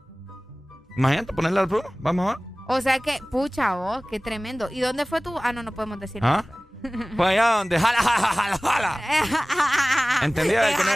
Imagínate ponerle al prueba. Vamos a ver. O sea que, pucha, vos, qué tremendo. ¿Y dónde fue tu...? Ah, no, no podemos decir. ¿Ah? Fue allá donde jala, jala, jala, jala. ¿Entendió? El que, no,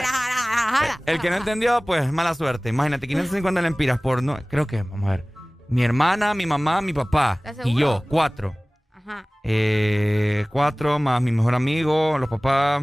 el que no entendió, pues mala suerte. Imagínate, 550 lempiras por no, creo que, vamos a ver. Mi hermana, mi mamá, mi papá ¿Estás y yo, cuatro. Ajá. Eh, cuatro más mi mejor amigo, los papás,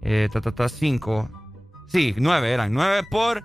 eh, ta, ta, ta, cinco. Sí, nueve eran. Nueve por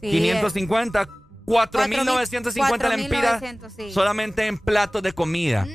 Sí, 550, 4.950 lempiras 4.900, sí. solamente en platos de comida.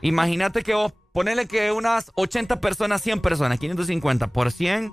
Imagínate que vos, ponele que unas 80 personas, 100 personas, 550 por 100.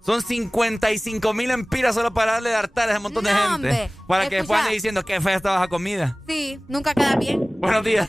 Son 55 mil empiras solo para darle de hartar a ese montón de No, gente. hombre. Para que Escucha. después ande diciendo que fea estaba esa comida. Sí, nunca queda bien. Buenos días.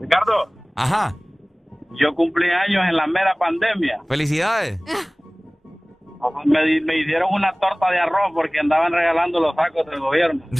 Ricardo, Ajá. yo cumplí años en la mera pandemia. Felicidades. Me, di- me hicieron una torta de arroz porque andaban regalando los sacos del gobierno.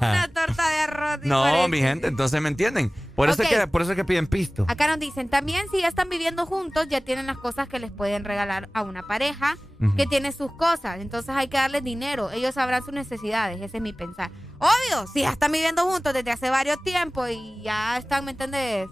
Una torta de arroz. No, mi gente, entonces me entienden. Por eso, es que, por eso es que piden pisto. Acá nos dicen, también si ya están viviendo juntos, ya tienen las cosas que les pueden regalar a una pareja que tiene sus cosas. Entonces hay que darles dinero. Ellos sabrán sus necesidades. Ese es mi pensar. Obvio, si ya están viviendo juntos desde hace varios tiempos y ya están, ¿me entiendes?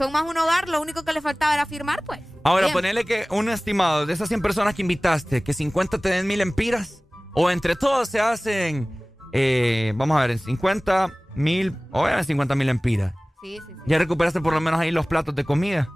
Son más un hogar, lo único que les faltaba era firmar, pues. Ahora, Bien. ponele que un estimado de esas 100 personas que invitaste, que 50 te den mil empiras. O entre todos se hacen, eh, vamos a ver, en 50 mil, o en 50 mil empiras. Sí, sí, sí. Ya recuperaste por lo menos ahí los platos de comida.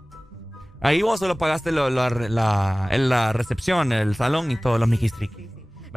Ahí vos solo pagaste lo- la, la- la recepción, el salón y todos los miquistriquis.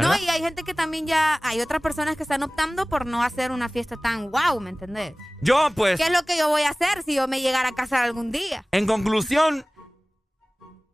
No, y hay gente que también ya, hay otras personas que están optando por no hacer una fiesta tan wow, ¿me entendés? Yo, pues, ¿Qué es lo que yo voy a hacer si yo me llegara a casar algún día? en conclusión,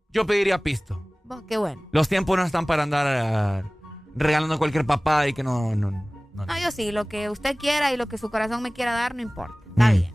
yo pediría pisto. Vos, qué bueno. Los tiempos no están para andar eh, regalando cualquier papá y que no... no, no. No, yo sí, lo que usted quiera y lo que su corazón me quiera dar, no importa. Mm.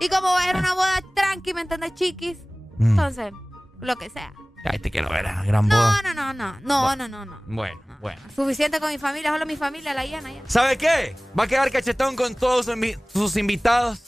Y como va a ser una boda tranqui, ¿me entendés, chiquis? Mm. Entonces, lo que sea. Ay, te quiero ver, ah, gran No, boda. no, no, no, no, no, no, no. Bueno, bueno. Suficiente con mi familia, solo mi familia, la llena ya. ¿Sabe qué? Va a quedar cachetón con todos sus invi- sus invitados.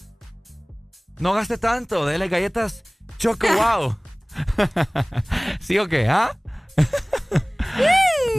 No gaste tanto, dele galletas Choco Wow. ¿Sí o qué? ¿Ah?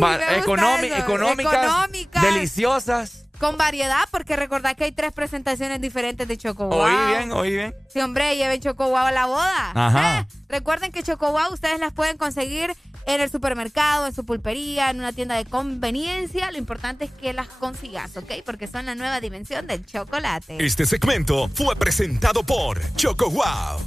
Va- eso. económicas, Económicas. deliciosas. Con variedad, porque recordad que hay tres presentaciones diferentes de Choco Wow. Oí bien, oí bien. Sí, hombre, lleven Choco Wow a la boda. Ajá. Eh, Recuerden que Choco Wow ustedes las pueden conseguir en el supermercado, en su pulpería, en una tienda de conveniencia. Lo importante es que las consigas, ¿ok? Porque son la nueva dimensión del chocolate. Este segmento fue presentado por Choco Wow,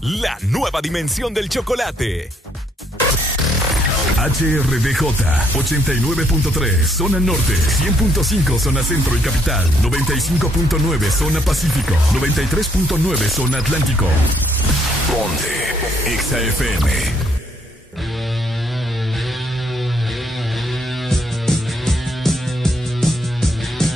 la nueva dimensión del chocolate. HRDJ 89.3 Zona Norte, 100.5 Zona Centro y Capital, 95.9 Zona Pacífico, 93.9 Zona Atlántico. Ponte Exa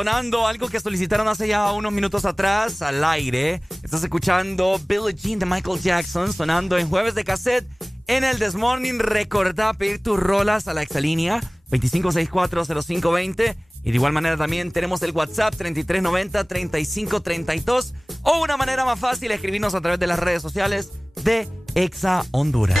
sonando algo que solicitaron hace ya unos minutos atrás al aire. Estás escuchando Billie Jean de Michael Jackson sonando en jueves de cassette en el This Morning. Recordá pedir tus rolas a la exalínea 25640520. Y de igual manera también tenemos el WhatsApp 3390-3532 o una manera más fácil escribirnos a través de las redes sociales de Exa Honduras.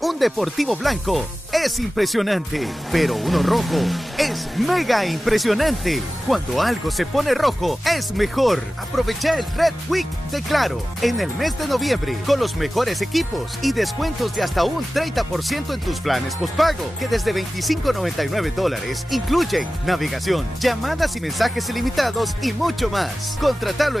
Un deportivo blanco es impresionante, pero uno rojo es mega impresionante. Cuando algo se pone rojo, es mejor. Aprovecha el Red Week de Claro en el mes de noviembre con los mejores equipos y descuentos de hasta un 30% en tus planes postpago, que desde 25.99 dólares incluyen navegación, llamadas y mensajes ilimitados y mucho más. Contratalo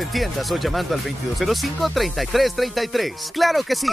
en tiendas o llamando al 2205-3333. ¡Claro que sí!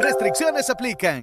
Restricciones aplican.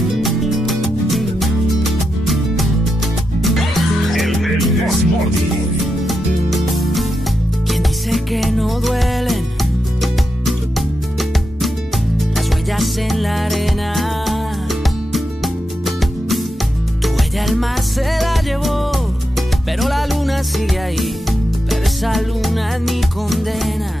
Esa luna es mi condena.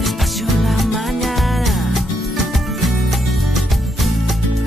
Despacio en la mañana,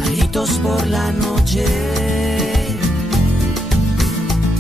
a gritos por la noche.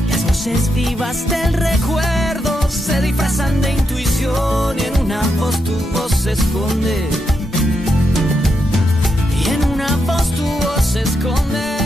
Las voces vivas del recuerdo se disfrazan de intuición y en una voz tu voz se esconde. Y en una voz tu voz se esconde.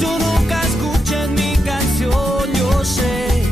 Tú nunca mi canción, yo sé.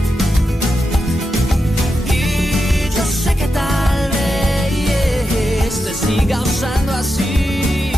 Y yo sé que tal vez te siga usando así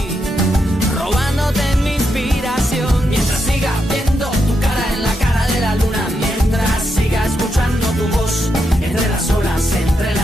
robándote mi inspiración mientras siga viendo tu cara en la cara de la luna mientras siga escuchando tu voz entre las olas entre la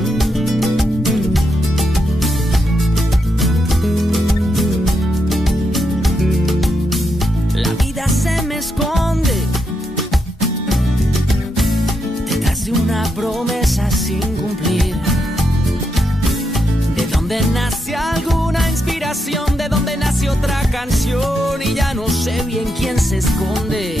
de donde nace otra canción y ya no sé bien quién se esconde.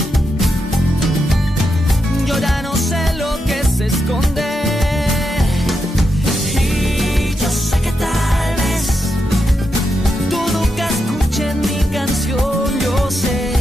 Yo ya no sé lo que se esconde. Y yo sé que tal vez tú nunca escuches mi canción, yo sé.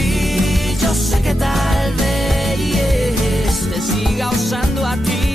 Y yo sé que tal vez te siga usando a ti,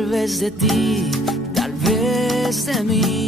tal vez de ti, tal vez de mí.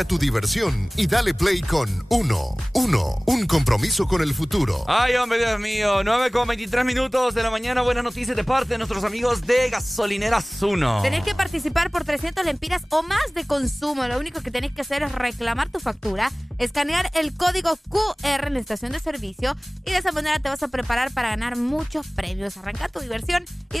Arranca tu diversión y dale play con Uno. Uno, un compromiso con el futuro. Ay, hombre, Dios mío. 9 con 23 minutos de la mañana. Buenas noticias de parte de nuestros amigos de Gasolineras 1. Tenés que participar por 300 lempiras o más de consumo. Lo único que tenés que hacer es reclamar tu factura, escanear el código QR en la estación de servicio y de esa manera te vas a preparar para ganar muchos premios. Arranca tu diversión y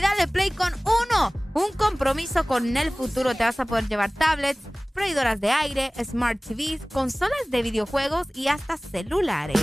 dale play con uno. Un compromiso con el futuro. Te vas a poder llevar tablets, freidoras de aire, smart TVs, consolas de videojuegos y hasta celulares.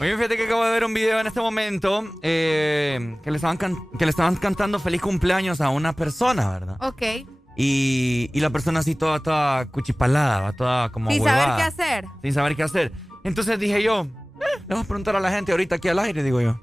Oye, fíjate que acabo de ver un video en este momento eh, que, le estaban que le estaban cantando feliz cumpleaños a una persona, ¿verdad? Ok. Y, y la persona así toda, toda cuchipalada, va toda como Sin saber qué hacer. Sin saber qué hacer. Entonces dije yo, eh, le vamos a preguntar a la gente ahorita aquí al aire, digo yo.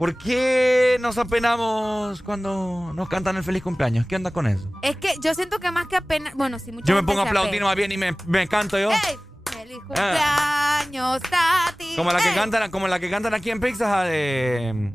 ¿Por qué nos apenamos cuando nos cantan el feliz cumpleaños? ¿Qué onda con eso? Es que yo siento que más que apenas. Bueno, sí, mucha Yo me pongo a aplaudir más bien y me, me canto yo. ¡Ey! ¡Feliz cumpleaños, Tati! Como la que ¡Ey! cantan, como la que cantan aquí en Pizza de.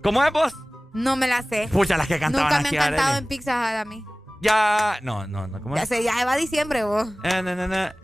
¿Cómo es vos? No me la sé. Pucha, las que cantaban Nunca me han cantado en Pizza Hut a mí. Ya. No, no, no. ¿Cómo Ya sé, ya va diciembre vos. Eh, na, na, na.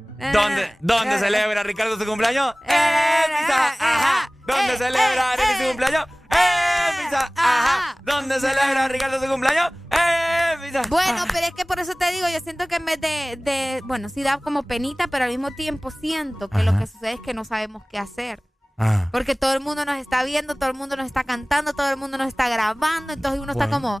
Eh, ¿Dónde, dónde eh, celebra Ricardo su cumpleaños? eh, ¡Eh, Pizza! eh, ¡Ajá! ¿Dónde eh, celebra eh, Arely su eh. cumpleaños? ¡Eh, Pizza! ¡Ajá! ¿Dónde celebra Ricardo su cumpleaños? ¡Eh, Pizza! Bueno, pero es que por eso te digo, yo siento que en vez de, de- bueno, sí da como penita, pero al mismo tiempo siento que lo que sucede es que no sabemos qué hacer. Ah. Porque todo el mundo nos está viendo, todo el mundo nos está cantando, todo el mundo nos está grabando, entonces uno está como,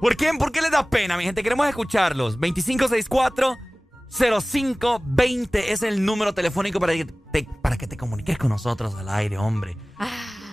¿Por qué, ¿Por qué les da pena, mi gente? Queremos escucharlos. 2564-0520 es el número telefónico para que, te, para que te comuniques con nosotros al aire, hombre.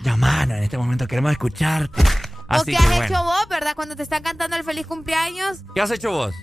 Llamanos en este momento, queremos escucharte. Ah. o Así qué que has bueno. hecho vos, ¿verdad? Cuando te están cantando el feliz cumpleaños, ¿Qué has hecho vos?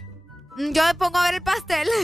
mm, yo me pongo a ver el pastel.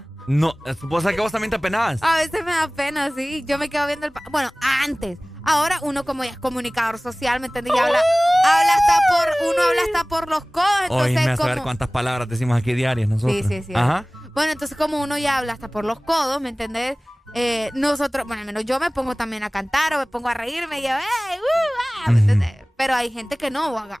No, vos sabés que vos también te apenabas. A veces me da pena, sí. Yo me quedo viendo el... pa- Bueno, antes. Ahora uno como ya es comunicador social, ¿me entiendes? Y habla, habla hasta por... Uno habla hasta por los codos, Hoy entonces me a saber como... cuántas palabras decimos aquí diarias nosotros. Sí, sí, sí. Ajá. Bueno, entonces como uno ya habla hasta por los codos, ¿me entendés? Eh, nosotros, bueno, al menos yo me pongo también a cantar o me pongo a reírme y yo, ¡ey! uh, ah", ¿me entendés? Pero hay gente que no, aga-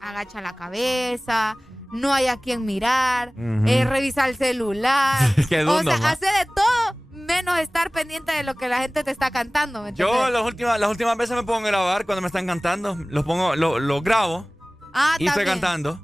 agacha la cabeza, no hay a quien mirar, Ujú. eh, revisa el celular. Qué o sea, hace de todo menos estar pendiente de lo que la gente te está cantando. Yo las últimas, las últimas veces me pongo a grabar cuando me están cantando. Los pongo, lo, lo grabo ah, y estoy cantando.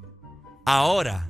Ahora,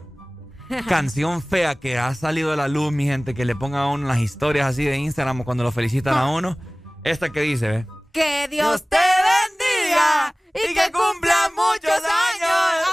canción fea que ha salido a la luz, mi gente, que le pongan a uno las historias así de Instagram o cuando lo felicitan Ah. a uno. Esta que dice, ¿ve? Que Dios te bendiga y que cumpla muchos años.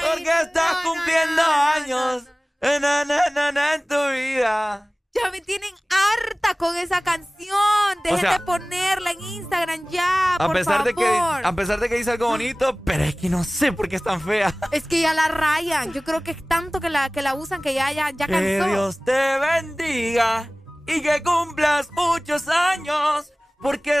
Ay, Porque estás cumpliendo años eh, na, en tu vida. Ya me tienen harta con esa canción. Dejen sea, de ponerla en Instagram ya, A por pesar, de que, favor. a pesar de que dice algo bonito, pero es que no sé por qué es tan fea. Es que ya la rayan. Yo creo que es tanto que la, que la usan que ya, ya, ya Que cansó. Dios te bendiga y que cumplas muchos años, porque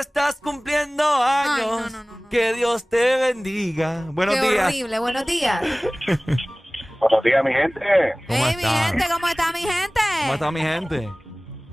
estás cumpliendo años. Que Dios te bendiga. Buenos Qué días. horrible. Buenos días. Buenos días, mi gente. ¿Cómo Hey, mi están? gente, ¿cómo está mi gente? ¿Cómo está mi gente?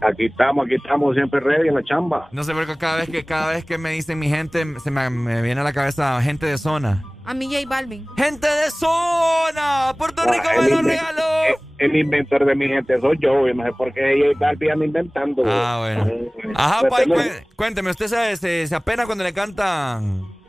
Aquí estamos, aquí estamos, siempre ready en la chamba. No sé por qué cada vez que cada vez que me dicen mi gente se me, me viene a la cabeza gente de zona. A mí J Balvin. ¡Gente de zona! ¡Puerto Rico Ah, me el lo inven- regaló! eh, El inventor de mi gente soy yo, y no sé por qué ella Balbi anda inventando. Ah, bueno. Ajá, pues, Pai, tenemos- cué- cuénteme, ¿usted se, se, se apena cuando le cantan?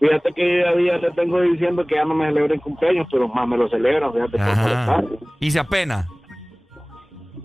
Fíjate que yo día te tengo diciendo que ya no me celebren cumpleaños, pero más me lo celebran, fíjate por molestar. ¿Y se apena?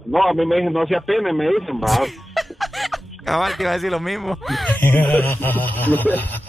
No, a mí me dicen, no se apene, me dicen, va. Cabal, te iba a decir lo mismo.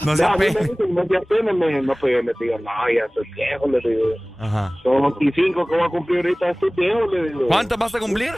No se a mí me dicen, no se apene, me dicen, no, pues yo les digo, no, ya soy viejo, les digo. Ajá. Son 25 que voy a cumplir ahorita, estoy viejo, les digo. ¿Cuántos vas a cumplir?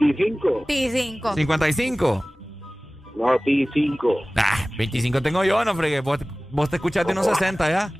25. P5. ¿55? No, sí, 5. Ah, 25 tengo yo, no fregué. Vos, vos te escuchaste unos 60 ya.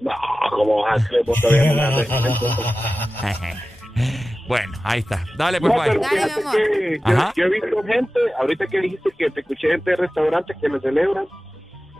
No, ¿cómo vas a creer? Vos todavía no me Bueno, ahí está. Dale, pues, No, pero fíjate que yo, he visto gente, ahorita que dijiste que te escuché gente de restaurantes que le celebran,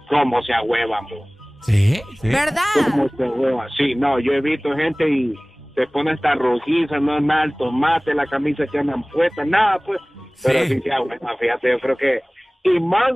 cómo se ahuevan, vos. Sí, sí. ¿Verdad? ¿Cómo se ahuevan? Sí, no, yo he visto gente y se pone hasta rojiza, no es nada el tomate, la camisa que andan puesta, nada, pues. Pero Sí. sí se ahuevan, fíjate, yo creo que. Y más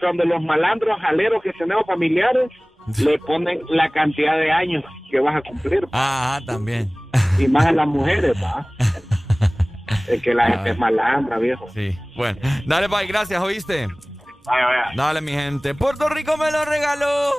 cuando los malandros jaleros que tenemos familiares le ponen la cantidad de años que vas a cumplir. Ah, también. Y más a las mujeres, va. Es que la gente es malandra, viejo. Sí. Bueno, dale, bye, gracias, ¿oíste? Vaya, vaya. Dale, mi gente. Puerto Rico me lo regaló.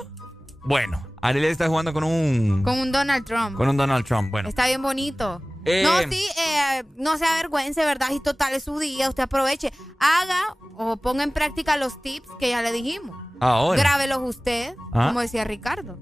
Bueno, Ariel está jugando con un. Con un Donald Trump. Con un Donald Trump. Bueno. Está bien bonito. Eh, no, sí, eh, no se avergüence, ¿verdad? Y total es su día. Usted aproveche. Haga o ponga en práctica los tips que ya le dijimos. Ahora. Grábelos usted, Ah. como decía Ricardo.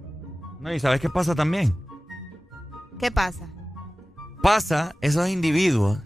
No, y ¿sabes qué pasa también? ¿Qué pasa? Pasa esos individuos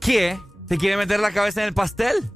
que se quieren meter la cabeza en el pastel.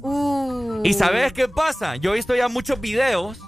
Uh. ¿Y sabes qué pasa? Yo he visto ya muchos videos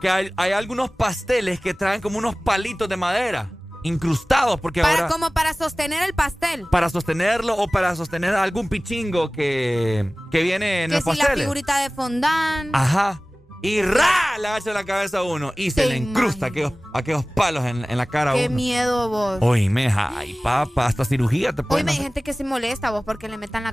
que hay, hay algunos pasteles que traen como unos palitos de madera incrustados porque Para, ahora como para sostener el pastel. para sostenerlo o para sostener algún pichingo que, que viene en que el si la pastel. figurita de fondant. Ajá. Y ra le agacha la cabeza a uno y se le incrusta aquellos, aquellos palos en, en la cara a Qué uno. miedo vos. Oíme, ay, papá, hasta cirugía te pueden Oye, hay hacer. gente que se molesta vos porque le metan la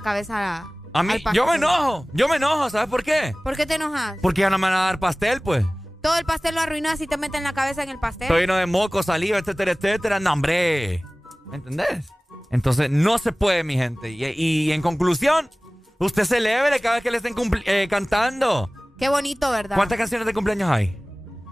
cabeza a, A mí, al yo me enojo, yo me enojo, ¿sabes por qué? ¿Por qué te enojas? Porque ya no me van a dar pastel, pues. Todo el pastel lo arruinó si te meten la cabeza en el pastel. Estoy lleno de moco, saliva, etcétera, etcétera. No, hombre. ¿Me entendés? Entonces, no se puede, mi gente. Y, y en conclusión, usted celebre cada vez que le estén eh, cantando. Qué bonito, ¿verdad? ¿Cuántas canciones de cumpleaños hay?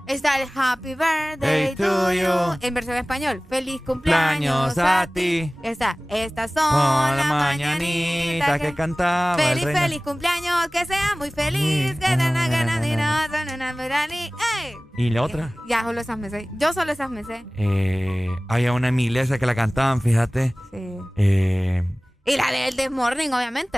Está el Happy Birthday Hey, to you. En versión español. Feliz cumpleaños a a ti. Está. Estas son Con las la mañanitas mañanita que cantaba el Feliz, feliz cumpleaños. Que sea muy feliz. Que tenga la gana de no, son una verani. ¡Ey! ¿Y la otra? Ya, solo esas me sé. Yo solo esas me sé. Eh, había una en mi iglesia que la cantaban, fíjate. Sí. Eh, Y la del This Morning, obviamente,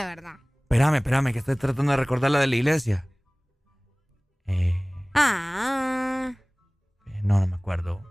¿verdad? espérame, espérame, que estoy tratando de recordar la de la iglesia. Ah. Eh, no, no me acuerdo.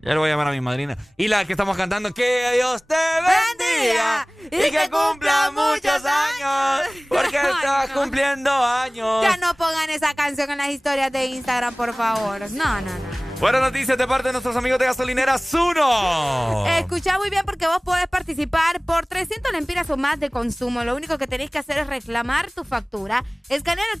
Ya le voy a llamar a mi madrina. Y la que estamos cantando, que Dios te bendiga y que cumpla muchos años, porque estás cumpliendo años. Ya no pongan esa canción en las historias de Instagram, por favor. No, no, no. Buenas noticias de parte de nuestros amigos de Gasolineras Uno. Escucha muy bien porque vos podés participar por 300 lempiras o más de consumo. Lo único que tenéis que hacer es reclamar tu factura, escanear el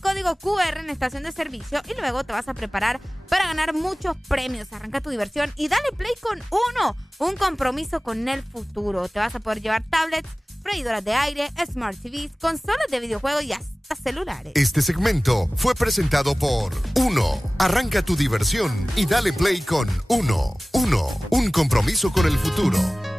código QR en estación de servicio y luego te vas a preparar para ganar muchos premios. Arranca tu diversión y dale play con uno. Un compromiso con el futuro. Te vas a poder llevar tablets, freidoras de aire, smart TVs, consolas de videojuegos y hasta celulares. Este segmento fue presentado por Uno. Arranca tu diversión y dale play con Uno. Uno. Un compromiso con el futuro.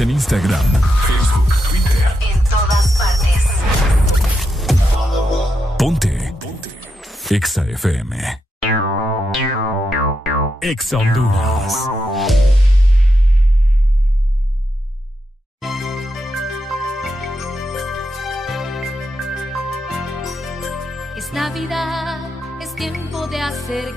en Instagram.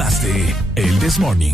más de El This Morning.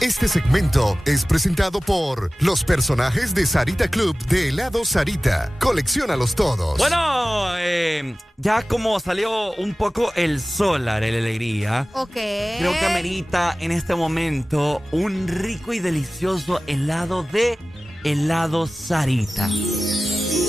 Este segmento es presentado por los personajes de Sarita Club de helado Sarita. Colecciónalos todos. Bueno, eh, ya como salió un poco el sol, la alegría. Ok. Creo que amerita en este momento un rico y delicioso helado de helado Sarita. Y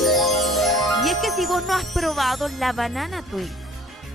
es que si vos no has probado la banana twist,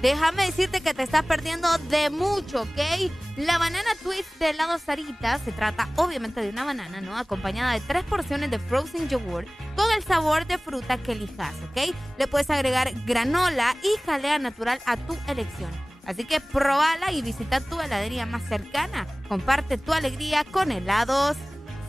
déjame decirte que te estás perdiendo de mucho, ¿ok? La banana twist de helado Sarita se trata obviamente de una banana, ¿no? Acompañada de tres porciones de frozen yogurt con el sabor de fruta que elijas, ¿ok? Le puedes agregar granola y jalea natural a tu elección. Así que probala y visita tu heladería más cercana. Comparte tu alegría con helados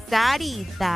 Sarita.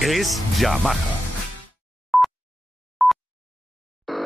es Yamaha.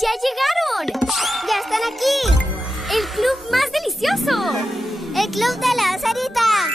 ¡Ya llegaron! ¡Ya están aquí! ¡El club más delicioso! ¡El club de la Sarita!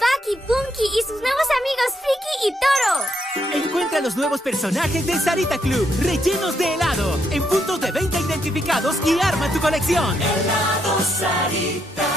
Paki, Punky y sus nuevos amigos Friki y Toro. Encuentra los nuevos personajes de Sarita Club, rellenos de helado, en puntos de venta identificados y arma tu colección. Helado Sarita.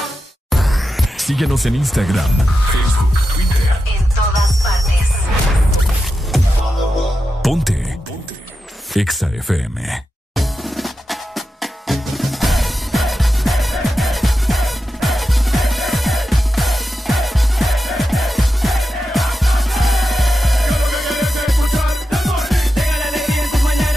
Síguenos en Instagram, Facebook, Twitter. En todas partes. Ponte. Ponte. Exa FM.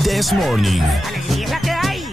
El This Morning. ¡Alegría es la que hay!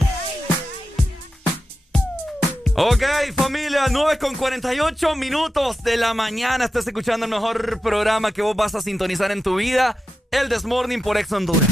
Ok, familia, 9 con 48 minutos de la mañana. Estás escuchando el mejor programa que vos vas a sintonizar en tu vida, el This Morning por Ex Honduras.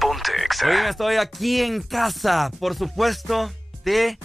Ponte Hoy me estoy aquí en casa, por supuesto, de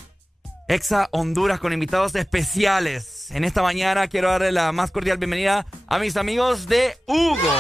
Exa Honduras con invitados especiales. En esta mañana quiero darle la más cordial bienvenida a mis amigos de Hugo.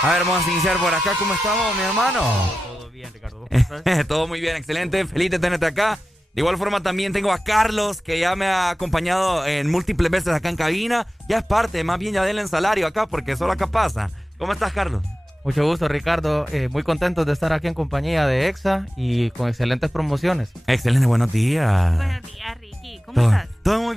A ver, vamos a iniciar por acá. ¿Cómo estamos, mi hermano? Todo bien, Ricardo. Todo muy bien, excelente. Feliz de tenerte acá. De igual forma también tengo a Carlos, que ya me ha acompañado en múltiples veces acá en cabina. Ya es parte, más bien ya denle en salario acá, porque solo acá pasa. ¿Cómo estás, Carlos? Mucho gusto, Ricardo. Eh, muy contento de estar aquí en compañía de EXA y con excelentes promociones. Excelente, buenos días. Buenos días, Ricky. ¿Cómo Todo, estás? todo muy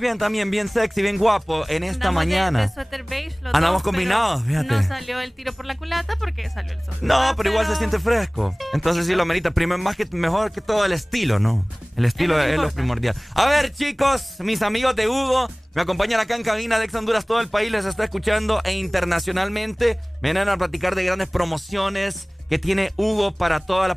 bien también, bien sexy, bien guapo en esta Andamos mañana. De, suéter beige los Andamos dos, pero combinados, fíjate. No salió el tiro por la culata porque salió el sol. No, pero igual se siente fresco. Entonces sí lo merita. Primero, más que mejor que todo el estilo, ¿no? El estilo es, lo primordial. A ver, chicos, mis amigos de Hugo, me acompañan acá en cabina de Ex Honduras. Todo el país les está escuchando e internacionalmente me vienen a platicar de grandes promociones que tiene Hugo para toda la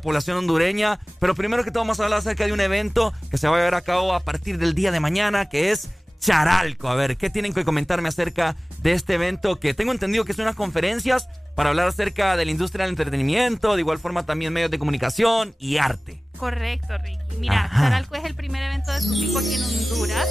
población hondureña. Pero primero que todo vamos a hablar acerca de un evento que se va a llevar a cabo a partir del día de mañana, que es Charalco. A ver, ¿qué tienen que comentarme acerca de este evento? Que tengo entendido que son unas conferencias para hablar acerca de la industria del entretenimiento, de igual forma también medios de comunicación y arte. Correcto, Ricky. Mira, Ajá. Charalco es el primer evento de su tipo aquí en Honduras.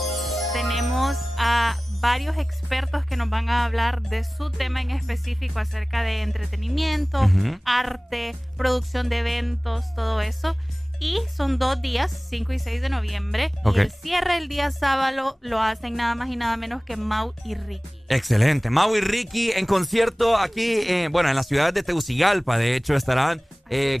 Tenemos a varios expertos que nos van a hablar de su tema en específico acerca de entretenimiento, Ujú. arte, producción de eventos, todo eso. Y son dos días, 5 y 6 de noviembre. Ok. Y el cierre el día sábado lo hacen nada más y nada menos que Mau y Ricky. Excelente. Mau y Ricky en concierto aquí, eh, bueno, en la ciudad de Tegucigalpa, de hecho, estarán eh,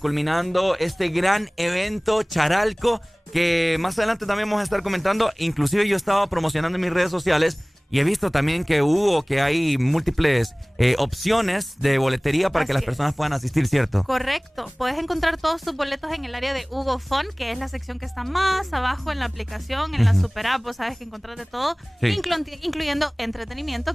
culminando este gran evento Charalco, que más adelante también vamos a estar comentando. Inclusive yo estaba promocionando en mis redes sociales y he visto también que hubo, que hay múltiples eh, opciones de boletería para que las es. personas puedan asistir, ¿cierto? Correcto. Puedes encontrar todos tus boletos en el área de Hugo Fun, que es la sección que está más abajo en la aplicación, en la super app, vos sabes que encontrás de todo, Sí. incluyendo entretenimiento,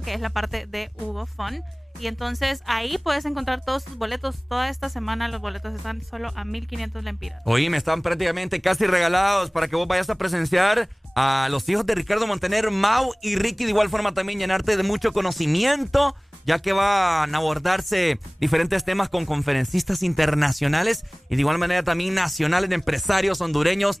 que es la parte de Hugo Fun. Y entonces ahí puedes encontrar todos tus boletos. Toda esta semana los boletos están solo a 1500 lempiras. Oye, me están prácticamente casi regalados para que vos vayas a presenciar a los hijos de Ricardo Montaner, Mau y Ricky, de igual forma también llenarte de mucho conocimiento, ya que van a abordarse diferentes temas con conferencistas internacionales y de igual manera también nacionales de empresarios hondureños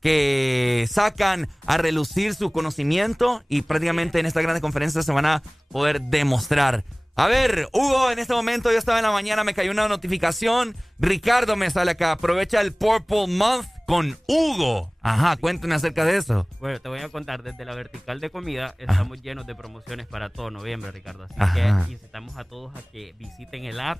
que sacan a relucir su conocimiento y prácticamente en esta gran conferencia se van a poder demostrar. A ver, Hugo, en este momento yo estaba en la mañana, me cayó una notificación. Ricardo me sale acá, aprovecha el Purple Month con Hugo. Ajá, cuéntame acerca de eso. Bueno, te voy a contar, desde la vertical de comida estamos llenos de promociones para todo noviembre, Ricardo. Así Ajá. que incitamos a todos a que visiten el app,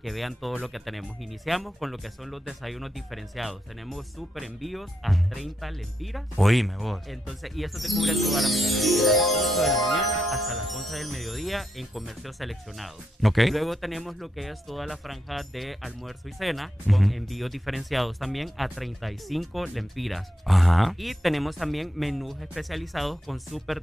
que vean todo lo que tenemos. Iniciamos con lo que son los desayunos diferenciados. Tenemos súper envíos a 30 lempiras. Oíme vos. Entonces, y eso te cubre toda la mañana, desde las 8 de la mañana hasta las 11 del mediodía en comercios seleccionados. Ok. Luego tenemos lo que es toda la franja de almuerzo y cena con envíos diferenciados también a 35 lempiras. Ajá. Y tenemos también menús especializados con súper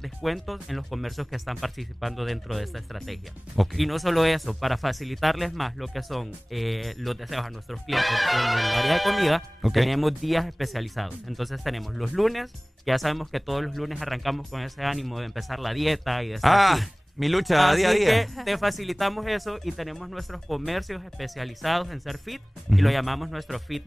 descuentos en los comercios que están participando dentro de esta estrategia. Ok. Y no solo eso, para facilitarles más lo que son eh, los deseos a nuestros clientes en el área de comida, Ok. tenemos días especializados. Entonces tenemos los lunes, que ya sabemos que todos los lunes arrancamos con ese ánimo de empezar la dieta y de estar Ah, fit. mi lucha Así día a día. que te facilitamos eso y tenemos nuestros comercios especializados en ser fit y lo llamamos nuestro Fit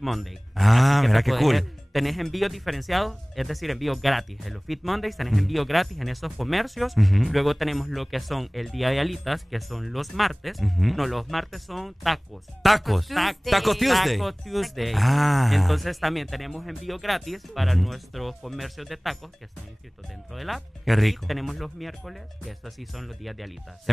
Monday. Ah, mira qué cool. Tenés envíos diferenciados, es decir, envíos gratis. En los Fit Mondays tenés envíos gratis en esos comercios. Ujú. Luego tenemos lo que son el día de alitas, que son los martes. Ujú. No, los martes son tacos. Tacos. Ta- Taco Tuesday. Taco Tuesday. Ah. Entonces también tenemos envío gratis para nuestros comercios de tacos que están inscritos dentro del app. Qué rico. Y tenemos los miércoles, que estos sí son los días de alitas. Se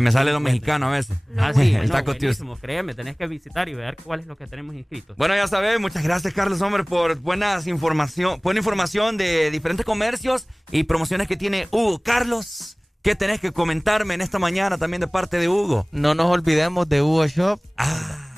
me sale lo mexicano a veces. Ah, sí, el no, Taco Tuesday. créeme, tenés que visitar y ver cuál es lo que tenemos inscritos. Bueno, ya sabes, muchas gracias Carlos Hombre por buenas información, buena información de diferentes comercios y promociones que tiene Hugo. Carlos, ¿qué tenés que comentarme en esta mañana también de parte de Hugo? No nos olvidemos de Hugo Shop.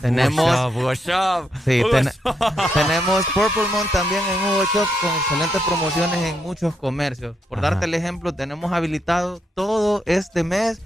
tenemos Hugo Shop, Hugo Shop. Sí, Hugo ten- Shop. tenemos Purple Month también en Hugo Shop con excelentes promociones en muchos comercios. Por Ajá. darte el ejemplo, tenemos habilitado todo este mes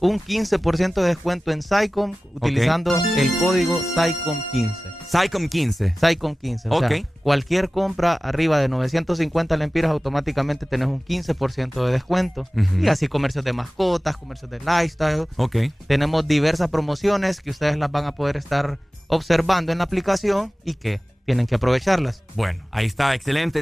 un 15% de descuento en Sycom utilizando el código SYCOM15. SYCOM15. SYCOM15. O sea, Ok. cualquier compra arriba de 950 lempiras automáticamente tenés un 15% de descuento. Y así comercios de mascotas, comercios de lifestyle. Ok. Tenemos diversas promociones que ustedes las van a poder estar observando en la aplicación y que tienen que aprovecharlas. Bueno, ahí está, excelente.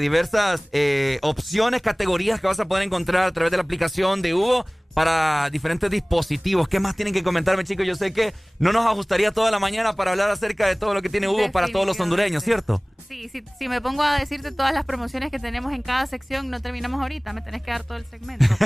Diversas eh, opciones, categorías que vas a poder encontrar a través de la aplicación de Hugo para diferentes dispositivos. ¿Qué más tienen que comentarme, chicos? Yo sé que no nos ajustaría toda la mañana para hablar acerca de todo lo que tiene Hugo para todos los hondureños, ¿cierto? Sí, sí, si me pongo a decirte todas las promociones que tenemos en cada sección, no terminamos ahorita, me tenés que dar todo el segmento.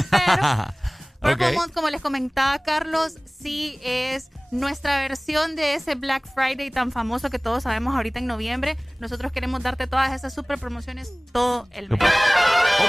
Purple. Month, como les comentaba Carlos, sí es nuestra versión de ese Black Friday tan famoso que todos sabemos ahorita en noviembre. Nosotros queremos darte todas esas super promociones todo el mes.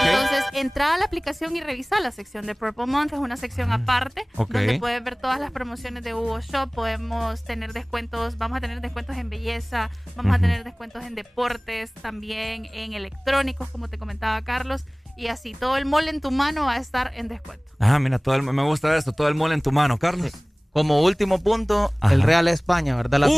Entonces, entra a la aplicación y revisa la sección de Purple Month. Es una sección aparte Ok. donde puedes ver todas las promociones de Hugo Shop. Podemos tener descuentos, vamos a tener descuentos en belleza, vamos a Ujú. tener descuentos en deportes, también en electrónicos, como te comentaba Carlos. Y así, todo el mall en tu mano va a estar en descuento. Ah, mira, todo el- me gusta esto, todo el mole en tu mano, Carlos. Como último punto, Ajá. el Real España, ¿verdad? El Uh.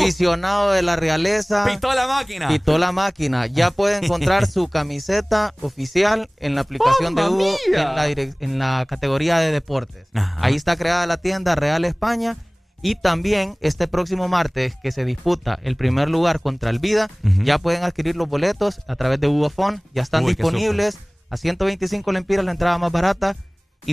aficionado de la realeza. Pitó la máquina. Pitó la máquina. Ya puede encontrar su camiseta oficial en la aplicación de ¡Mamma Hugo en la, en la categoría de deportes. Ajá. Ahí está creada la tienda Real España. Y también este próximo martes que se disputa el primer lugar contra el Vida, ya pueden adquirir los boletos a través de Hugo Phone. Ya están Uy, qué disponibles a 125 lempiras la entrada más barata. Y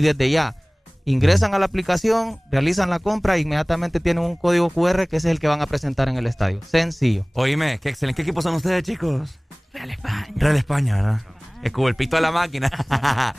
desde ya ingresan a la aplicación, realizan la compra e inmediatamente tienen un código QR que ese es el que van a presentar en el estadio. Sencillo. Oíme, qué excelente. ¿Qué equipo son ustedes, chicos? Real España. Real España, ¿verdad? Es como el pito a la máquina. a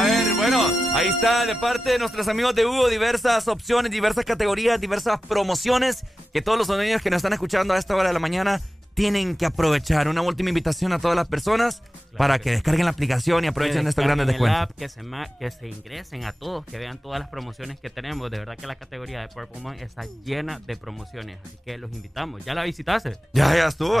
ver, bueno, ahí está de parte de nuestros amigos de Hugo diversas opciones, diversas categorías, diversas promociones que todos los niños que nos están escuchando a esta hora de la mañana tienen que aprovechar. Una última invitación a todas las personas para que descarguen la aplicación y aprovechen de estos grandes descuentos. app, que, se que se ingresen a todos, que vean todas las promociones que tenemos. De verdad que la categoría de Purple Month está llena de promociones, así que los invitamos. ¿Ya la visitaste? Ya, ya estuvo,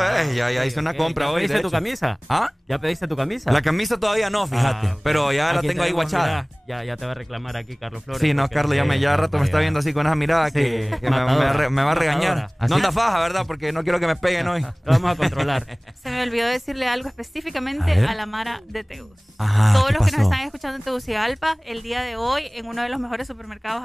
Ah, eh. Ya, ya hice una ok. compra ¿Ya hoy. de pediste tu hecho. camisa? ¿Ah? ¿Ya pediste tu camisa? La camisa todavía no, fíjate. Ah, ok. Pero ya la Aquí tengo ahí guachada. ya, ya te va a reclamar aquí Carlos Flores. Sí, no, Carlos, ya me ya rato me está viendo así con esa mirada que, Sí, que me, me re- me va a regañar. No anda faja, ¿verdad? Porque no quiero que me peguen hoy. Lo vamos a controlar. Se me olvidó decirle algo específicamente a, la Mara de Tegus. Ajá, Todos ¿qué los que nos están escuchando en Tegucigalpa, el día de hoy, en uno de los mejores supermercados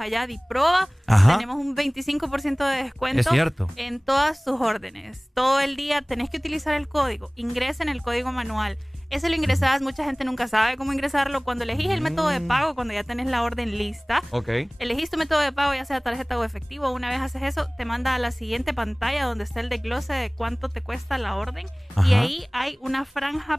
allá, Diproba, Ajá. tenemos un 25% de descuento en todas sus órdenes. Todo el día tenés que utilizar el código. Ingresen el código manual. Ese lo ingresas, mucha gente nunca sabe cómo ingresarlo. Cuando elegís el método Mm. de pago, cuando ya tenés la orden lista, Ok. Elegís tu método de pago, ya sea tarjeta o efectivo. Una vez haces eso, te manda a la siguiente pantalla donde está el desglose de cuánto te cuesta la orden. Y ahí hay una franja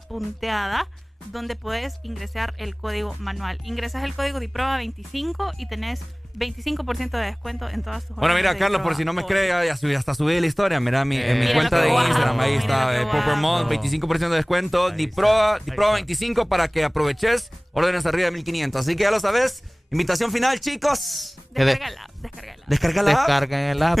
punteada donde puedes ingresar el código manual. Ingresas el código DIPROBA 25 y tenés 25% de descuento en todas tus Bueno, mira, Carlos, por si no me cree, ya, ya subí, hasta subí la historia. Mira, mi, en mi Mira cuenta de guapo, Instagram, ahí mira está, eh, Popper Mall, 25% de descuento, Diproba, Diproba 25 para que aproveches órdenes arriba de 1500. Así que ya lo sabes. Invitación final, chicos. Descárgala, descárgala. Descarga la app. Descarguen el app,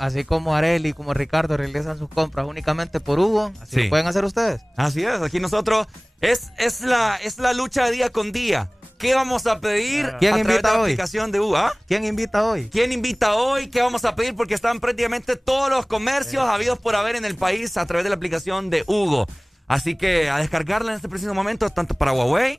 así como Areli y como Ricardo realizan sus compras únicamente por Hugo. Así Sí. lo pueden hacer ustedes. Así es, aquí nosotros es, es, la, es la lucha día con día. ¿Qué vamos a pedir ¿Quién a través invita de la hoy? aplicación de UA? ¿Quién invita hoy? ¿Quién invita hoy? ¿Qué vamos a pedir? Porque están prácticamente todos los comercios habidos por haber en el país a través de la aplicación de Hugo. Así que a descargarla en este preciso momento, tanto para Huawei,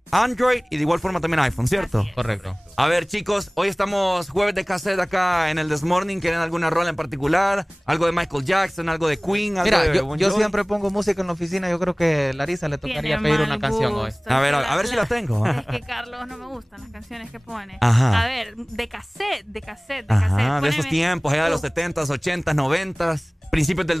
Android y de igual forma también iPhone, ¿cierto? Correcto. A ver, chicos, hoy estamos jueves de cassette acá en el This Morning. ¿Quieren alguna rola en particular? ¿Algo de Michael Jackson? ¿Algo de Queen? ¿Algo Mira, de yo, Bon yo siempre pongo música en la oficina. Yo creo que Larisa le tocaría Tiene pedir una canción hoy. A ver, a, a ver si la tengo. Es que Carlos no me gustan las canciones que pone. Ajá. A ver, de cassette, de cassette, de Ajá, cassette. de esos Poneme- tiempos, allá de los 70s, 80s, 90s, principios del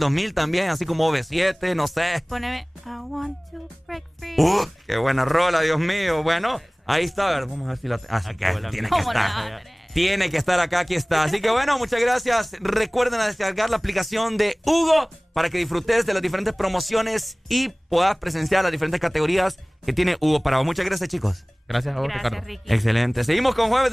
2000 también, así como OV7, no sé. Poneme I want to break free. ¡Uh! ¡Qué buena rola, Dios mío! Bueno, ahí está, a ver, vamos a ver si la... Ah, sí, que tiene que ¿Cómo la estar. Tiene que estar acá, aquí está. Así que bueno, muchas gracias. Recuerden a descargar la aplicación de Hugo para que disfrutes de las diferentes promociones y puedas presenciar las diferentes categorías que tiene Hugo para vos. Muchas gracias, chicos. Gracias a vos, Gracias, Ricardo. Ricky. Excelente. Seguimos con Jueves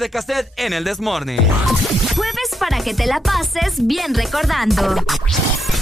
de Cassette en el This Morning. Jueves para que te la pases bien recordando.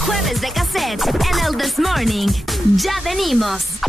Jueves de cassette en el This Morning. Ya venimos.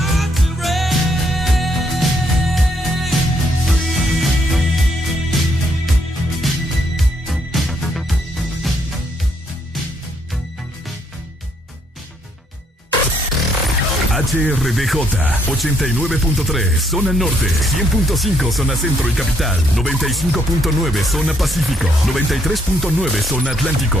HRDJ 89.3 zona norte, 100.5 zona centro y capital, 95.9 zona pacífico, 93.9 zona atlántico.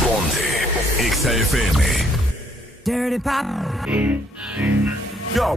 Ponte XAFM. Dirty Pop. Yo.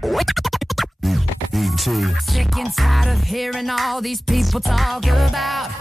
Sick and tired of hearing all these people talk about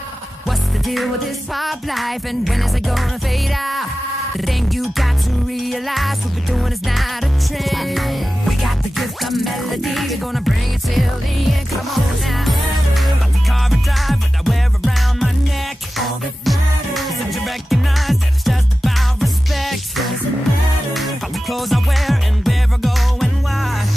what's the deal with this pop life and when is it gonna fade out? Then you got to realize what we're doing is not a trend. We got the gift of melody. We're gonna bring it till the end. Come on now. About to carve a.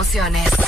emociones.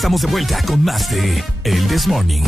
Estamos de vuelta con más de El This Morning.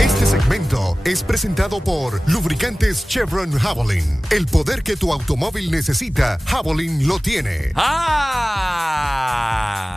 Este segmento es presentado por Lubricantes Chevron Javelin. El poder que tu automóvil necesita, Javelin lo tiene. ¡Ah!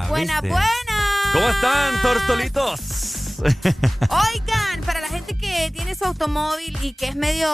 Buena, ¿Viste? buena. ¿Cómo están, tortolitos? Oigan, para la gente que tiene su automóvil y que es medio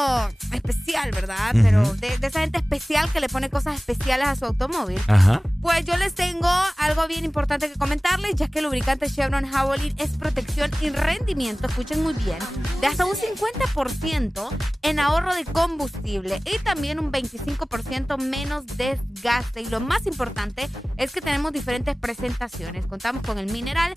especial, ¿verdad? Pero de esa gente especial que le pone cosas especiales a su automóvil. Ajá. Pues yo les tengo algo bien importante que comentarles, ya que el lubricante Chevron Javelin es protección y rendimiento, escuchen muy bien, de hasta un 50% en ahorro de combustible y también un 25% menos desgaste. Y lo más importante es que tenemos diferentes presentaciones. Contamos con el mineral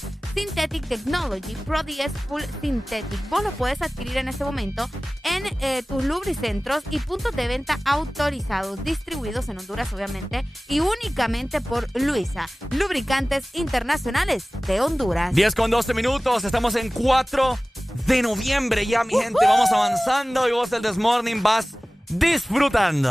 Synthetic Technology Pro 10 Full Synthetic. Vos lo puedes adquirir en este momento en eh, tus lubricentros y puntos de venta autorizados, distribuidos en Honduras, obviamente, y únicamente por Luisa, Lubricantes Internacionales de Honduras. 10 con 12 minutos, estamos en 4 de noviembre ya, mi gente. Vamos avanzando y vos el This Morning vas disfrutando.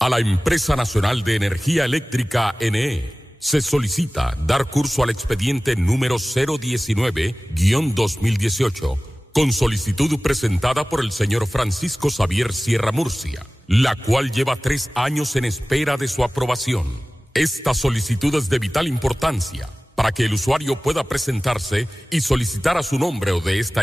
A la Empresa Nacional de Energía Eléctrica NE se solicita dar curso al expediente número 019-2018 con solicitud presentada por el señor Francisco Xavier Sierra Murcia, la cual lleva tres años en espera de su aprobación. Esta solicitud es de vital importancia para que el usuario pueda presentarse y solicitar a su nombre o de esta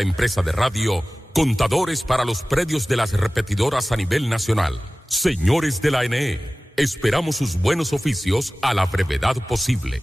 empresa de radio contadores para los predios de las repetidoras a nivel nacional. Señores de la NE, esperamos sus buenos oficios a la brevedad posible.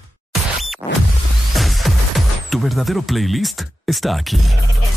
Tu verdadero playlist está aquí.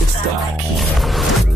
Está aquí.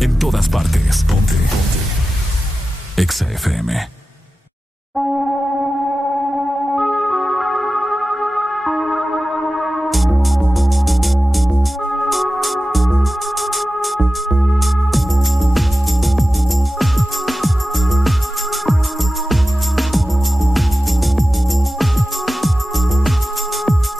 En todas partes. Ponte. Ponte. Exa FM.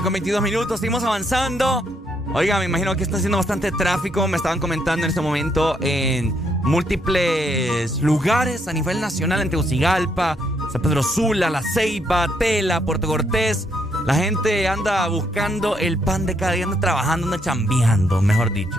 10 con 22 minutos, seguimos avanzando. Oiga, me imagino que está haciendo bastante tráfico. Me estaban comentando en este momento en múltiples lugares a nivel nacional, en Tegucigalpa, San Pedro Sula, La Ceiba, Tela, Puerto Cortés. La gente anda buscando el pan de cada día, anda trabajando, anda chambeando, mejor dicho.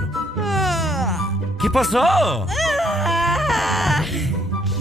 ¿Qué pasó?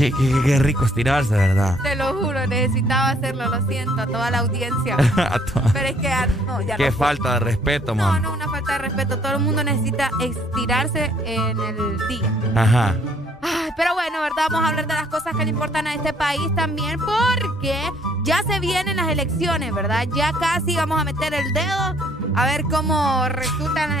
Qué, qué- qué rico estirarse, ¿verdad? Te lo juro, necesitaba hacerlo, lo siento, a toda la audiencia. Pero es que ah, no, ya Qué no puedo. falta de respeto, No, man. no, una falta de respeto. Todo el mundo necesita estirarse en el día. Ajá. Ay, pero bueno, ¿verdad? Vamos a hablar de las cosas que le importan a este país también, porque ya se vienen las elecciones, ¿verdad? Ya casi vamos a meter el dedo a ver cómo resultan las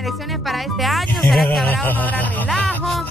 elecciones para este año. ¿Será que habrá no habrá relajo?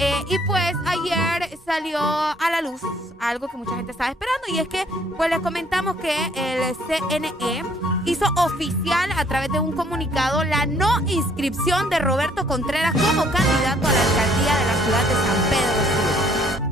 Eh, y pues ayer salió a la luz algo que mucha gente estaba esperando y es que pues les comentamos que el CNE hizo oficial a través de un comunicado la no inscripción de Roberto Contreras como candidato a la alcaldía de la ciudad de San Pedro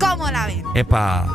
Sula. ¿Cómo la ven? Epa.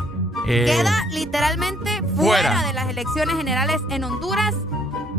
eh, Queda literalmente fuera. fuera de las elecciones generales en Honduras.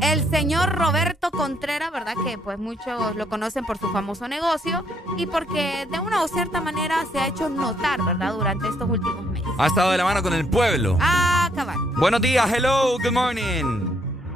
El señor Roberto Contreras, ¿verdad? Que pues muchos lo conocen por su famoso negocio y porque de una o cierta manera se ha hecho notar, ¿verdad? Durante estos últimos meses. ha estado de la mano con el pueblo. Ah, cabal. Buenos días, hello, good morning.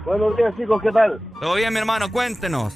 Buenos días, chicos, ¿qué tal? ¿Todo bien, mi hermano? Cuéntenos.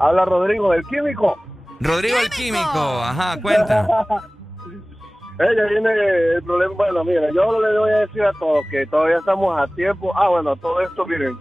Habla Rodrigo del Químico. Rodrigo el Químico, ajá, cuenta. Ella viene el problema. Bueno, mira, yo le voy a decir a todos que todavía estamos a tiempo. Ah, bueno, todo esto, miren,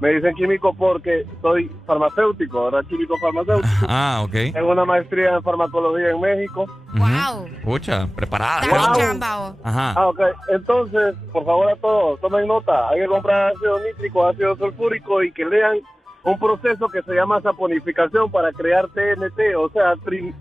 me, dicen químico porque soy farmacéutico, ¿verdad? Químico farmacéutico. Ah, ok. Tengo una maestría en farmacología en México. Wow. Pucha, preparada. Wow. chamba, Ajá. Ah, ok. Entonces, por favor a todos, tomen nota. Hay que comprar ácido nítrico, ácido sulfúrico y que lean un proceso que se llama saponificación para crear TNT, o sea, tri...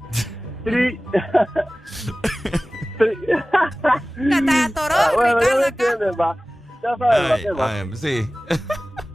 tri... tri- Ah, bueno, ya me entienden, va. Ya saben, va, Ay, ¿qué va? ay, sí.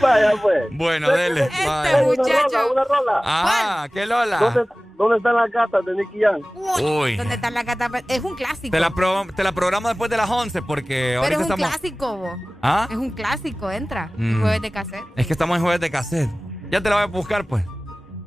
Vaya, pues. Bueno, dele. Este vaya. muchacho. Una rola, Ah, ¿qué Lola? ¿Dónde, ¿Dónde están las gatas de Nicky Jam? Uy. ¿Dónde está la cata? Es un clásico. Te la, pro- te la programo después de las 11 porque Pero ahorita es un estamos... clásico, bo. ¿Ah? Es un clásico, entra. Mm. Jueves de cassette. Es que estamos en jueves de cassette. Ya te la voy a buscar, pues.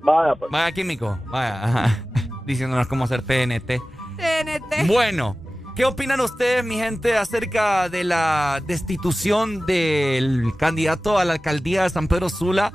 Vaya, pues. Vaya, químico. Vaya, ajá. Diciéndonos cómo hacer TNT. TNT. Bueno, ¿qué opinan ustedes, mi gente, acerca de la destitución del candidato a la alcaldía de San Pedro Sula,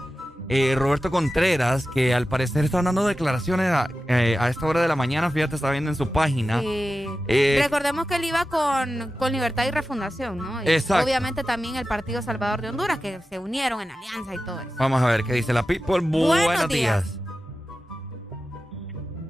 eh, Roberto Contreras, que al parecer está dando declaraciones a, eh, a esta hora de la mañana? Fíjate, está viendo en su página. Sí. Eh, Recordemos que él iba con, con Libertad y Refundación, ¿no? Y Exacto. Obviamente también el Partido Salvador de Honduras, que se unieron en alianza y todo eso. Vamos a ver qué dice la people. Buenos, días. días.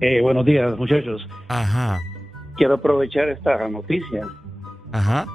Eh, buenos días, muchachos. Ajá. Quiero aprovechar esta noticia Ajá.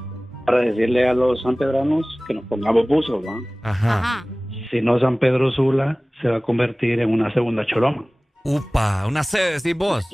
para decirle a los sanpedranos que nos pongamos buzos, ¿va? Ajá. Si no, San Pedro Sula se va a convertir en una segunda Choloma. Upa, una sede, decís vos.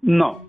No.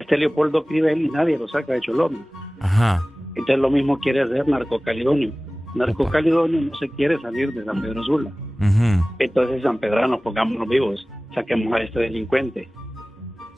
Este Leopoldo Crivel y nadie lo saca de Choloma. Ajá. Entonces lo mismo quiere hacer Narcocalidonio. Narcocalidonio no se quiere salir de San Pedro Sula. Ujú. Entonces, San Pedranos, pongámonos vivos. Saquemos a este delincuente.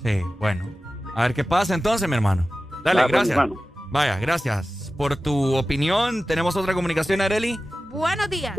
Sí, bueno. A ver qué pasa entonces, mi hermano. Dale, Ah, gracias. hermano. Vaya, gracias por tu opinión. Tenemos otra comunicación, Areli. Buenos días.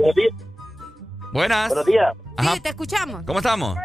Buenas. Buenos días. Ajá. Sí, te escuchamos. ¿Cómo estamos?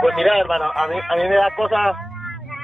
Pues mira, hermano, a mí, a mí me da cosas,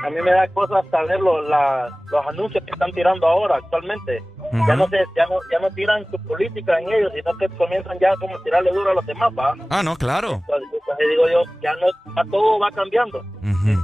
a mí me da cosas saber lo- la- los anuncios que están tirando ahora actualmente. Ya no se, ya no, ya no tiran su política en ellos, sino que comienzan ya como a tirarle duro a los demás, ¿va? Ah, no, claro. Entonces, entonces digo yo, ya no, ya todo va cambiando.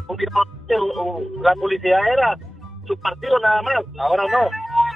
Últimamente, uh, La publicidad era su partido nada más, ahora no.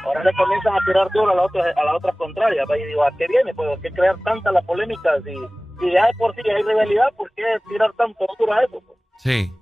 Ahora le comienzan a tirar duro a las otras, a las otras contrarias. ¿va? Y digo, ¿a qué viene? Pues, ¿a qué crear tanta la polémica? Si, si ya de por sí hay rivalidad, ¿por qué tirar tanto duro a eso? Sí.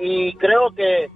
Y creo que,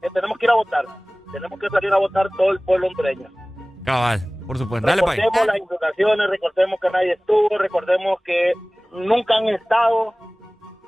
que tenemos que ir a votar. Tenemos que salir a votar todo el pueblo hondureño. Cabal, por supuesto. Dale, recordemos las inundaciones, recordemos que nadie estuvo, recordemos que nunca han estado,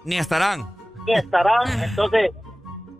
Ni estarán. ni estarán. Entonces,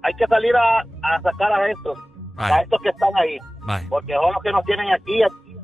hay que salir a, a sacar a estos, Vale. a estos que están ahí. Vale. Porque son los que nos tienen aquí, aquí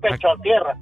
pecho a tierra.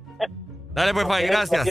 Dale, pues, Nos gracias.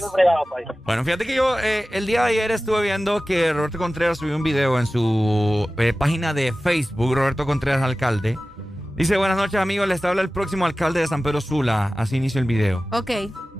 Bueno, fíjate que yo eh, el día de ayer estuve viendo que Roberto Contreras subió un video en su eh, página de Facebook, Roberto Contreras Alcalde, Dice, buenas noches amigos, les habla el próximo alcalde de San Pedro Sula. Así inició el video. Ok.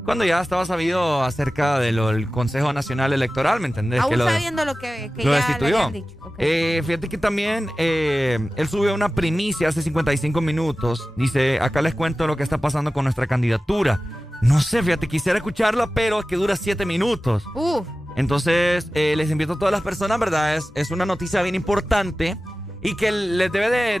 Cuando ya estaba sabido acerca del Consejo Nacional Electoral, ¿me entendés? Aún que lo, sabiendo lo que, que lo ya destituyó. le habían dicho. Ok. Eh, fíjate que también eh, él subió una primicia hace 55 minutos. Dice, acá les cuento lo que está pasando con nuestra candidatura. No sé, fíjate, quisiera escucharlo, pero es que dura 7 minutos. Uf. Entonces, eh, les invito a todas las personas, ¿verdad? Es, es una noticia bien importante y que les debe de,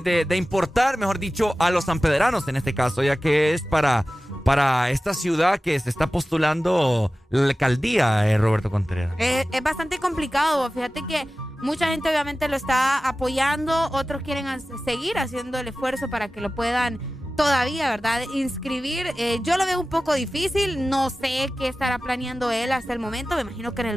de- de importar, mejor dicho, a los sanpedranos en este caso, ya que es para, para esta ciudad que se está postulando la alcaldía, eh, Roberto Contreras. Eh, es bastante complicado. Fíjate que mucha gente obviamente lo está apoyando, otros quieren seguir haciendo el esfuerzo para que lo puedan todavía, ¿verdad? Inscribir. Eh, yo lo veo un poco difícil. No sé qué estará planeando él hasta el momento. Me imagino que en el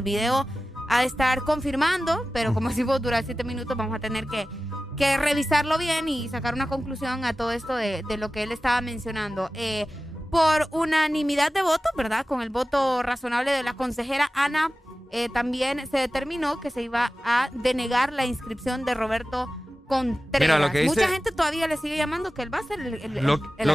video ha de estar confirmando, pero como decimos, durar siete minutos, vamos a tener que, que revisarlo bien y sacar una conclusión a todo esto de, de lo que él estaba mencionando. Eh, por unanimidad de votos, ¿verdad? Con el voto razonable de la consejera Ana, eh, también se determinó que se iba a denegar la inscripción de Roberto Contreras. Mira, lo que dice- Mucha gente todavía le sigue llamando que él va a ser el, el- el- Lo- el lo-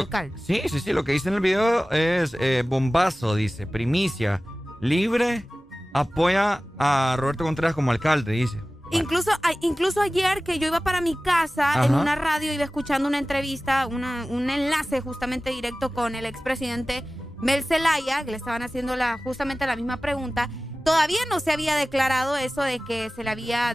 alcalde. Sí, sí, sí. Lo que dice en el video es eh, bombazo, dice. Primicia. Libre apoya a Roberto Contreras como alcalde, dice. Incluso, incluso ayer que yo iba para mi casa en una radio, iba escuchando una entrevista, una- un enlace justamente directo con el expresidente Mel Zelaya, que le estaban haciendo la, justamente la misma pregunta. Todavía no se había declarado eso de que se le había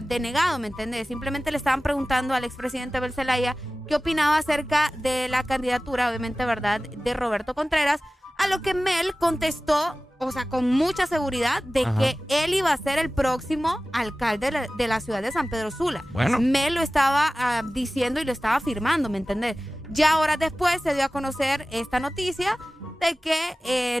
denegado, ¿me entiendes? Simplemente le estaban preguntando al expresidente Mel Zelaya qué opinaba acerca de la candidatura, obviamente, ¿verdad?, de Roberto Contreras, a lo que Mel contestó, o sea, con mucha seguridad, de Ajá. que él iba a ser el próximo alcalde de la, ciudad de San Pedro Sula. Bueno. Mel lo estaba ah, diciendo y lo estaba afirmando, ¿me entendés? Ya horas después se dio a conocer esta noticia de que eh,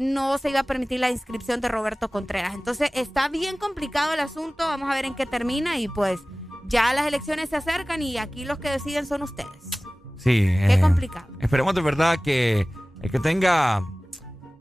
no se iba a permitir la inscripción de Roberto Contreras. Entonces está bien complicado el asunto, vamos a ver en qué termina y pues ya las elecciones se acercan y aquí los que deciden son ustedes. Sí. Qué eh, complicado. Esperemos de verdad que el que tenga.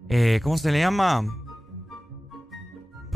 eh, ¿Cómo se le llama?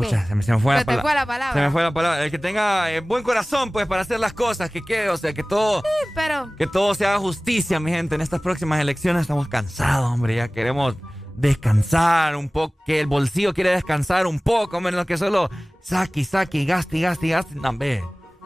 Se me, se me fue, la te pala- fue la palabra. Se me fue la palabra. El que tenga eh, buen corazón, pues, para hacer las cosas, que quede, o sea, que todo, Sí, pero que todo se haga justicia, mi gente. En estas próximas elecciones estamos cansados, hombre. Ya queremos descansar un poco, que el bolsillo quiere descansar un poco, menos que solo saque, y saque, y gaste, y gaste, gaste. No, hombre,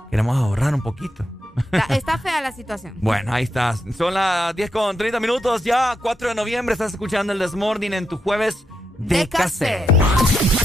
queremos ahorrar un poquito. está, está fea la situación. Bueno, ahí estás. Son las 10 con 30 minutos, ya 4 de noviembre. Estás escuchando el Desmorning en tu jueves de, cassette.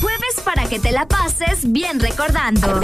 Jueves para que te la pases bien recordando.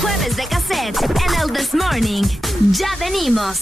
Jueves de cassette en el This Morning. Ya venimos.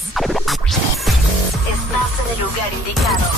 Estás en el lugar indicado.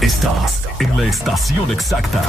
Estás en la estación exacta.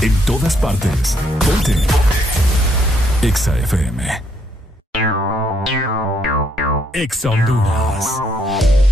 En todas partes. Ponte. Exa FM. Exa Honduras.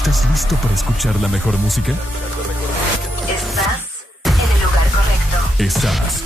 ¿Estás listo para escuchar la mejor música? Estás en el lugar correcto. Estás.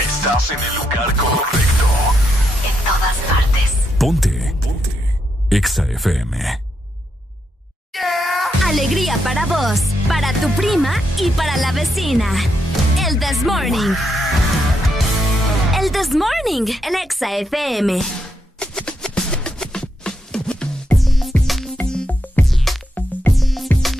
Estás en el lugar correcto. En todas partes. Ponte. Ponte. Exa FM. Alegría para vos, para tu prima y para la vecina. El This Morning. El This Morning en Exa FM.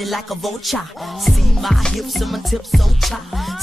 It like a vulture. See my hips and my tips so cha.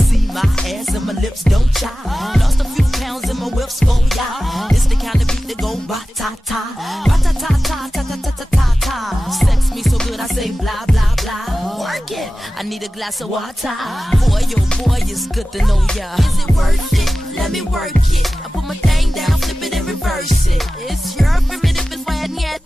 See my ass and my lips don't cha. Lost a few pounds in my whips for ya. It's the kind of beat that go ba ta ta. Ba ta ta ta ta ta ta ta ta ta. Sex me so good I say blah blah blah. Work it. I need a glass of water. Boy, oh boy, it's good to know ya. Is it worth it? Let me work it. I put my thing down, flip it and reverse it. It's your primitive is when yet.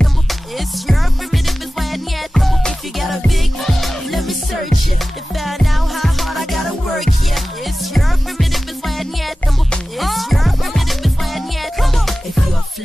It's your primitive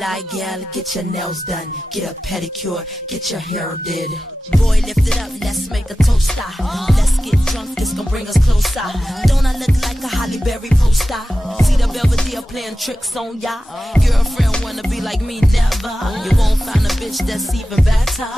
fly gal, get your nails done, get a pedicure, get your hair did. Boy, lift it up, let's make a toast. ah. Let's get drunk, this gon' bring us closer. Don't I look like a Holly Berry poster? See the Belvedere playing tricks on ya. Girlfriend wanna be like me, never. You won't find a bitch that's even better.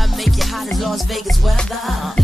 I make you hot as Las Vegas weather.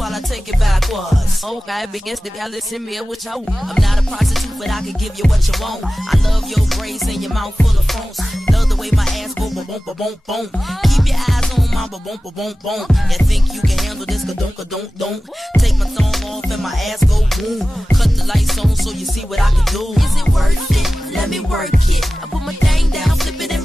While I take it backwards. Okay, begins to listen me what you I'm not a prostitute, but I can give you what you want. I love your braids and your mouth full of phones. Love the way my ass go boom boom boom boom. Keep your eyes on my boom boom boom boom. You think you can handle this? Ka don't don't don't. Take my thumb off and my ass go boom. Cut the lights on so you see what I can do. Is it worth it? Let me work it. I put my thing down, flip it and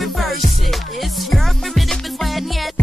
reverse it. It's your primitive is when yet.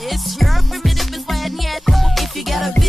It's your primitive is when yet. If you got a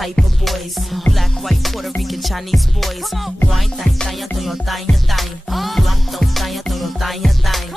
type of boys. Black, white, Puerto Rican, Chinese boys. Wine, thang, thang, thang, thang, thang. Black, don't thang, thang, thang, thang.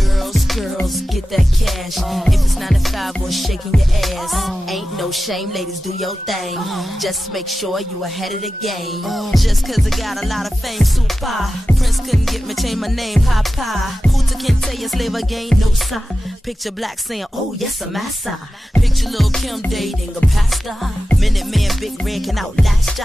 Girls, girls, get that cash. If it's not a 95 or shaking your ass. Ain't no shame, ladies, do your thing. Just make sure you ahead of the game. Just cause I got a lot of fame, super. Prince couldn't get me, change my name, Papa. Hooter can't tell you slave again, no sir. Picture black saying, oh yes, I'm a massa. Picture little Kim dating a pastor. Minute man, big red can outlast ya.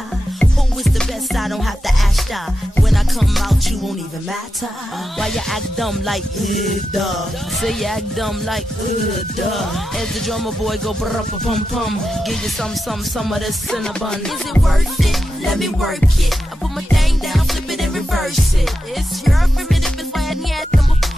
Who is the best? I don't have to ask ya. When I come out, you won't even matter. Why you act dumb like, uh, duh. Say you act dumb like, uh, duh. As the drummer boy go brr pum pum. Give you some, some, some of this cinnamon. Is it worth it? Let me work it. I put my thing down, flip it and reverse it. It's your primitive is when yet.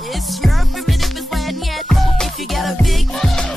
It's your primitive is when yet. If you got a big,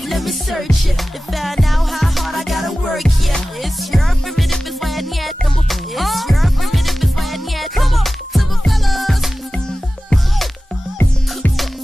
let me search it to find out how hard I gotta work. Yeah, it's your primitive is when yet. It's your primitive is when yet. Come on, super fellas.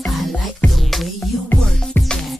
I like the way you work that.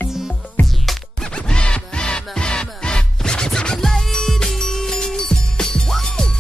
To the ladies, whoa,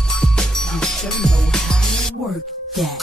you sure know how to work that.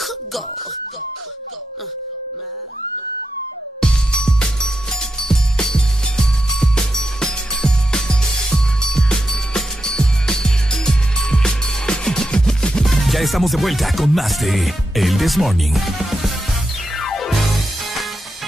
Estamos de vuelta con más de El This Morning.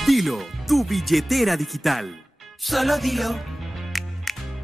Dilo, tu billetera digital. Solo dilo.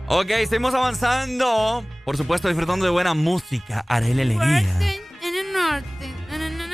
Ok, seguimos avanzando. Por supuesto, disfrutando de buena música. Arele Alegría. En el norte. En el norte.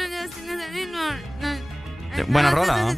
Buena rola, ¿no?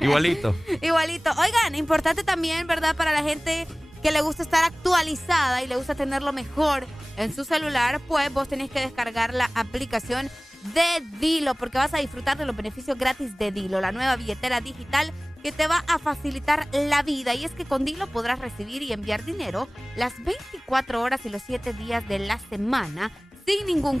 Igualito. Igualito. Oigan, importante también, ¿verdad? Para la gente que le gusta estar actualizada y le gusta tenerlo mejor en su celular, pues vos tenés que descargar la aplicación de Dilo, porque vas a disfrutar de los beneficios gratis de Dilo, la nueva billetera digital que te va a facilitar la vida. Y es que con Dilo podrás recibir y enviar dinero las 24 horas y los 7 días de la semana sin ningún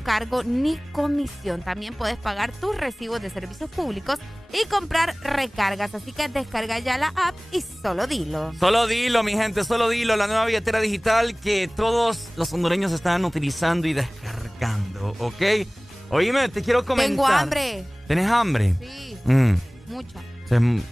cargo ni comisión. También puedes pagar tus recibos de servicios públicos y comprar recargas. Así que descarga ya la app y solo dilo. Solo dilo, mi gente, solo dilo, la nueva billetera digital que todos los hondureños están utilizando y descargando, ¿ok? Oíme, te quiero comentar. Tengo hambre. ¿Tenés hambre? Sí, Mm, mucha,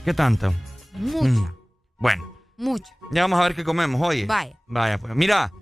¿Qué tanto? mucha, Mm, Bueno, mucha. ya vamos a ver qué comemos, oye. Vaya. Vaya, pues. Mira,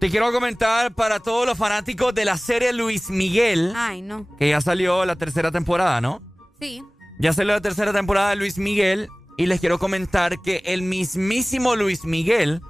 Te quiero comentar para todos los fanáticos de la serie Luis Miguel, Ay, no. que ya salió la tercera temporada, ¿no? Sí. Ya salió la tercera temporada de Luis Miguel y les quiero comentar que el mismísimo Luis Miguel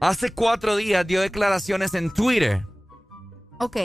hace cuatro días dio declaraciones en Twitter, Ok.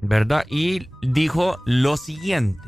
¿verdad? Y dijo lo siguiente.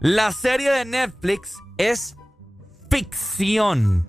La serie de Netflix es ficción.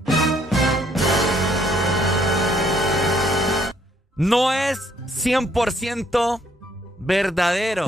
No es 100% verdadero.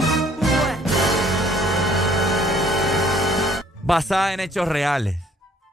Basada en hechos reales.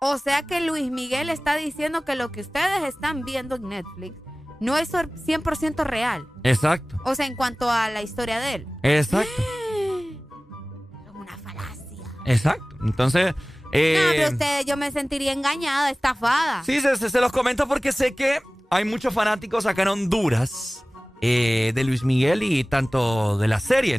O sea que Luis Miguel está diciendo que lo que ustedes están viendo en Netflix no es sor- 100% real. Exacto, O sea, en cuanto a la historia de él. exacto, Una falacia. exacto. Entonces, eh, no, pero ustedes, yo me sentiría engañada, estafada. Sí, se, se- se los comento porque sé que hay muchos fanáticos acá en Honduras eh, de Luis Miguel y tanto de la serie,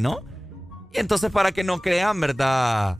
¿no? Y entonces para que no crean, ¿verdad?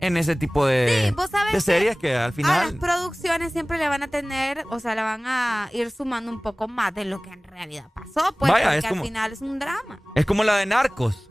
En ese tipo de, Sí, vos de series que al A las final... producciones siempre le van a tener, o sea, le van a ir sumando un poco más de lo que en realidad pasó, pues, Vaya, porque es como- al final es un drama. Es como la de Narcos,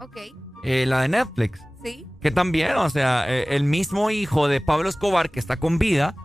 Ok, eh, la de Netflix. sí. Que también, o sea, eh, el mismo hijo de Pablo Escobar que está con vida,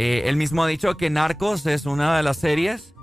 eh, él mismo ha dicho que Narcos es una de las series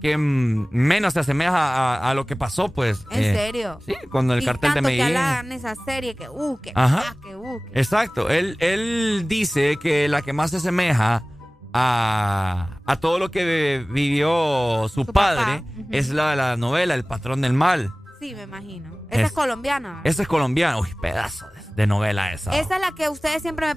que mm, menos se asemeja a, a lo que pasó, pues. En eh, serio. Sí, cuando el y cartel de que Medellín. hablan esa serie que, uh, que, Ajá. ah, que, uh, que- Exacto. Él, él dice que la que más se asemeja a, a todo lo que vivió su, padre es la de la novela El patrón del mal. Sí, me imagino. Esa es, Es- colombiana. Esa es colombiana. Uy, pedazo de, de novela esa. ¿Esa es la que ustedes siempre me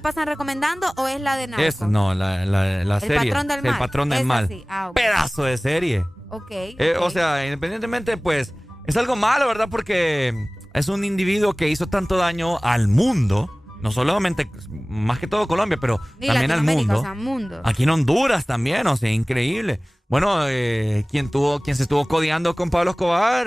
pasan recomendando o es la de Narcos? Esa, no, la, la, la El serie. patrón del Sí, El mal. patrón del Esa mal. sí. Ah. Pedazo de serie. Ok. Eh, o ok. sea, independientemente, pues, es algo malo, ¿verdad? Porque es un individuo que hizo tanto daño al mundo. No solamente, más que todo Colombia, pero también al mundo. o sea, mundo. Aquí en Honduras también, o sea, increíble. Bueno, eh, quien tuvo, quien se estuvo codeando con Pablo Escobar,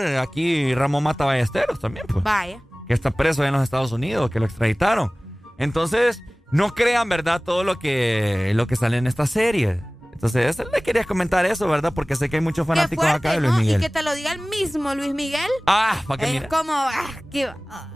aquí Ramón Mata Ballesteros también, pues. Vaya. Que está preso allá en los Estados Unidos, que lo extraditaron. Entonces, no crean, ¿verdad? Todo lo que, lo que sale en esta serie. Entonces, le quería comentar eso, ¿verdad? Porque sé que hay muchos fanáticos fuerte, acá de Luis ¿no? Y Miguel. que te lo diga el mismo Luis Miguel. Ah, para que es mira. como, ah, qué- ah,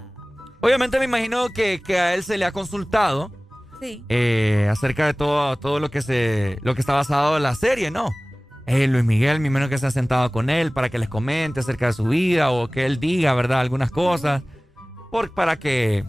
Obviamente me imagino que, que a él se le ha consultado sí. eh, acerca de todo, todo lo que se lo que está basado en la serie, ¿no? Eh, Luis Miguel, mi menos que se ha sentado con él para que les comente acerca de su vida o que él diga, ¿verdad? Algunas cosas. Por, para que.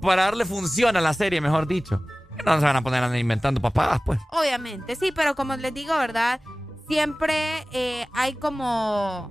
Para darle función a la serie, mejor dicho. Que No se van a poner inventando papadas, pues. Obviamente, sí, pero como les digo, ¿verdad? Siempre eh, hay como.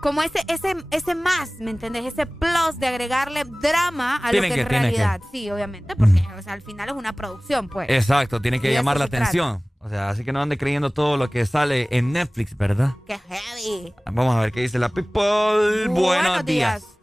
Como ese, ese, ese más, ¿me entendés? Ese plus de agregarle drama a lo que, que, en realidad. Sí, obviamente, porque o sea, al final es una producción, pues. Exacto, tiene que llamar la trata. O sea, así que no ande creyendo todo lo que sale en Netflix, ¿verdad? Qué heavy. Vamos a ver qué dice la people. Buenos, días.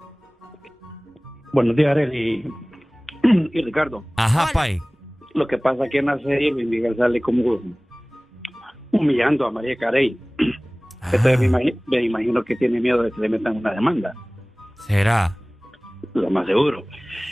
Buenos días, Arely y Ricardo. Ajá, Pai. Lo que pasa que en la serie Luis Miguel sale como humillando a María Carey. Entonces me, imagi- me imagino que tiene miedo de que le metan una demanda, ¿Será? lo más seguro.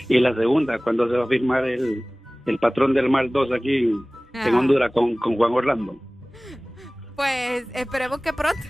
Y la segunda, cuando se va a firmar el, el patrón del mal 2 aquí en Ajá. Honduras con, con Juan Orlando. Pues esperemos que pronto.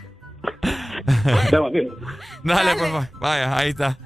Bien. Dale, pues, va- vaya, ahí está.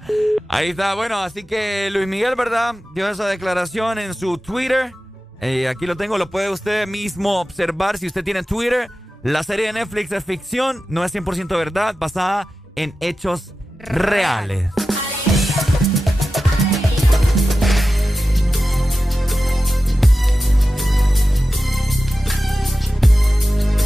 Ahí está. Bueno, así que Luis Miguel, ¿verdad? Dio esa declaración en su Twitter. Eh, aquí lo tengo, lo puede usted mismo observar si usted tiene Twitter. La serie de Netflix es ficción, no es 100% verdad, basada en hechos reales.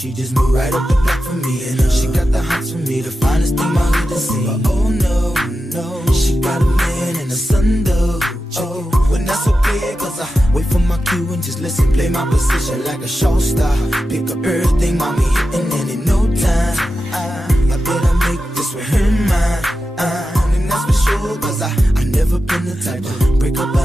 She just moved right up the block for me. And uh, she got the hots for me, the finest thing my hood has seen. But oh no, no, she got a man and a son though. Oh, when that's okay, cause I wait for my cue and just listen, play my position like a show star. Pick up everything, mommy and in no time, I, I better make this with her mine. Uh, and that's for sure, cause I, I never been the type to break up a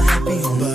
happy home.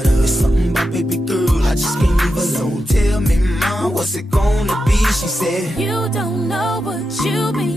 She said, You don't know what you mean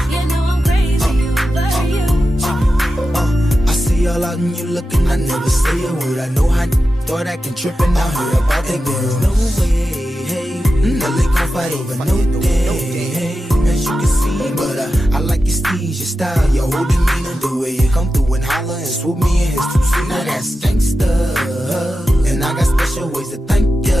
how thought I can trip and I heard about that girl. No way, hey, Nelly gon' fight over no day, hey. As you can see, but uh, I like your steez, your style, your whole demeanor, the way you come through and holler and swoop me in his two seat. Now that's gangsta, and I got special ways to thank ya.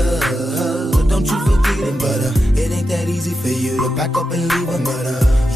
Don't you forget it, but uh, it ain't that easy for you to back up and leave him, but uh,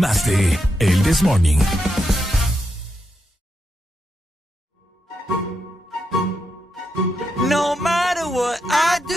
Más de El This Morning. No matter what I do.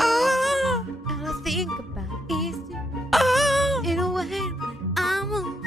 All I think about is you. In a way, when I'm on,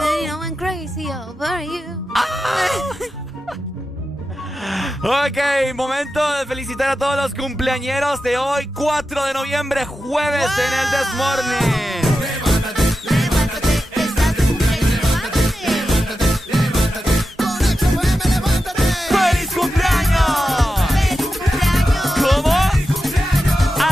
then you know I'm crazy over you. Ok, momento de felicitar a todos los cumpleañeros de hoy, 4 de noviembre, jueves en el This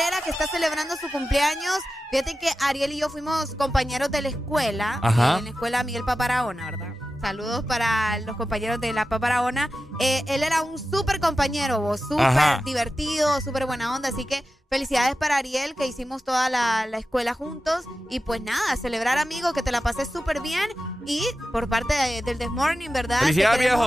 Ariel Ferrera que está celebrando su cumpleaños. Fíjate que Ariel y yo fuimos compañeros de la escuela, Ajá. en la escuela Miguel Paparaona, ¿verdad? Saludos para los compañeros de la Paparaona. Eh, él era un súper compañero, vos, súper divertido, súper buena onda. Así que felicidades para Ariel, que hicimos toda la, la escuela juntos. Y pues nada, celebrar amigos, que te la pases súper bien. Y por parte de- del This Morning, ¿verdad? Felicidades, queremos-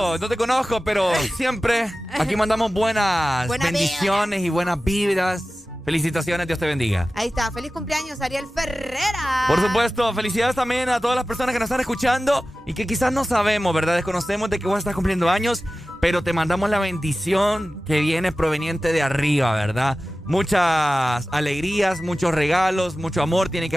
viejo. No te conozco, pero siempre aquí mandamos buenas Buena bendiciones y buenas vibras. Felicitaciones, Dios te bendiga. Ahí está, feliz cumpleaños, Ariel Ferrera. Por supuesto, felicidades también a todas las personas que nos están escuchando y que quizás no sabemos, ¿verdad? Desconocemos de que vos estás cumpliendo años, pero te mandamos la bendición que viene proveniente de arriba, ¿verdad? Muchas alegrías, muchos regalos, mucho amor tiene que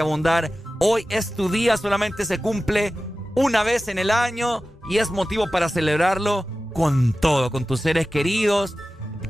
abundar. Hoy es tu día, solamente se cumple una vez en el año y es motivo para celebrarlo con todo, con tus seres queridos.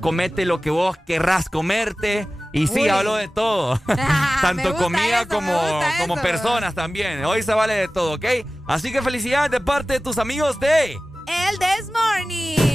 Comete lo que vos querrás comerte. Y sí, Uy. hablo de todo. Tanto comida eso, como, como eso. personas también. Hoy se vale de todo, ¿ok? Así que felicidades de parte de tus amigos de... El This Morning.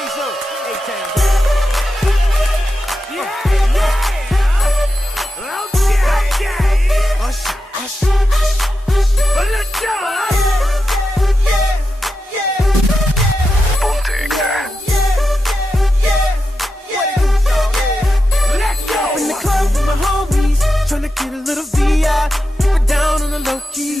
Little VI. Keep it down on the low key.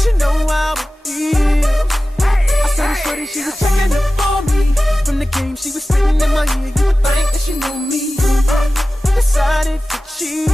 She know how it feels. I saw this shorty, she was checking up for me. From the game, she was spitting in my ear. You would think that she knew me. Decided to cheat.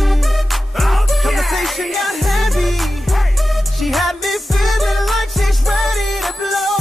Conversation got heavy. She had me feeling like she's ready to blow.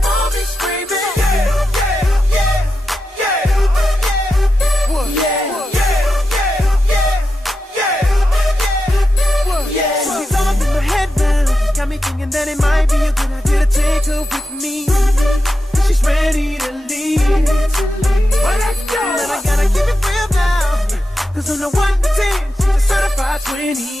Ready to leave. Well, let's go. But I gotta keep it real now. Cause on the 1 to 10, she's a certified 20.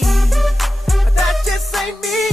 But that just ain't me.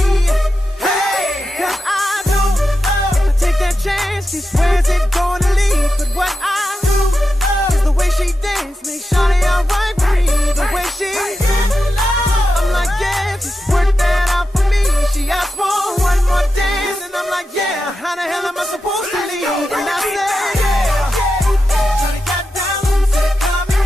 Hey! Cause I know if I take that chance, she swears it's gonna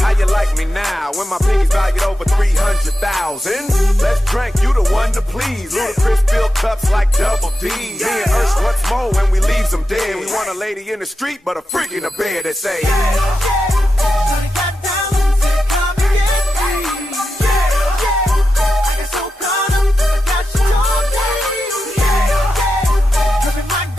How you like me now when my pinkies valued over 300,000? Let's drink, you the one to please. Ludacris fill cups like double D. Me and Ursh once more when we leaves them dead. We want a lady in the street, but a freak in the bed that say,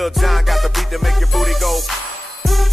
Lil John got the beat to make your booty go.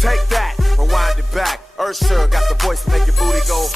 Take that, rewind it back. Ursher got the voice to make your booty go.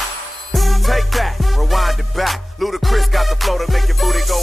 Take that, rewind it back. Ludacris got the flow to make your booty go.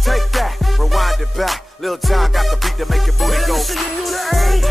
Take that, rewind it back. Lil John got the beat to make your booty go.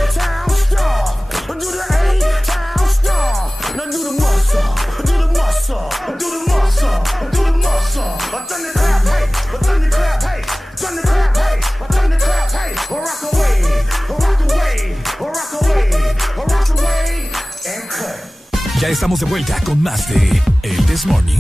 town star. Do the A-town star. Now do the muscle. Do the muscle. Do the muscle. Do the muscle. A thunderclap, hey. A thunderclap, hey. Thunderclap, hey. A thunderclap, hey. Or rock away. Or rock away. Or rock away. Or rock away. And cut. Ya estamos de vuelta con más de El This Morning.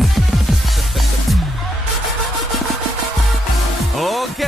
Ok,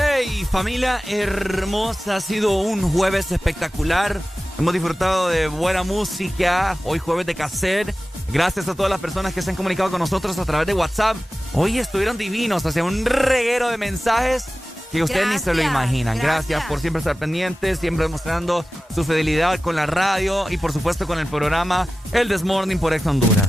familia hermosa, ha sido un jueves espectacular. Hemos disfrutado de buena música, hoy jueves de cassette. Gracias a todas las personas que se han comunicado con nosotros a través de WhatsApp. Hoy estuvieron divinos, hacia un reguero de mensajes. Que ustedes ni se lo imaginan. Gracias. gracias. por siempre estar pendientes, siempre demostrando su fidelidad con la radio y por supuesto con el programa El Desmorning por Ex Honduras.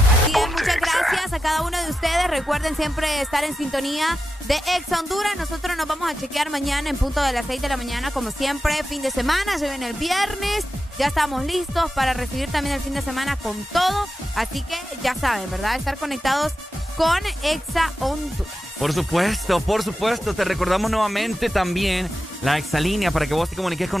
Así es, muchas gracias a cada uno de ustedes. Recuerden siempre estar en sintonía de Ex Honduras. Nosotros nos vamos a chequear mañana en punto de las 6 de la mañana, como siempre, fin de semana. Se viene el viernes. Ya estamos listos para recibir también el fin de semana con todo. Así que ya saben, ¿verdad? Estar conectados con Exa Honduras. Por supuesto, por supuesto. Te recordamos nuevamente también la exalínea para que vos te comuniques con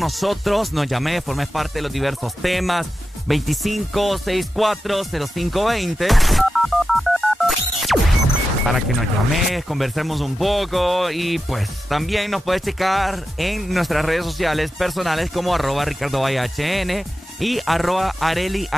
nosotros. Nos llames, formes parte de los diversos temas. 25640520. Para que nos llames, conversemos un poco y pues también nos puedes checar en nuestras redes sociales personales como arroba Ricardo y arroba Areli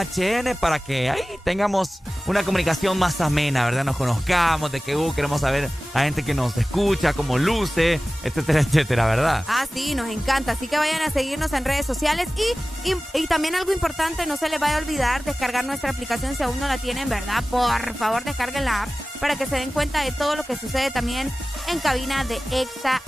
HN para que ahí tengamos una comunicación más amena, ¿verdad? Nos conozcamos, de que uh, queremos saber a gente que nos escucha, cómo luce, etcétera, etcétera, ¿verdad? Ah, sí, nos encanta. Así que vayan a seguirnos en redes sociales y, y, también algo importante, no se les vaya a olvidar descargar nuestra aplicación si aún no la tienen, ¿verdad? Por favor, descarguen la app para que se den cuenta de todo lo que sucede también en cabina de Exa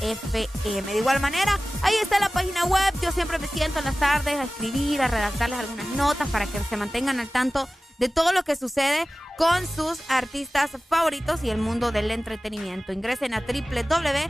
FM. De igual manera, ahí está la página web. Yo siempre me siento en las tardes a escribir, a redactarles algunas notas para que se mantengan al tanto de todo lo que sucede con sus artistas favoritos y el mundo del entretenimiento. Ingresen a www.exafm.hn.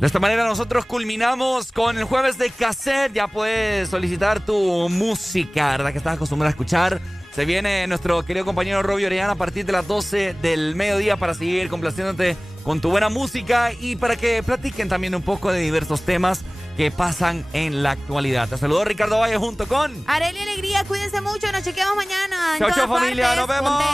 De esta manera nosotros culminamos con el jueves de cassette. Ya puedes solicitar tu música, ¿verdad? Que estás acostumbrado a escuchar. Se viene nuestro querido compañero Robbie Orellana a partir de las 12 del mediodía para seguir complaciéndote con tu buena música y para que platiquen también un poco de diversos temas que pasan en la actualidad. Te saludo Ricardo Valle junto con Areli Alegría, cuídense mucho, nos chequeamos mañana. Chao, chao, familia, nos vemos.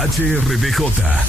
HRDJ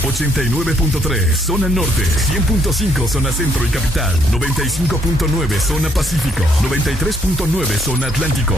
89.3 zona norte, 100.5 zona centro y capital, 95.9 zona pacífico, 93.9 zona atlántico.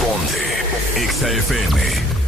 Ponte XAFM.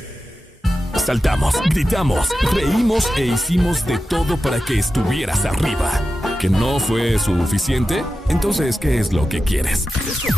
Saltamos, gritamos, reímos e hicimos de todo para que estuvieras arriba. ¿Que no fue suficiente? Entonces, ¿qué es lo que quieres?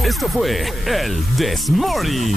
Esto fue el This Morning.